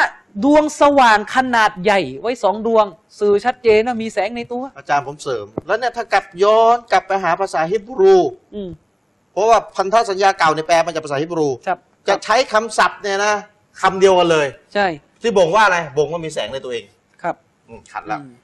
ดวงสว่างขนาดใหญ่ไว้สองดวง สื่อชัดเจนว่ามีแสงในตัว อาจารย์ผมเสริม แล้วเนี่ยถ้ากลับย้อนกลับไปหาภาษาฮิบรู อืมเพราะว่าพันธสัญญาเก่าในยแปลมาจากภาษาฮิบรู ครับจะใช้คำศัพท์เนี่ยนะคำเดียวกันเลย ใช่ที่บ่งว่าอะไรบ่งว่ามีแสงในตัวเองครับอืมขัดแล้วอืม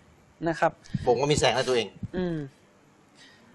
นะครับ บ่งว่ามีแสงในตัวเอง อืม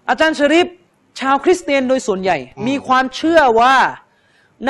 อาจารย์ชริป ชาวคริสเตียนโดยส่วนใหญ่อืมมีความเชื่อว่า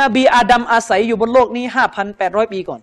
นบีอาดัมอาศัยอยู่บนโลกนี้5,800ปีก่อน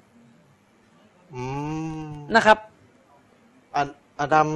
อืมนะครับอันอาดัม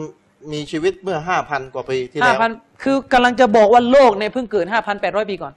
มีชีวิตเมื่อห้าพันกว่าปีที่แล้ว5,000คือกำลังจะบอกว่าโลกเนี่ยเพิ่งเกิด5,800ปีก่อน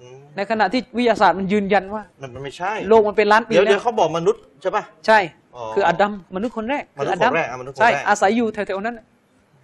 อืมในขณะที่วิทยาศาสตร์มันยืนยันว่า มันมันไม่ใช่ โลกมันเป็นล้านปีเดี๋ยวแล้เดี๋ยววเขาบอกมนุษย์ใช่ปะใช่อ๋อคืออาดัมมนุษย์คนแรกมนุษย์อดัคนแรกอะมนุษย์คนใช่แรกอาศัยอยู่แถวๆนั้น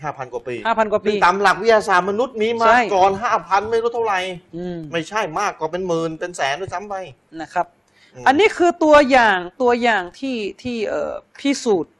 ห้าพันกว่าปี5,000กว่าปีซึ่งตามหลักวิทยาศาสตร์มนุษย์มีมาใช่ก่อนห้าพันไม่รู้เท่าไหร่อืมไม่ใช่มากกว่าเป็นหมื่นเป็นแสนด้วยซ้ำไปนะครับอืมอันนี้คือตัวอย่างตัวอย่างที่ที่เอ่อพิสูจน์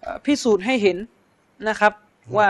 เอ่อพิสูจน์ให้เห็นนะครับว่า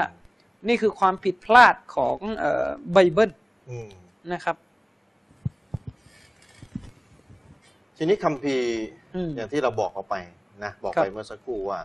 นี่คือความผิดพลาดของเอ่อไบเบิลอืมนะครับทีนี้คัมภีร์อืมอย่างที่เราบอกเอาไปนะ บอกครับไปเมื่อสักครู่ว่า